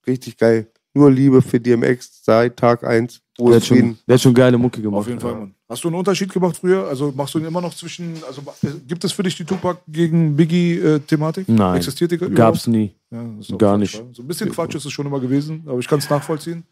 Richtig geil. Nur Liebe für DMX seit Tag 1. Der, hat schon, der hat schon geile Mucke gemacht. Auf jeden Fall, Mann. Hast du einen Unterschied gemacht früher? Also machst du ihn immer noch zwischen, also äh, gibt es für dich die Tupac gegen Biggie-Thematik? Nein. Existiert die überhaupt? Gab's nie. Ja, Gar nicht. So ein bisschen Quatsch ist es schon immer gewesen, aber ich kann es nachvollziehen.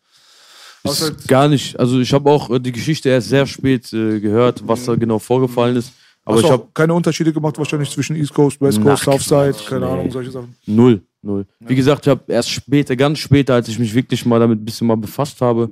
Ist Gar nicht. Also ich habe auch äh, die Geschichte erst sehr spät äh, gehört, was da genau vorgefallen ist. Aber Hast ich habe keine Unterschiede gemacht wahrscheinlich zwischen East Coast, West Coast, Southside, Quatsch, keine nee. Ahnung, solche Sachen. null, null. Wie gesagt, ich habe erst später, ganz später, als ich mich wirklich mal damit ein bisschen mal befasst habe,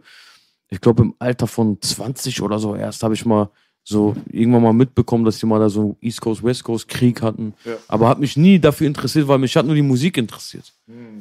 ich glaube im Alter von 20 oder so erst, habe ich mal so irgendwann mal mitbekommen, dass die mal da so East Coast, West Coast Krieg hatten. Aber habe mich nie dafür interessiert, weil mich hat nur die Musik interessiert.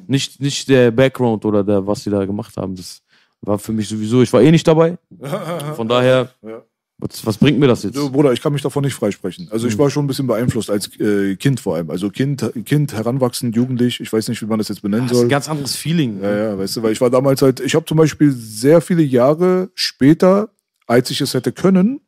Nicht, nicht der Background oder der, was die da gemacht haben. Das war für mich sowieso, ich war eh nicht dabei. Von daher, Ja. was, was bringt mir das jetzt? So, Bruder, ich kann mich davon nicht freisprechen. Also Hm. ich war schon ein bisschen beeinflusst als äh, Kind vor allem. Also Kind, Kind, heranwachsend, jugendlich. Ich weiß nicht, wie man das jetzt benennen Das ist soll. ein ganz anderes Feeling. Ja, ja, weißt du, weil ich war damals halt, ich habe zum Beispiel sehr viele Jahre später, als ich es hätte können,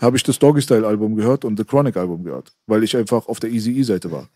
habe ich das Doggy Style Album gehört und The Chronic Album gehört, weil ich einfach auf der Easy E Seite war.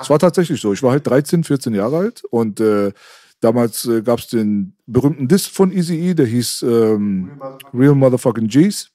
Es war tatsächlich so. Ich war halt 13, 14 Jahre alt und äh, damals äh, gab es den berühmten Disc von Easy E, der hieß ähm, Real Motherfucking G's.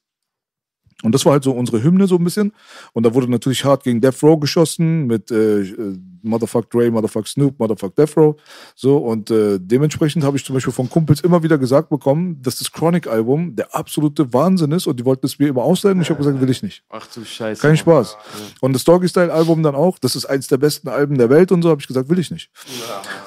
Und das war halt so unsere Hymne so ein bisschen. Und da wurde natürlich hart gegen Death Row geschossen mit äh, äh, Motherfuck Dre, Motherfuck Snoop, Motherfuck Death Row. So, und äh, dementsprechend habe ich zum Beispiel von Kumpels immer wieder gesagt bekommen, dass das Chronic-Album der absolute Wahnsinn ist und die wollten es mir immer ausleihen und ich habe gesagt, will ich nicht. Ach du Scheiße. Kein Spaß. Und das Doggy Style Album dann auch, das ist eins der besten Alben der Welt und so, habe ich gesagt, will ich nicht.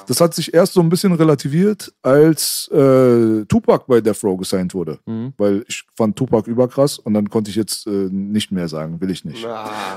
Das hat sich erst so ein bisschen relativiert, als äh, Tupac bei Death Row gesigned wurde. Weil ich fand Tupac überkrass und dann konnte ich jetzt äh, nicht mehr sagen, will ich nicht.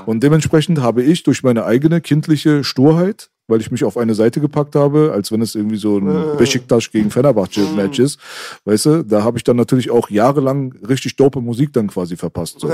Und dementsprechend habe ich durch meine eigene kindliche Sturheit, weil ich mich auf eine Seite gepackt habe, als wenn es irgendwie so ein Besiktas gegen Fenerbahce Match ist, weißt du, da habe ich dann natürlich auch jahrelang richtig dope Musik dann quasi verpasst. So.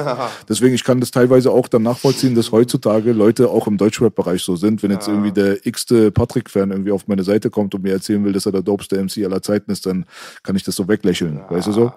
Deswegen, ich kann das teilweise auch dann nachvollziehen, dass heutzutage Leute auch im Deutschrap-Bereich so sind, wenn jetzt irgendwie der x-te Patrick-Fan irgendwie auf meine Seite kommt und mir erzählen will, dass er der dopeste MC aller Zeiten ist, dann kann ich das so weglächeln, weißt du so?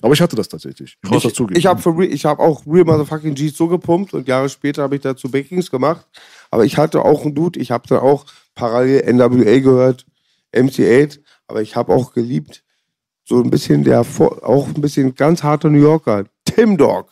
Aber ich hatte das tatsächlich. Ich muss das zugeben. Ich habe hab auch Real Motherfucking G's so gepumpt und Jahre später habe ich dazu Backings gemacht. Aber ich hatte auch einen Dude, ich habe dann auch parallel NWA gehört, MC8, aber ich habe auch geliebt, so ein bisschen der, auch ein bisschen ganz harter New Yorker, Tim Dog.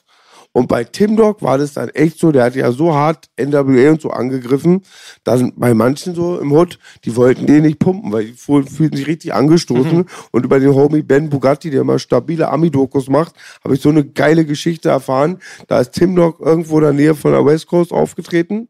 Und bei Tim Dog war das dann echt so, der hat ja so hart NWA und so angegriffen, dass bei manchen so im Hood, die wollten den nicht pumpen, weil die fühl- fühlten sich richtig angestoßen. Mhm. Und über den Homie Ben Bugatti, der immer stabile Ami-Dokus macht, habe ich so eine geile Geschichte erfahren. Da ist Tim Dog irgendwo in der Nähe von der West Coast aufgetreten,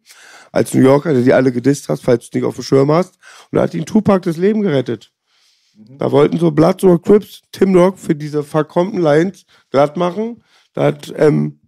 als New Yorker, der die alle gedisst hast, falls du es nicht auf dem Schirm hast. Und da hat ihn Tupac das Leben gerettet. Da wollten so Bloods oder Crips Tim Dog für diese verkommten Lines glatt machen. Da hat ähm,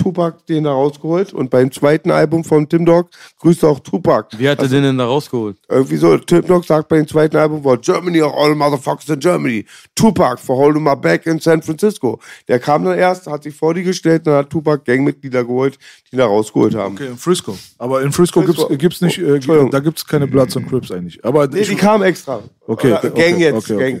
Tupac den da rausgeholt und beim zweiten Album von Tim Dog grüßt auch Tupac. Wie hat er den denn da rausgeholt? Irgendwie so, Tim Dog sagt bei dem zweiten Album war Germany or all motherfuckers in Germany. Tupac for holding my back in San Francisco. Der kam dann erst, hat sich vor die gestellt, dann hat Tupac Gangmitglieder geholt, die da rausgeholt haben. Okay, in Frisco. Aber in Frisco, Frisco. gibt's gibt's nicht, äh, Entschuldigung. da gibt's keine Bloods und Crips eigentlich. Aber Nee, die kamen extra. Okay, okay, Gang okay, jetzt, okay, okay, Gang,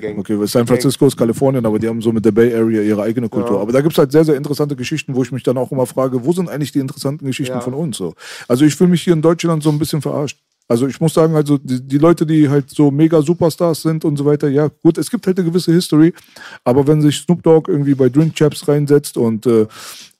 Gang. Okay, weil San Francisco ist Kalifornien, aber die haben so mit der Bay Area ihre eigene Kultur. Aber da gibt's halt sehr, sehr interessante Geschichten, wo ich mich dann auch immer frage, wo sind eigentlich die interessanten Geschichten Ja. von uns? So. Also ich fühle mich hier in Deutschland so ein bisschen verarscht. Also ich muss sagen, also die, die Leute, die halt so mega Superstars sind und so weiter, ja gut, es gibt halt eine gewisse History, aber wenn sich Snoop Dogg irgendwie bei Drink Chaps reinsetzt und äh,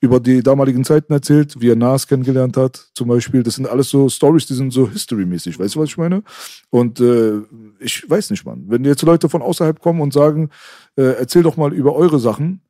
über die damaligen Zeiten erzählt, wie er Nas kennengelernt hat, zum Beispiel, das sind alles so Stories, die sind so History-mäßig, weißt du, was ich meine? Und äh, ich weiß nicht, Mann, wenn jetzt Leute von außerhalb kommen und sagen, äh, erzähl doch mal über eure Sachen,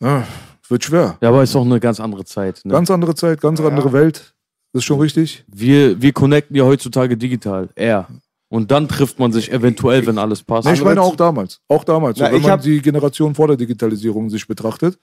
ja, wird schwer. Ja, aber ist doch eine ganz andere Zeit. Ne? Ganz andere Zeit, ganz andere Welt, das ist schon richtig. wir, wir connecten ja heutzutage digital. Er. Und dann trifft man sich eventuell, wenn alles passt. Nee, ich meine auch damals. Auch damals. Na, so, wenn man die Generation vor der Digitalisierung sich betrachtet.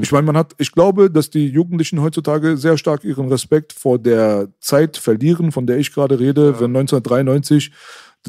Ich meine, man hat, ich glaube, dass die Jugendlichen heutzutage sehr stark ihren Respekt vor der Zeit verlieren, von der ich gerade rede, wenn 1993 The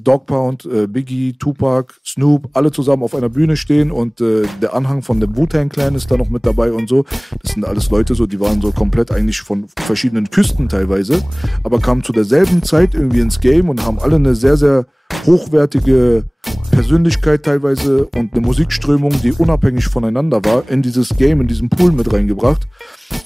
Dog Pound, äh, Biggie, Tupac, Snoop, alle zusammen auf einer Bühne stehen und äh, der Anhang von dem Wu-Tang Clan ist da noch mit dabei und so. Das sind alles Leute so, die waren so komplett eigentlich von verschiedenen Küsten teilweise, aber kamen zu derselben Zeit irgendwie ins Game und haben alle eine sehr, sehr hochwertige Persönlichkeit teilweise und eine Musikströmung, die unabhängig voneinander war, in dieses Game, in diesen Pool mit reingebracht.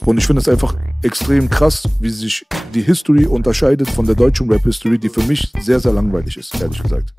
Und ich finde es einfach extrem krass, wie sich die History unterscheidet von der deutschen Rap-History, die für mich sehr, sehr langweilig ist, ehrlich gesagt.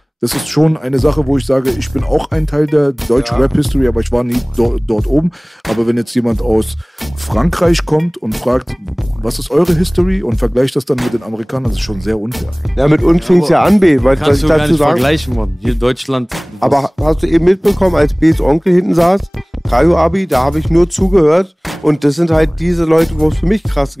Das ist schon eine Sache, wo ich sage, ich bin auch ein Teil der deutschen Rap-History, aber ich war nie do dort oben. Aber wenn jetzt jemand aus Frankreich kommt und fragt, was ist eure History und vergleicht das dann mit den Amerikanern, das ist schon sehr unfair. Ja, mit uns fing es ja an, B, weil was Kannst ich du gar dazu nicht sagen. vergleichen, Mann. Hier in Deutschland. Aber hast du eben mitbekommen, als B's Onkel hinten saß, Kaio Abi, da habe ich nur zugehört. Und das sind halt diese Leute, wo es für mich krasse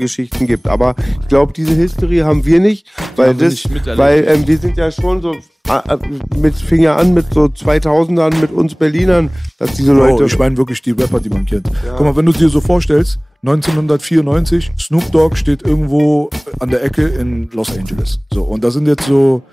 Geschichten gibt. Aber ich glaube, diese History haben wir nicht, weil das, nicht weil ähm, wir sind ja schon so, äh, mit, fing ja an mit so 2000ern mit uns Berlinern, dass diese Leute. ich meine wirklich die Rapper, die man kennt. Guck mal, wenn du dir so vorstellst, 1994, Snoop Dogg steht irgendwo an der Ecke in Los Angeles. So, und da sind jetzt so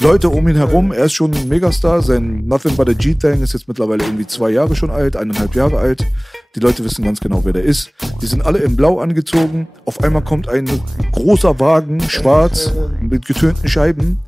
Leute um ihn herum. Er ist schon ein Megastar. Sein Nothing But a G-Thing ist jetzt mittlerweile irgendwie zwei Jahre schon alt, eineinhalb Jahre alt. Die Leute wissen ganz genau, wer der ist. Die sind alle in Blau angezogen. Auf einmal kommt ein großer Wagen, schwarz, mit getönten Scheiben.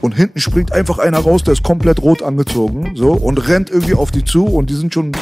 Und hinten springt einfach einer raus, der ist komplett rot angezogen, so, und rennt irgendwie auf die zu und die sind schon.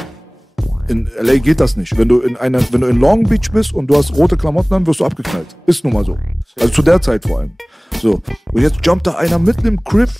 In LA geht das nicht. Wenn du in einer, wenn du in Long Beach bist und du hast rote Klamotten an, wirst du abgeknallt. Ist nun mal so. Also zu der Zeit vor allem. So. Und jetzt jumpt da einer mitten im Crib,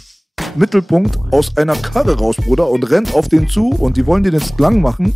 Mittelpunkt, aus einer Karre raus, Bruder, und rennt auf den zu und die wollen den jetzt lang machen.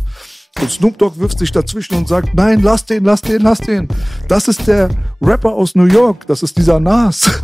Und Snoop Dogg wirft sich dazwischen und sagt, nein, lass den, lass den, lass den. Das ist der Rapper aus New York, das ist dieser Nas.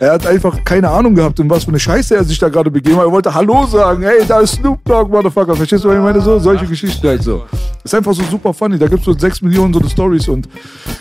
Er hat einfach keine Ahnung gehabt, in was für eine Scheiße er sich da gerade begeben hat. Er wollte Hallo sagen. Hey, da ist Snoop Dogg, Motherfucker. Verstehst du, was ich meine? So, solche Geschichten halt so. Ist einfach so super funny. Da gibt es so sechs Millionen so Stories und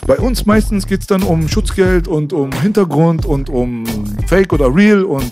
bei uns meistens geht es dann um Schutzgeld und um Hintergrund und um Fake oder Real und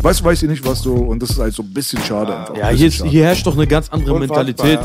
weiß, weiß ich nicht was so. Und das ist halt so ein bisschen schade einfach. Ja, Ein hier, bisschen ist, schade. hier herrscht doch eine ganz andere Unfassbar, Mentalität,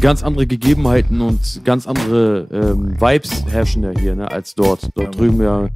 ganz andere Gegebenheiten und ganz andere ähm, Vibes herrschen ja hier, ne, als dort. Dort drüben ja.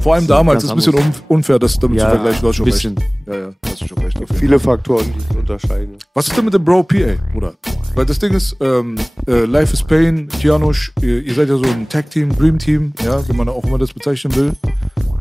Vor allem damals ist ganz ein bisschen unf- unfair, das damit Ja, zu vergleichen. Du hast schon ein bisschen. recht. Ja, ja, hast du schon recht. auf jeden Fall. viele Faktoren, die es unterscheiden. Was ist denn mit dem Bro PA, Bruder? Weil das Ding ist, ähm, äh, Life is Pain, Kianosch, ihr, ihr seid ja so ein Tag-Team, Dream-Team, ja, wie man auch immer das bezeichnen will.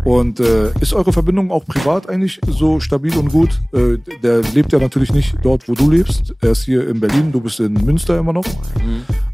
Und äh, ist eure Verbindung auch privat eigentlich so stabil und gut? Äh, der lebt ja natürlich nicht dort, wo du lebst. Er ist hier in Berlin, du bist in Münster immer noch.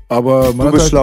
Aber man hat, halt,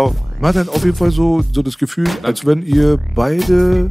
man hat halt auf jeden Fall so, so das Gefühl, als wenn ihr beide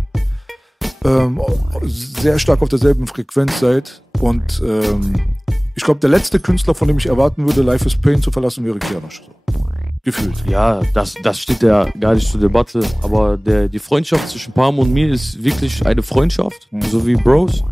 ähm, sehr stark auf derselben Frequenz seid. Und ähm, ich glaube, der letzte Künstler, von dem ich erwarten würde, Life is Pain zu verlassen, wäre Kianosch. So. Gefühlt. Ja, das, das steht ja gar nicht zur Debatte. Aber der, die Freundschaft zwischen Palm und mir ist wirklich eine Freundschaft, so wie Bros.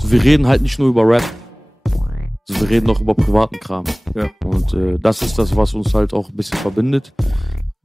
So, wir reden halt nicht nur über Rap. So, wir reden auch über privaten Kram. Ja. Und äh, das ist das, was uns halt auch ein bisschen verbindet.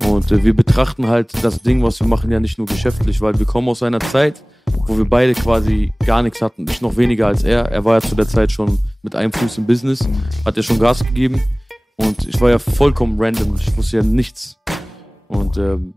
Und äh, wir betrachten halt das Ding, was wir machen, ja nicht nur geschäftlich, weil wir kommen aus einer Zeit, wo wir beide quasi gar nichts hatten. Ich noch weniger als er. Er war ja zu der Zeit schon mit einem Fuß im Business, hat ja schon Gas gegeben. Und ich war ja vollkommen random. Ich wusste ja nichts. Und ähm,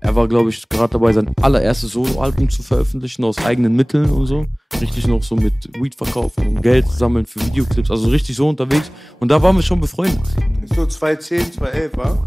er war, glaube ich, gerade dabei, sein allererstes Soloalbum zu veröffentlichen aus eigenen Mitteln und so. Richtig noch so mit Weed verkaufen und Geld sammeln für Videoclips. Also richtig so unterwegs. Und da waren wir schon befreundet. Ist so 2010, 2011, wa?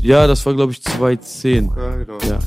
Ja, das war, glaube ich, 2010. Ja, genau. Ja.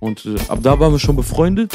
Und äh, ab da waren wir schon befreundet.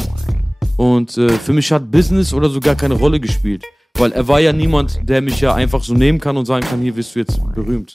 Und äh, für mich hat Business oder so gar keine Rolle gespielt. Weil er war ja niemand, der mich ja einfach so nehmen kann und sagen kann, hier wirst du jetzt berühmt.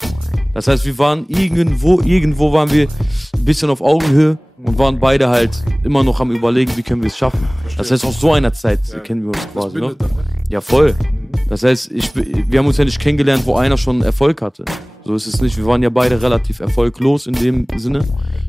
Das heißt, wir waren irgendwo, irgendwo waren wir ein bisschen auf Augenhöhe und waren beide halt immer noch am überlegen, wie können wir es schaffen. Das heißt, aus so einer Zeit kennen wir uns quasi. Ne? ne? Ja, voll. Das heißt, ich, wir haben uns ja nicht kennengelernt, wo einer schon Erfolg hatte. So ist es nicht. Wir waren ja beide relativ erfolglos in dem Sinne.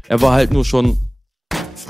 Er war halt nur schon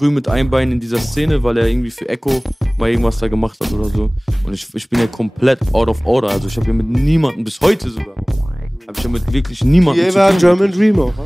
früh mit einem Bein in dieser Szene, weil er irgendwie für Echo mal irgendwas da gemacht hat oder so. Und ich, ich bin ja komplett out of order. Also ich habe ja mit niemandem, bis heute sogar, habe ich ja mit wirklich niemandem PA war tun. German Dreamer. wa?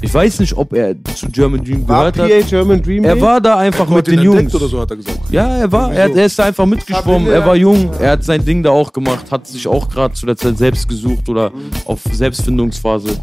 Ich weiß nicht, ob er zu German Dream War gehört PA hat. German Dream? Er war da einfach mit den Jungs. oder so, hat er gesagt. Ja, er war, er, er ist da einfach mitgeschwommen. Er war jung, er hat sein Ding da auch gemacht, hat sich auch gerade zu der Zeit selbst gesucht oder auf Selbstfindungsphase.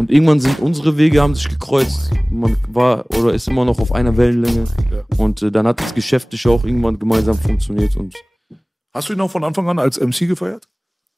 Und irgendwann sind unsere Wege haben sich gekreuzt. Man war oder ist immer noch auf einer Wellenlänge. Ja. Und äh, dann hat das geschäftlich auch irgendwann gemeinsam funktioniert. Und Hast du ihn auch von Anfang an als MC gefeiert?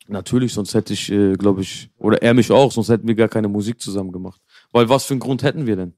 natürlich, sonst hätte ich, äh, glaube ich, oder er mich auch, sonst hätten wir gar keine Musik zusammen gemacht. Weil was für einen Grund hätten wir denn?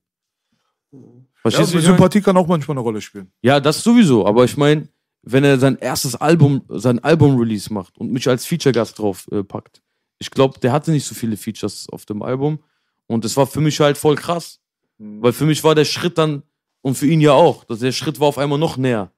Ja, Verstehst du? ich meine? Sympathie kann auch manchmal eine Rolle spielen. Ja, das sowieso. Aber ich meine, wenn er sein erstes Album, sein Album-Release macht und mich als Feature-Gast drauf äh, packt, ich glaube, der hatte nicht so viele Features auf dem Album. Und das war für mich halt voll krass. Weil für mich war der Schritt dann, und für ihn ja auch, dass der Schritt war auf einmal noch näher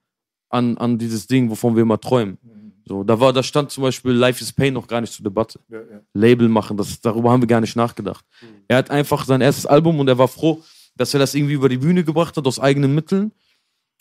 an, an dieses Ding, wovon wir immer träumen. So, da war, da stand zum Beispiel Life is Pain noch gar nicht zur Debatte. Ja, ja. Label machen, das, darüber haben wir gar nicht nachgedacht. Er hat einfach sein erstes Album und er war froh, dass er das irgendwie über die Bühne gebracht hat, aus eigenen Mitteln.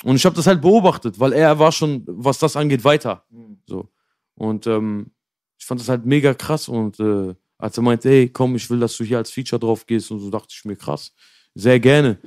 Und ich habe das halt beobachtet, weil er war schon, was das angeht, weiter. So. Und ähm, ich fand das halt mega krass. Und äh, als er meinte, hey, komm, ich will, dass du hier als Feature drauf gehst, und so dachte ich mir, krass, sehr gerne.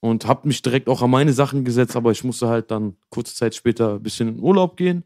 Und habe mich direkt auch an meine Sachen gesetzt, aber ich musste halt dann kurze Zeit später ein bisschen in Urlaub gehen.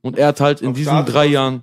Und er hat halt in Auf diesen Start drei. Jahren,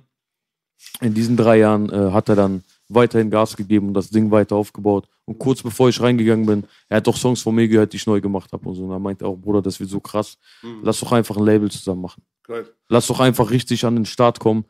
in diesen drei Jahren äh, hat er dann weiterhin Gas gegeben und das Ding weiter aufgebaut. Und kurz bevor ich reingegangen bin, er hat doch Songs von mir gehört, die ich neu gemacht habe und so. Und er meinte auch, Bruder, das wird so krass. Lass doch einfach ein Label zusammen machen. Geil. Lass doch einfach richtig an den Start kommen.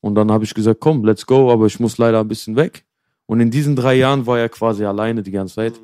Und dann habe ich gesagt, komm, let's go, aber ich muss leider ein bisschen weg. Und in diesen drei Jahren war er quasi alleine die ganze Zeit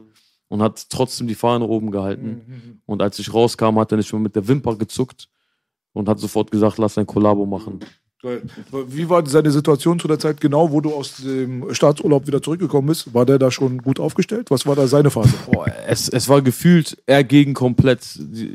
und hat trotzdem die Fahne oben gehalten. Und als ich rauskam, hat er nicht mehr mit der Wimper gezuckt und hat sofort gesagt, lass ein Kollabo machen. Wie war seine Situation zu der Zeit genau, wo du aus dem Staatsurlaub wieder zurückgekommen bist? War der da schon gut aufgestellt? Was war da seine Phase? Boah, es, es war gefühlt er gegen komplett,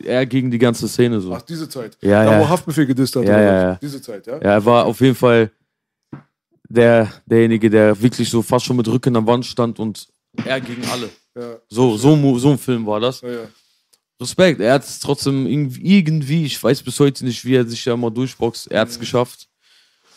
er gegen die ganze Szene so. Ach, diese Zeit. Ja, da, ja. wo Haftbefehl gedisst hat. Ja, ja, ja. Diese Zeit, ja? Ja, er war auf jeden Fall der, derjenige, der wirklich so fast schon mit Rücken an der Wand stand und er gegen alle. Ja, So, so, so ein Film war das. ja, ja. Respekt, er hat es trotzdem irgendwie, irgendwie, ich weiß bis heute nicht, wie er sich da mal durchboxt, er hat es geschafft.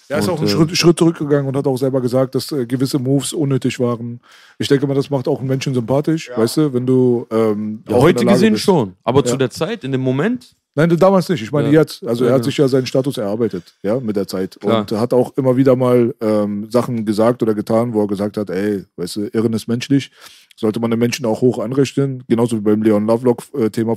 Er ist Und, auch einen äh, Schritt, Schritt zurückgegangen und hat auch selber gesagt, dass äh, gewisse Moves unnötig waren. Ich denke mal, das macht auch einen Menschen sympathisch, weißt du, wenn du ähm, Ja, heute gesehen bist. schon, aber Ja. zu der Zeit, in dem Moment, Nein, damals nicht. Ich meine Ja. jetzt. Also Ja, er hat ja. sich ja seinen Status erarbeitet, ja, mit der Zeit. Klar. Und hat auch immer wieder mal ähm, Sachen gesagt oder getan, wo er gesagt hat, ey, weißt du, Irren ist menschlich. Sollte man den Menschen auch hoch anrechnen. Genauso wie beim Leon Lovelock-Thema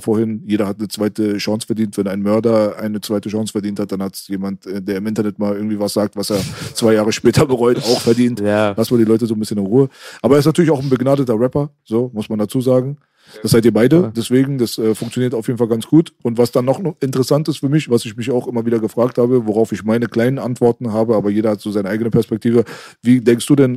vorhin. Jeder hat eine zweite Chance verdient. Wenn ein Mörder eine zweite Chance verdient hat, dann hat es jemand, äh, der im Internet mal irgendwie was sagt, was er zwei Jahre später bereut, auch verdient. Ja. Lass mal die Leute so ein bisschen in Ruhe. Aber er ist natürlich auch ein begnadeter Rapper, so muss man dazu sagen. Das seid ihr beide, deswegen, das äh, funktioniert auf jeden Fall ganz gut. Und was dann noch interessant ist für mich, was ich mich auch immer wieder gefragt habe, worauf ich meine kleinen Antworten habe, aber jeder hat so seine eigene Perspektive. Wie denkst du denn,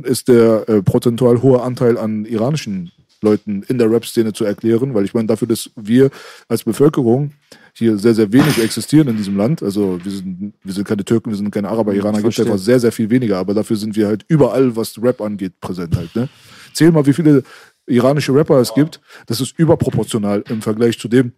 ist der äh, prozentual hohe Anteil an iranischen Leuten in der Rap-Szene zu erklären? Weil ich meine, dafür, dass wir als Bevölkerung hier sehr, sehr wenig existieren in diesem Land. Also wir sind, wir sind keine Türken, wir sind keine Araber, Iraner gibt es einfach sehr, sehr viel weniger, aber dafür sind wir halt überall, was Rap angeht, präsent halt. Ne? Zähl mal, wie viele iranische Rapper es gibt. Das ist überproportional im Vergleich zu dem,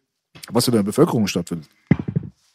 was in der Bevölkerung stattfindet.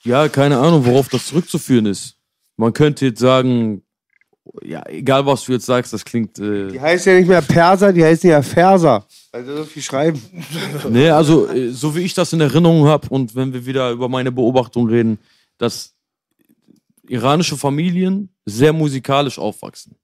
Ja, keine Ahnung, worauf das zurückzuführen ist. Man könnte jetzt sagen, ja, egal was du jetzt sagst, das klingt. Äh, Die heißt ja nicht mehr Perser, die heißen ja Ferser. Weil sie so viel schreiben. Nee, also äh, so wie ich das in Erinnerung habe und wenn wir wieder über meine Beobachtung reden, dass iranische Familien sehr musikalisch aufwachsen.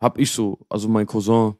Hab ich so, also mein Cousin,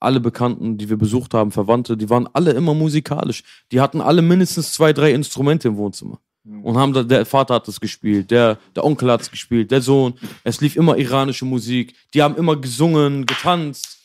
alle Bekannten, die wir besucht haben, Verwandte, die waren alle immer musikalisch. Die hatten alle mindestens zwei, drei Instrumente im Wohnzimmer. Und haben da, der Vater hat das gespielt, der, der Onkel hat es gespielt, der Sohn. Es lief immer iranische Musik. Die haben immer gesungen, getanzt.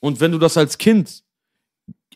Und wenn du das als Kind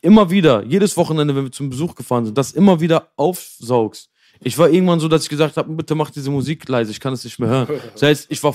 immer wieder, jedes Wochenende, wenn wir zum Besuch gefahren sind, das immer wieder aufsaugst. Ich war irgendwann so, dass ich gesagt habe, bitte mach diese Musik leise, ich kann es nicht mehr hören. Das heißt, ich war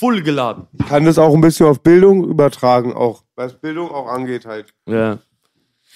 voll geladen. Kann das auch ein bisschen auf Bildung übertragen, auch. Was Bildung auch angeht halt. Ja.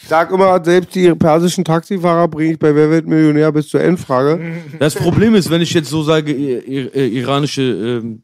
Ich sag immer, selbst die persischen Taxifahrer bringe ich bei Wer wird Millionär bis zur Endfrage. Das Problem ist, wenn ich jetzt so sage, iranische ähm,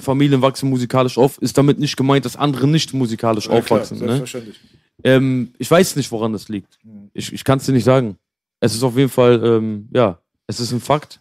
Familien wachsen musikalisch auf, ist damit nicht gemeint, dass andere nicht musikalisch aufwachsen. ne? selbstverständlich. ähm, ich weiß nicht, woran das liegt. Ich, ich kann es dir nicht sagen. Es ist auf jeden Fall, ähm, ja, es ist ein Fakt.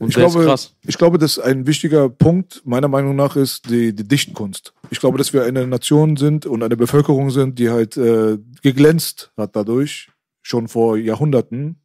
Und Ich glaube, ist krass. ich glaube, dass ein wichtiger Punkt meiner Meinung nach ist die, die Dichtkunst. Ich glaube, dass wir eine Nation sind und eine Bevölkerung sind, die halt äh, geglänzt hat dadurch, schon vor Jahrhunderten,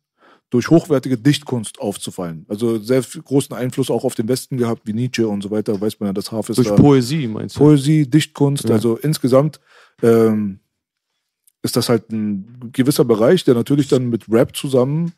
durch hochwertige Dichtkunst aufzufallen. Also sehr großen Einfluss auch auf den Westen gehabt, wie Nietzsche und so weiter, weiß man ja, das Hafiz Durch da. Poesie, meinst du? Poesie, Dichtkunst, Ja. also insgesamt ähm, ist das halt ein gewisser Bereich, der natürlich dann mit Rap zusammen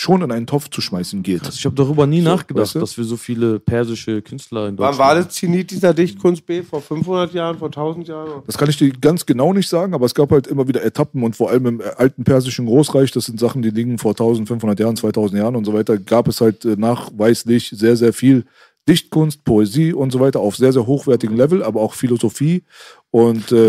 schon in einen Topf zu schmeißen geht. Krass, ich habe darüber nie So, nachgedacht, weißt du? dass wir so viele persische Künstler in Wann Deutschland war das Zenit dieser Dichtkunst B? Vor 500 Jahren, vor 1000 Jahren? Das kann ich dir ganz genau nicht sagen, aber es gab halt immer wieder Etappen und vor allem im alten persischen Großreich, das sind Sachen, die liegen vor 1500 Jahren, 2000 Jahren und so weiter, gab es halt äh, nachweislich sehr, sehr viel Dichtkunst, Poesie und so weiter auf sehr, sehr hochwertigem Level, aber auch Philosophie und äh,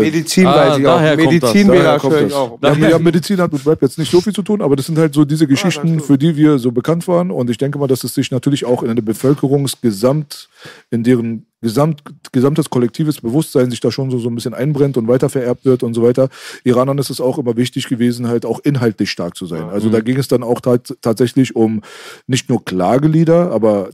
Medizin Ah, weiß ich auch. daher kommt das, Medizin wäre kommt höre ich das. auch. Ja, ja, Medizin hat mit Rap jetzt nicht so viel zu tun, aber das sind halt so diese Geschichten, das für die wir so bekannt waren. Und ich denke mal, dass es sich natürlich auch in eine Bevölkerungsgesamt, in deren Gesamt, gesamtes kollektives Bewusstsein sich da schon so, so ein bisschen einbrennt und weitervererbt wird und so weiter. Iranern ist es auch immer wichtig gewesen, halt auch inhaltlich stark zu sein. Also da ging es dann auch tat, tatsächlich um nicht nur Klagelieder, aber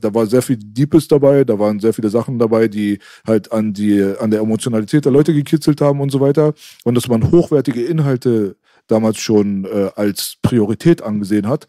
da war sehr viel Deepes dabei, da waren sehr viele Sachen dabei, die halt an die, an der Emotionalität der Leute gekitzelt haben und so weiter. Und dass man hochwertige Inhalte damals schon äh, als Priorität angesehen hat,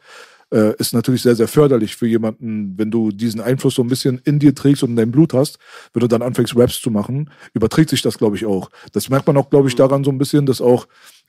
äh, ist natürlich sehr, sehr förderlich für jemanden, wenn du diesen Einfluss so ein bisschen in dir trägst und in deinem Blut hast, wenn du dann anfängst, Raps zu machen, überträgt sich das, glaube ich, auch. Das merkt man auch, glaube ich, daran so ein bisschen, dass auch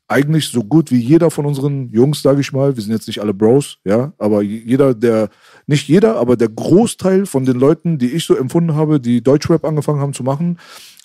eigentlich so gut wie jeder von unseren Jungs, sage ich mal, wir sind jetzt nicht alle Bros, ja, aber jeder, der, nicht jeder, aber der Großteil von den Leuten, die ich so empfunden habe, die Deutschrap angefangen haben zu machen,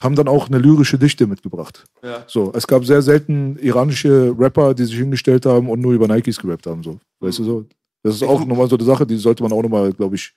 haben dann auch eine lyrische Dichte mitgebracht. Ja. So, es gab sehr selten iranische Rapper, die sich hingestellt haben und nur über Nikes gerappt haben, so. Weißt du so? Das ist auch nochmal so eine Sache, die sollte man auch nochmal, glaube ich,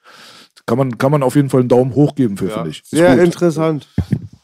kann man, kann man auf jeden Fall einen Daumen hoch geben für, finde ich. Ist Sehr gut. interessant.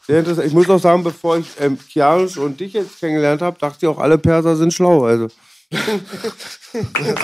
Sehr interessant. Ich muss auch sagen, bevor ich ähm, Kianisch und dich jetzt kennengelernt habe, dachte ich auch, alle Perser sind schlau. Also.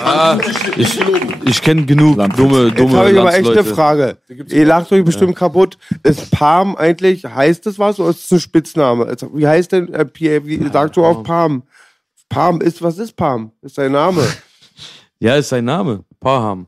Ah, ich ich kenne genug dumme, Jetzt dumme habe ich aber echt eine. Frage. Ihr lacht euch bestimmt kaputt. Ist Palm eigentlich, heißt es was oder ist es ein Spitzname? Jetzt, Wie heißt denn, äh, Pierre, wie sagst du auf Palm? Palm ist, was ist Palm? Ist sein Name. Ja, ist sein Name. Paham.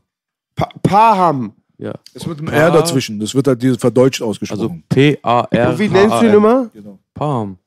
Pa Paham. Ja. Es wird ein R dazwischen. Das wird halt verdeutscht Also ausgesprochen. P-A-R. Und wie nennst du ihn immer? genau. Paham.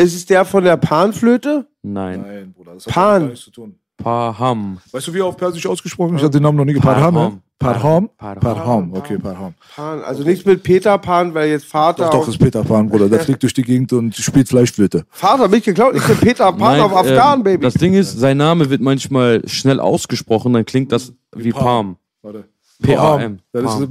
Ist es der von der Panflöte? Nein. Nein, Bruder, das hat Pan. gar nichts zu tun. Paham. Weißt du, wie er auf Persisch ausgesprochen ist? Ich hatte den Namen noch nie gehört. Parham. Parham? Parham. Parham. Okay, Parham. Pan. Also nichts mit Peter Pan, weil jetzt Vater. Doch, doch, auf- ist Peter Pan, Bruder. Der fliegt durch die Gegend und spielt Fleischflöte. Vater, mich geklaut. Ich bin Peter Pan Nein, auf Afghan, ähm, Baby. Das Ding ist, sein Name wird manchmal schnell ausgesprochen, dann klingt das wie Palm. Warte. P-A-M. Ja, das sind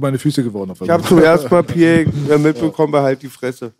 meine Füße geworden. Auf Ich habe zum ersten Mal Pierre mitbekommen, behalt die Fresse.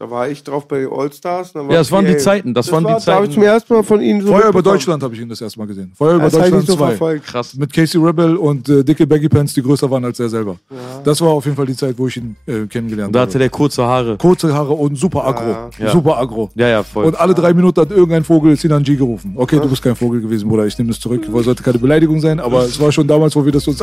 Da war ich drauf bei den Allstars. war Ja, das waren die. Zeiten, das waren die Da habe ich Zeiten. zum ersten Mal von ihnen so. Feuer über. Deutschland habe ich ihn das erste Mal gesehen. Feuer über Das habe Deutschland so 2. verfolgt. Krass. Mit Casey Rebel und äh, dicke Baggy Pants, die größer waren als er selber. Das war auf jeden Fall die Zeit, wo ich ihn äh, kennengelernt Und da hatte habe. der kurze Haare. Kurze Haare und super aggro. Ja. Super aggro. Ja, ja, voll. Und alle drei Minuten hat irgendein Vogel Sinanji gerufen. Okay, du bist kein Vogel gewesen, Bruder. Ich nehme das zurück. Weil sollte keine Beleidigung sein, aber es war schon damals, wo wir das uns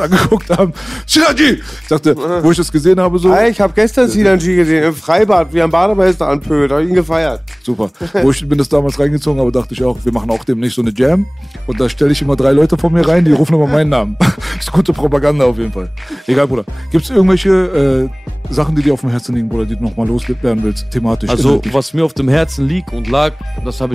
angeguckt haben. Sinanji! Ich dachte, wo ich das gesehen habe, so. Ich habe gestern Sinanji gesehen im Freibad, wie am Bademeister anpöbelt. Da habe ich ihn gefeiert. Super. Wo ich bin das damals reingezogen, aber dachte ich auch, wir machen auch demnächst so eine Jam. Und da stelle ich immer drei Leute vor mir rein, die rufen immer meinen Namen. ist gute Propaganda auf jeden Fall. Egal, Bruder. Gibt es irgendwelche äh, Sachen, die dir auf dem Herzen liegen, Bruder, die du nochmal loswerden willst, thematisch? Also, inhaltlich? was mir auf dem Herzen liegt und lag, das habe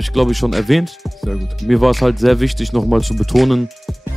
ich, glaube ich, schon erwähnt. Sehr gut. Mir war es halt sehr wichtig, nochmal zu betonen,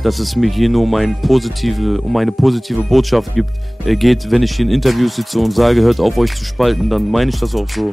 dass es mir hier nur um, ein positive, um eine positive Botschaft gibt, äh, geht. Wenn ich hier in Interviews sitze und sage, hört auf, euch zu spalten, dann meine ich das auch so.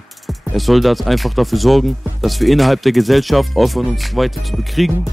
Es soll das einfach dafür sorgen, dass wir innerhalb der Gesellschaft aufhören, uns weiter zu bekriegen,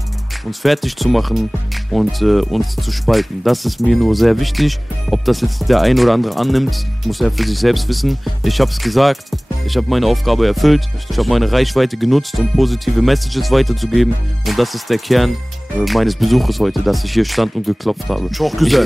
uns fertig zu machen und äh, uns zu spalten. Das ist mir nur sehr wichtig. Ob das jetzt der ein oder andere annimmt, muss er für sich selbst wissen. Ich habe es gesagt, ich habe meine Aufgabe erfüllt, ich habe meine Reichweite genutzt, um positive Messages weiterzugeben und das ist der Kern äh, meines Besuches heute, dass ich hier stand und geklopft habe.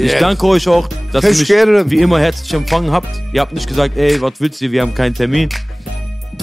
Ich, ich danke euch auch, dass ihr mich wie immer herzlich empfangen habt. Ihr habt nicht gesagt, ey, was willst du, wir haben keinen Termin.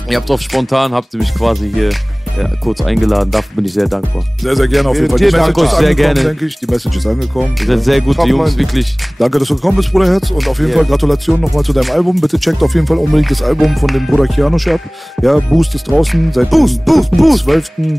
Ihr habt auf spontan, habt ihr mich quasi hier ja, kurz eingeladen. Dafür bin ich sehr dankbar. Sehr, sehr gerne auf jeden Fall. Die danke Message ist euch sehr gerne. denke ich. Die Message ist angekommen. Ihr seid sehr gute Top, Jungs, wirklich. Danke, dass du gekommen bist, Bruderherz. Und auf jeden Yeah. Fall Gratulation nochmal zu deinem Album. Bitte checkt auf jeden Fall unbedingt das Album von dem Bruder Kianosch ab. Ja, Boost ist draußen seit Boost, dem Boost, Boost.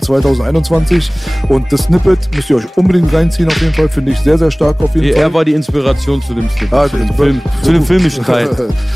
12.2021. Und das Snippet müsst ihr euch unbedingt reinziehen auf jeden Fall. Finde ich sehr, sehr stark auf jeden Fall. Er war die Inspiration zu dem, Snippet, Ah, zu dem, Film, zu dem filmischen Teil.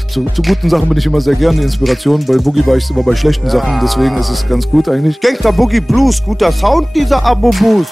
zu, zu guten Sachen bin ich immer sehr gerne die Inspiration. Bei Boogie war ich immer bei schlechten Sachen, deswegen ist es ganz gut eigentlich. Gangster Boogie Blues, guter Sound, dieser Abo-Boost.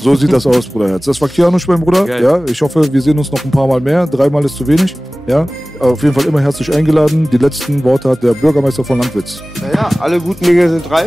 So sieht das aus, Bruderherz. Das war Kianosch, mein Bruder. Geil. Ja, ich hoffe, wir sehen uns noch ein paar Mal mehr. Dreimal ist zu wenig. Ja, auf jeden Fall immer herzlich eingeladen. Die letzten Worte hat der Bürgermeister von Landwitz. Naja, alle guten Dinge sind drei.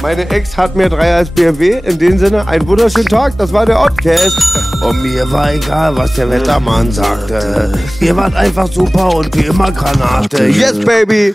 Meine Ex hat mir drei als BMW. In dem Sinne, einen wunderschönen Tag. Das war der Oddcast. Und mir war egal, was der Wettermann sagte. Ihr wart einfach super und wie immer Granate. Yes, baby.